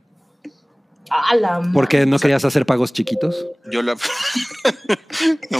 A la ¿Por qué no querías hacer pagos chiquitos? Yo la, No,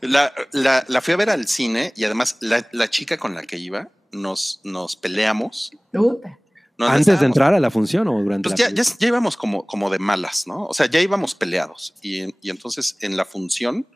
la, la, la fui a ver al cine y además la, la chica con la que iba nos, nos peleamos. Nos ¿Antes de entrar a la función o durante Pues la ya, ya, ya íbamos como, como de malas, ¿no? O sea, ya íbamos peleados. Y, y entonces en la función,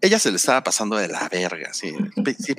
ella se le estaba pasando de la verga, así,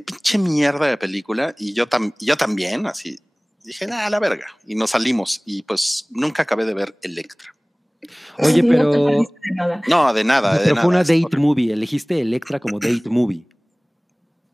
pinche mierda de película. Y yo, tam- y yo también, así. Dije, nada, la verga. Y nos salimos. Y pues nunca acabé de ver Electra. Oye, No te pero, perdiste de nada. No, de nada. de pero nada. fue una date movie. Elegiste Electra como date movie.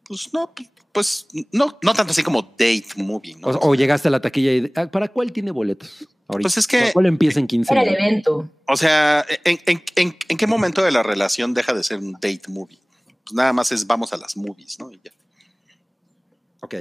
Pues no, pues no, no tanto así como date movie, ¿no? O, o llegaste a la taquilla y ah, ¿para cuál tiene boletos? Ahorita? Pues es que- ¿Cuál empieza en 15 Era el evento. O sea, ¿en, en, en, en qué momento de la relación deja de ser un date movie? Pues nada más es vamos a las movies, ¿no? Y ya.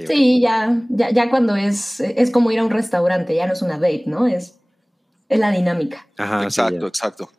Sí, ya, ya, ya cuando es, es como ir a un restaurante, ya no es una date, ¿no? Es, es la dinámica. Ajá, exacto, exacto.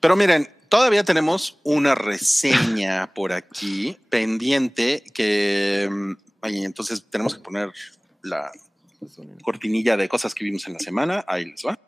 Pero miren, todavía tenemos una reseña por aquí pendiente que mm, ay, entonces tenemos que poner la cortinilla de cosas que vimos en la semana. Ahí les va.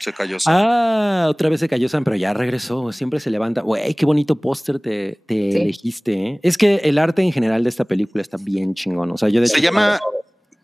Se cayó. Ah, otra vez se cayó Sam, pero ya regresó. Siempre se levanta. Güey, qué bonito póster te, te Sí. elegiste. ¿eh? Es que el arte en general de esta película está bien chingón. O sea, yo de Se hecho- llama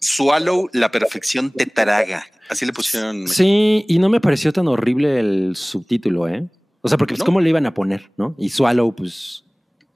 Swallow, la perfección te traga. Así le pusieron. Sí, y no me pareció tan horrible el subtítulo, ¿eh? O sea, porque pues, ¿No? ¿cómo le iban a poner, no? Y Swallow, pues,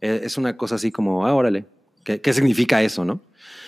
eh, es una cosa así como, ah, órale. ¿Qué, qué significa eso, no?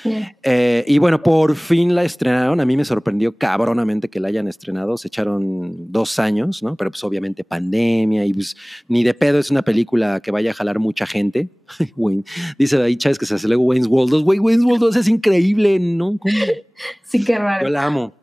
Yeah. Eh, y bueno, por fin la estrenaron. A mí me sorprendió cabronamente que la hayan estrenado. Se echaron dos años, ¿no? Pero pues obviamente pandemia y pues ni de pedo es una película que vaya a jalar mucha gente. Wayne- Dice ahí Chávez que se hace luego Wayne's World 2. Güey, Wayne's World 2 es increíble, ¿no? ¿Cómo? Sí, qué raro. Yo la amo.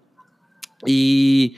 Y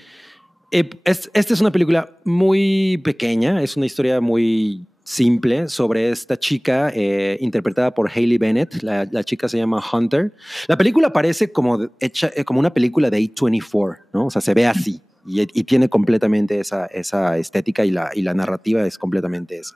eh, es- esta es una película muy pequeña, es una historia muy simple sobre esta chica eh, interpretada por Hailey Bennett. La, chica se llama Hunter. La película parece como, hecha, eh, como una película de A24, ¿no? O sea, se ve así y, y tiene completamente esa, esa estética y la, y la narrativa es completamente esa.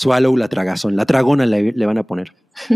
Swallow la tragazón, la tragona le, le van a poner.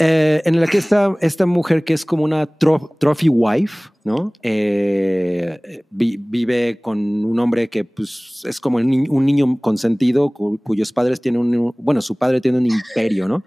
Eh, en la que está esta mujer que es como una tro- trophy wife, ¿no? Eh, vi- vive con un hombre que pues, es como ni- un niño consentido cu- cuyos padres tienen un, bueno, su padre tiene un imperio, ¿no?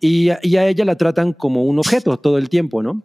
Y, y a ella la tratan como un objeto todo el tiempo, ¿no?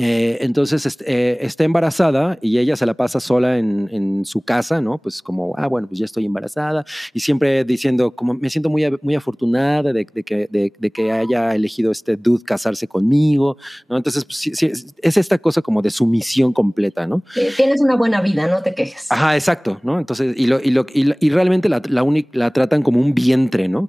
Eh, entonces est- eh, está embarazada y ella se la pasa sola en, en su casa, ¿no? Pues como, ah, bueno, pues ya estoy embarazada y siempre diciendo, como me siento muy, muy afortunada de, de que, de, de que haya elegido este dude casarse conmigo, ¿no? Entonces, pues, sí, sí, es, es esta cosa como de sumisión completa, ¿no? Tienes una buena vida, no te quejes. Ajá, exacto, ¿no? Entonces, y, lo, y, lo, y, y realmente la, la, la tratan como un vientre, ¿no?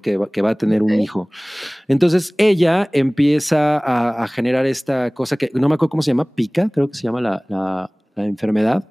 Que, va- que va a tener un hijo. Entonces, ella empieza a, a generar esta cosa que no me acuerdo cómo se llama, pica, creo que se llama la, la- la enfermedad,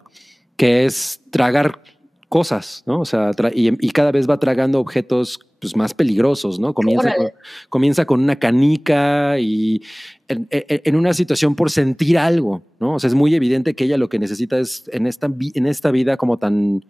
que es tragar cosas, ¿no? O sea, y, y cada vez va tragando objetos pues, más peligrosos, ¿no? Comienza con, comienza con una canica y en, en- en una situación por sentir algo, ¿no? O sea, es muy evidente que ella lo que necesita es en esta, en esta vida como tan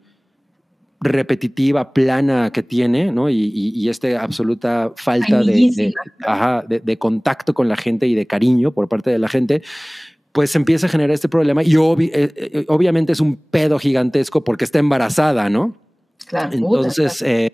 repetitiva, plana que tiene, ¿no? Y, y, y esta absoluta falta de, ajá, de- de contacto con la gente y de cariño por parte de la gente, pues empieza a generar este problema y obvi- eh, eh, obviamente es un pedo gigantesco porque está embarazada, ¿no? Claro. Entonces, eh,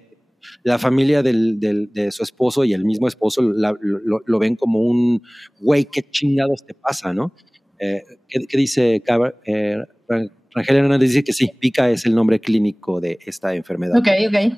la familia del, del- de su esposo y el mismo esposo la- lo, lo ven como un güey, qué chingados te pasa, ¿no? Eh, ¿qué, qué dice Cabra- Ra- Rangel Hernández dice que sí, pica es el nombre clínico de esta enfermedad. Ok, ok.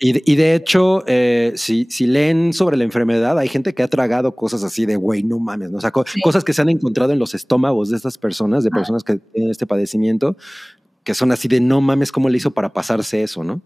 Y, de- y de hecho, eh, si, si leen sobre la enfermedad, hay gente que ha tragado cosas así de, güey, no mames, ¿no? O sea, co- Sí. cosas que se han encontrado en los estómagos de estas personas, de Ah. personas que tienen este padecimiento, que son así de, no mames, ¿cómo le hizo para pasarse eso, no?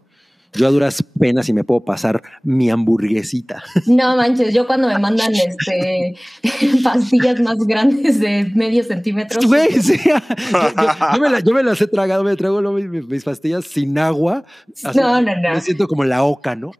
Yo a duras penas y me puedo pasar mi hamburguesita. No manches, yo cuando me mandan este pastillas más grandes de medio centímetro. Güey, sí. Yo, yo- yo me la- yo me las he tragado, me trago mis, mis pastillas sin agua. así, No, no, no. Me siento como la oca, ¿no?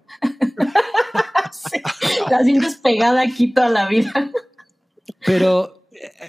sí, la sientes pegada aquí toda la vida. Pero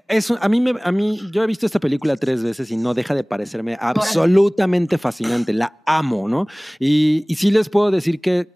eso, a mí, me, a mí, yo he visto esta película tres veces y no deja de parecerme absolutamente fascinante. La amo, ¿no? Y, y sí les puedo decir que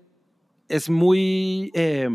es muy, eh,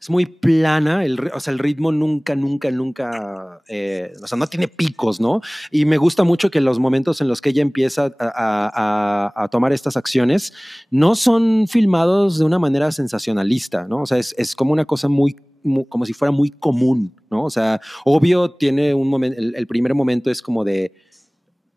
es muy plana, el, o sea, el ritmo nunca, nunca, nunca, eh, o sea, no tiene picos, ¿no? Y me gusta mucho que los momentos en los que ella empieza a- a- a tomar estas acciones no son filmados de una manera sensacionalista, ¿no? O sea, es, es como una cosa muy, mu- como si fuera muy común, ¿no? O sea, obvio tiene un momento, el, el primer momento es como de,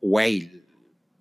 güey,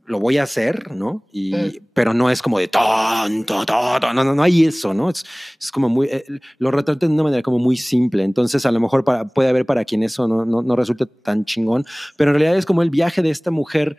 lo voy a hacer, ¿no? Y, Mm. Pero no es como de, tonto, tonto, no, no, no hay eso, ¿no? Es, es como muy, eh, lo retrata de una manera como muy simple, entonces a lo mejor para, puede haber para quien eso no, no, no resulte tan chingón, pero en realidad es como el viaje de esta mujer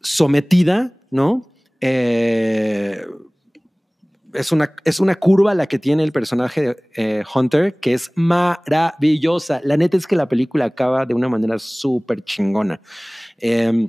sometida, ¿no? Eh, es una, es una curva la que tiene el personaje de eh, Hunter, que es maravillosa. La neta es que la película acaba de una manera súper chingona. Eh,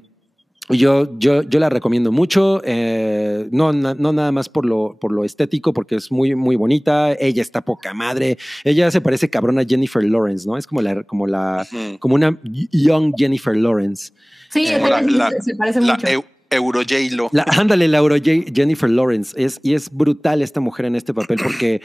yo, yo, yo la recomiendo mucho, eh, no, na- no nada más por lo, por lo estético, porque es muy, muy bonita, ella está poca madre, ella se parece cabrón a Jennifer Lawrence, ¿no? Es como la, como la, como una young Jennifer Lawrence. Sí, Eh, se, la- la- se parece La mucho. Eu- Euro J-Lo. La, ándale, Laura J- Jennifer Lawrence. Es, y es brutal esta mujer en este papel porque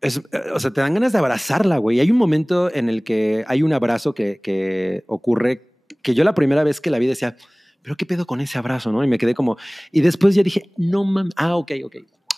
es, o sea, te dan ganas de abrazarla, güey. Hay un momento en el que hay un abrazo que, que ocurre que yo la primera vez que la vi decía, pero qué pedo con ese abrazo, ¿no? Y me quedé como, y después ya dije, no mames, ah, ok, ok.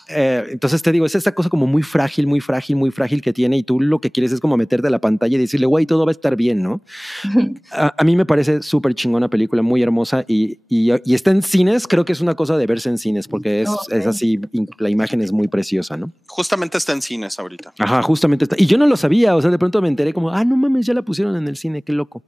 Eh, entonces te digo, es esta cosa como muy frágil, muy frágil, muy frágil que tiene y tú lo que quieres es como meterte a la pantalla y decirle, güey, todo va a estar bien, ¿no? a, a mí me parece súper chingona película, muy hermosa y, y, y está en cines, creo que es una cosa de verse en cines porque es, es así, la imagen es muy preciosa, ¿no? Justamente está en cines ahorita. Ajá, justamente está. Y yo no lo sabía, o sea, de pronto me enteré como, ah, no mames, ya la pusieron en el cine, qué loco.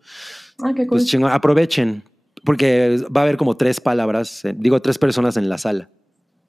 Ah, qué cool. Pues chingón, aprovechen, porque va a haber como tres palabras, eh, digo, tres personas en la sala.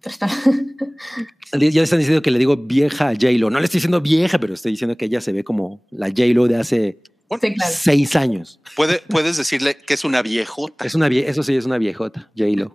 Ya están diciendo que le digo vieja a J-Lo. No le estoy diciendo vieja, pero estoy diciendo que ella se ve como la J-Lo de hace Sí, claro. seis años. Puede, puedes decirle que es una viejota. Es una vie- eso sí, es una viejota, J-Lo.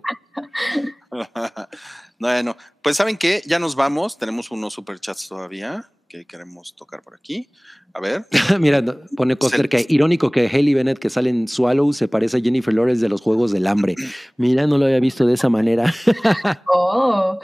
bueno, pues saben que ya nos vamos. Tenemos unos superchats todavía que queremos tocar por aquí. A ver. Mira, pone Costner Se- que irónico que Haley Bennett que sale en Swallow se parece a Jennifer Lawrence de los Juegos del Hambre. Mira, no lo había visto de esa manera. Oh,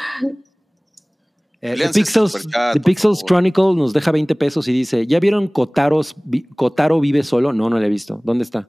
Eh, The Pixels, superchat, The Pixels. Chronicle nos deja 20 pesos y dice, ¿ya vieron Kotaros, Vi- Kotaro vive solo? No, no lo he visto. ¿Dónde está?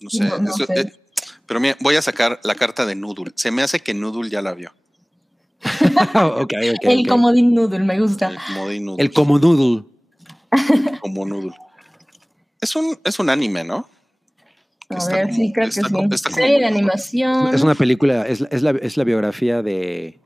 No sé. No, no eso- sé. eh, pero mira, voy a sacar la carta de Noodle. Se me hace que Noodle ya la vio. ok, ok. el ok. comodín noodle me gusta. El comodín Noodle. El como noodle. como Noodle. Es un, es un anime, ¿no? A Está ver, como- sí, creo que está sí. como- está como- Serie de animación. Es una película, es, es la, es la biografía de,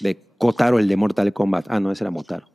de Kotaro, el de Mortal Kombat. Ah, no, ese era Motaro.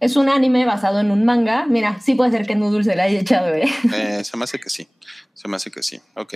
Es un anime basado en un manga. Mira, sí puede ser que Noodle se la haya echado, ¿eh? Eh, se me hace que sí. Se me hace que sí. Ok.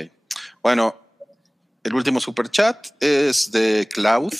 Bueno, el último super chat es de Cloud.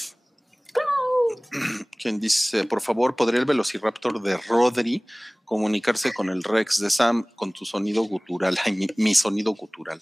Quien dice, por favor, ¿podría el velociraptor de Rodri comunicarse con el Rex de Sam con tu sonido gutural? Ay, mi, mi sonido gutural.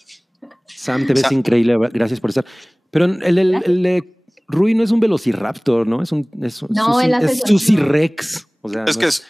Sam, te ves Sam. increíble. Gracias por estar. Pero el, el, el de Rui no es un velociraptor, ¿no? Es un es, un- No, hace es sonido. Susi Rex. O sea, Es no que es...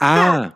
Ah,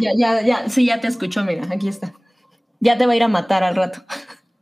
Ya, ya, ya, sí, ya te escuchó, mira, aquí está. Ya te va a ir a matar al rato.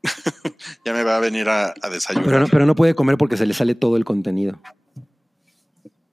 Ya me va a venir a, a desayunar. pero no, pero no puede comer porque se le sale todo el contenido.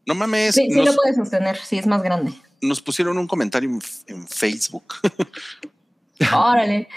No mames, Sí, sí nos, lo puedes sostener, sí, es más grande. nos pusieron un comentario en, en Facebook. Órale.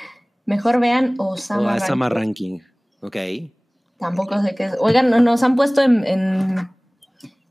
Mejor vean O Osama. a Sama Ranking. Ranking. Ok. Tampoco sé qué es. Oigan, no- nos han puesto en, en,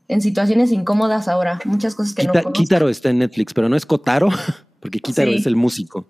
en situaciones incómodas ahora. Muchas cosas que no Kita- conozco. Kitaro está en Netflix, pero no es Kotaro, porque Kitaro Sí. es el músico.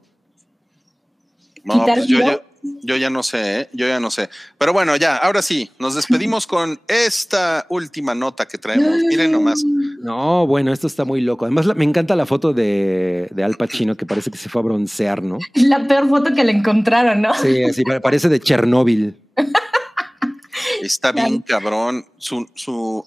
No, pues yo. ya, yo ya no sé, ¿eh? yo ya no sé. Pero bueno, ya, ahora sí, nos despedimos con esta última nota que traemos. Miren nomás. No, bueno, esto está muy loco. Además, la- me encanta la foto de, de Al Pacino, que parece que se fue a broncear, ¿no? La peor foto que le encontraron, ¿no? Sí, sí, pa- parece de Chernóbil. Está bien cabrón. Su, su,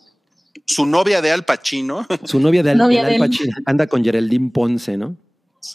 su novia de Al Pacino Su novia de Al, Novia. Pacino anda con Geraldine Ponce, ¿no?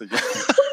llama,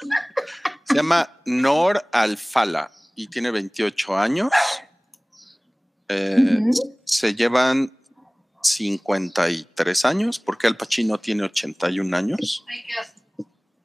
se llama Nor Alfala y tiene 28 años. Eh, Ujú. Se llevan 53 años porque Al Pacino tiene 81 años.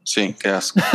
Sí, qué asco.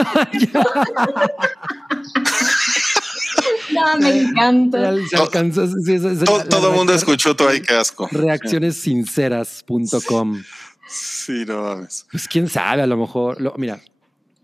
No, me encanta. Se alcanzó- sí, esa- esa- todo la- todo la el mundo escuchó todo ahí, qué asco. Reaccionessinceras.com. Sí, no mames. Pues quién sabe, a lo mejor. lo- mira,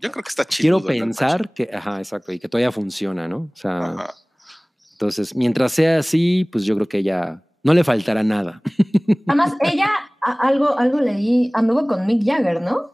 Yo creo que está chido. quiero pensar que, ajá, exacto, y que todavía funciona, ¿no? O sea, Ajá. entonces, mientras sea así, pues yo creo que ya no le faltará nada. Además, ella, a- algo, algo leí, anduvo con Mick Jagger, ¿no?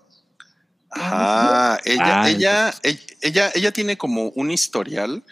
Ajá, ella, Ah, ella, ella, ella, ella tiene como un historial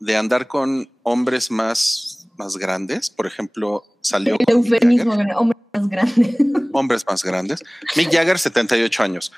de andar con hombres más, más grandes. Por ejemplo, salió El eufemismo, Jagger, hombre más grande. hombres más grandes. Mick Jagger, 78 años.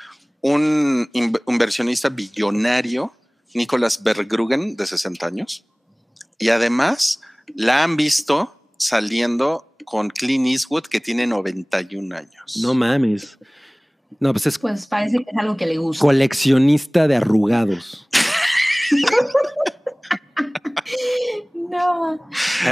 Un in- inversionista billonario, Nicolas Berggrugen, de 60 años. Y además la han visto saliendo con Clint Eastwood, que tiene 91 años. No mames. No, pues es Pues parece que es algo que le gusta. coleccionista de arrugados. No,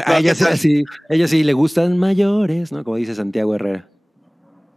A, ella, sí, sí- ella sí le gustan mayores, ¿no? Como dice Santiago Herrera.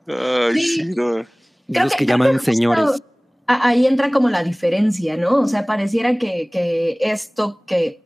Ay, Sí. sí, no. Creo Los que, llaman señores. Ahí entra como la diferencia, ¿no? O sea, pareciera que, que esto que,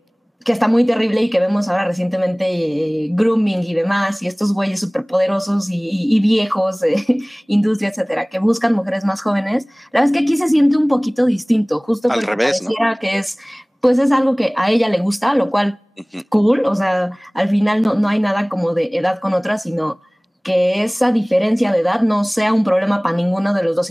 que está muy terrible y que vemos ahora recientemente, eh, grooming y demás, y estos güeyes superpoderosos y, y- y viejos, eh, industria, etcétera, que buscan mujeres más jóvenes, la verdad es que aquí se siente un poquito distinto, justo Al porque revés, ¿no? pareciera que es, pues es algo que a ella le gusta, lo cual cool, o sea, al final no, no hay nada como de edad con otra, sino que esa diferencia de edad no sea un problema para ninguno de los dos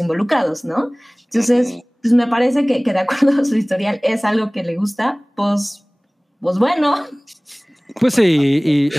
involucrados, ¿no? Entonces, pues me parece que, que de acuerdo a su historial es algo que le gusta, pues, pues bueno, Pues sí, y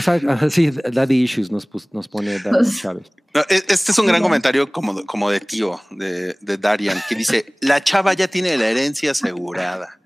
sí, Daddy Issues nos, nos pone Daddy Pues- Chávez. No, e- este es un gran comentario como de, como de tío de, de Darian, que dice, la chava ya tiene la herencia asegurada.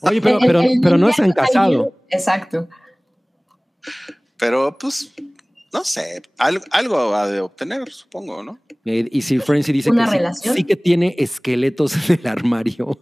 Oye, pero, El- pero, el- pero no el- se han casado. Exacto. Pero pues, no sé, algo, algo ha de obtener, supongo, ¿no? Eh, Y si Frenzy dice ¿Una que sí- relación? sí, que tiene esqueletos en el armario.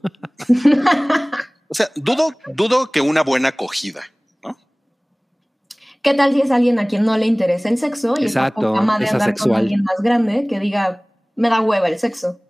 O sea, dudo, dudo que una buena acogida, ¿no? ¿Qué tal si es alguien a quien no le interesa el sexo y Exacto, está con de es andar con alguien más grande que diga, me da hueva el sexo?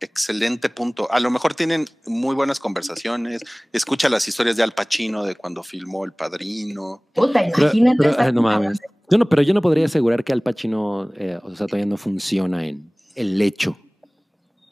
Excelente punto. A lo mejor tienen muy buenas conversaciones, escucha las historias de Al Pacino de cuando filmó El Padrino. Puta, imagínate. pero, ay, no mames. Yo no, pero yo no podría asegurar que Al Pacino, eh, o sea, todavía no funciona en el lecho.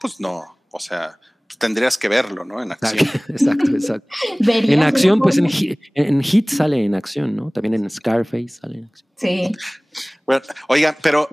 Pues no, o sea, tendrías que verlo, ¿no? En acción. Exacto, exacto. En acción, pues en, en Hit sale en acción, ¿no? También en Scarface sale en acción. Sí. Bueno, oigan, pero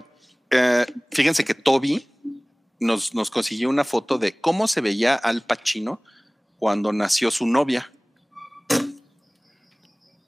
eh, fíjense que Toby nos, nos consiguió una foto de cómo se veía Al Pacino cuando nació su novia.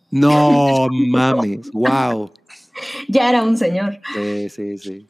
No mames, wow. Ya era un señor. Sí, sí, sí.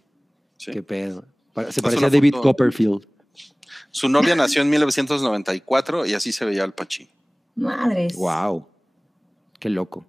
Sí. Qué pedo. Se Pues parecía a David foto- Copperfield. Su novia nació en 1994 y así se veía Al Pacino. Madres. Wow. Qué loco.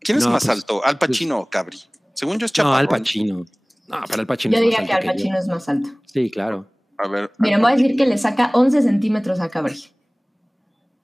¿Quién es No, más pues, alto, Al Pacino o Cabri? Según yo es No. Al Pacino. No, pero Al Pacino Yo es más diría que alto Al. Pacino es más alto. Sí, claro. A ver. Miren, voy a decir que le saca 11 centímetros a Cabri.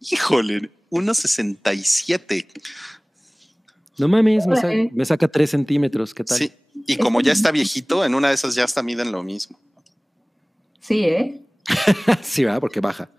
Híjole, 1.67. No mames, me, sa- Órale. me saca tres centímetros. ¿Qué tal? Sí. Y como ya está viejito, en una de esas ya hasta miden lo mismo. Sí, ¿eh? Sí, ¿verdad? Porque baja.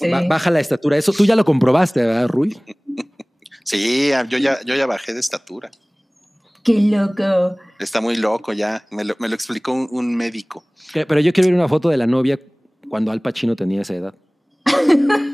Sí. Ba- baja la estatura. Eso tú ya lo comprobaste, ¿verdad, Rui? Sí, yo ya, yo ya bajé de estatura. Qué loco. Está muy loco ya. Me lo, me lo explicó un, un médico. Que- Pero yo quiero ver una foto de la novia cuando Al Pacino tenía esa edad.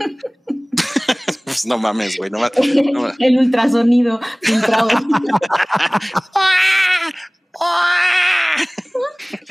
Pues no mames, güey. No, ma- no ma- El ultrasonido filtrado.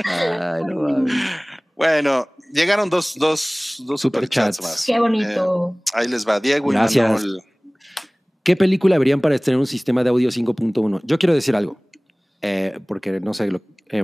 Ay, no mames. Bueno, llegaron dos, dos, dos Superchats. superchats más. Qué bonito. Eh, ahí les va Diego y Gracias. Manuel. ¿Qué película verían para estrenar un sistema de audio 5.1? Yo quiero decir algo, eh, porque no sé. Lo, eh,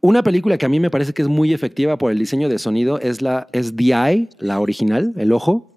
una película que a mí me parece que es muy efectiva por el diseño de sonido es la es The Eye, la original, el ojo.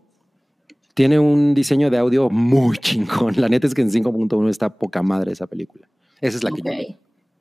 Tiene un diseño de audio muy chingón. La neta es que en 5.1 está poca madre esa película. Esa es la que yo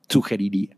sugeriría.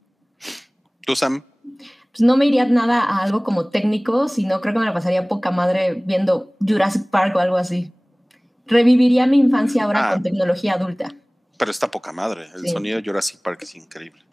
¿Tú, Sam? Pues no me iría nada a algo como técnico, sino creo que me la pasaría poca madre viendo Jurassic Park o algo así. Reviviría mi infancia ahora Ah. con tecnología adulta. Pero está poca madre. El Sí. sonido de Jurassic Park es increíble.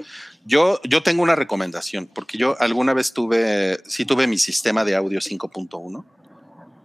Yo, yo tengo una recomendación, porque yo alguna vez tuve, sí tuve mi sistema de audio 5.1,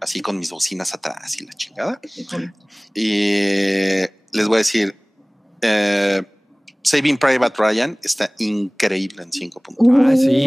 así con mis bocinas atrás y la chingada. Y les voy a decir, eh, Saving Private Ryan está increíble en 5.1. Ah, sí,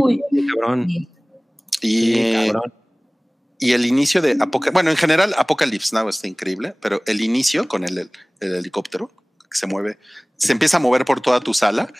cabrón. Y, Sí, cabrón. y el inicio de Apocalypse, bueno, en general Apocalypse Now está increíble, pero el inicio con el, el- el helicóptero que se mueve, se empieza a mover por toda tu sala,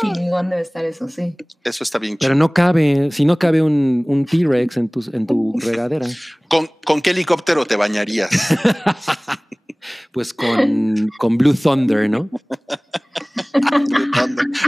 Chingón debe estar eso, sí. eso está bien Pero chido. no cabe, si no cabe un, un T-Rex en tu, en tu regadera, ¿Con, ¿Con qué helicóptero te bañarías? pues con, con Blue Thunder, ¿no?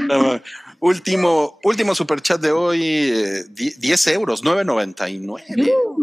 No, mames. último, último superchat de hoy, eh, die- 10 euros, 9.99 euros.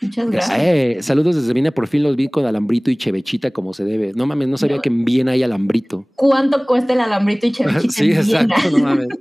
Muchas gracias. Eh, saludos desde Viena, por fin los vi con alambrito y chevechita como se debe. No mames, no sabía que en Viena hay alambrito. ¿Cuánto cuesta el alambrito y chevechita sí, en Viena? exacto, no mames.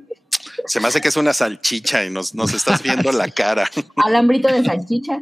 Se me hace que es una salchicha y nos, nos estás viendo la cara. Alambrito de salchicha.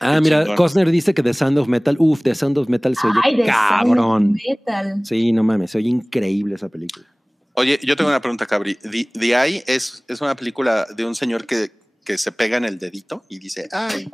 Ah, Qué mira, chingón. Costner dice que The Sound of Metal, uff, The Sound of Metal se oye Ay, de cabrón. metal. Sí, no mames, se oye increíble esa película. Oye, yo tengo una pregunta, Cabri. The, The Eye es, es una película de un señor que, que se pega en el dedito y dice, ay,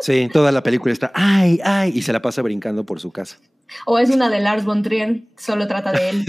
Sí, toda la película está, ay, ay, y se la pasa brincando por su casa. O es una de Lars von Trier, solo trata de él.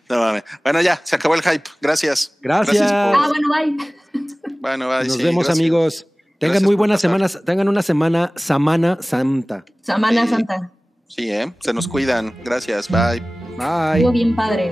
no mames. Bueno, ya, se acabó el hype. Gracias. Gracias. Ah, bueno, bye. Bueno, bye, Nos sí, vemos, gracias. amigos. Tengan Gracias muy por buenas semanas, tengan una semana, Samana Santa. Samana Sí. Santa. Sí, ¿eh? Se nos cuidan. Gracias. Bye. Bye. Estuvo bien padre.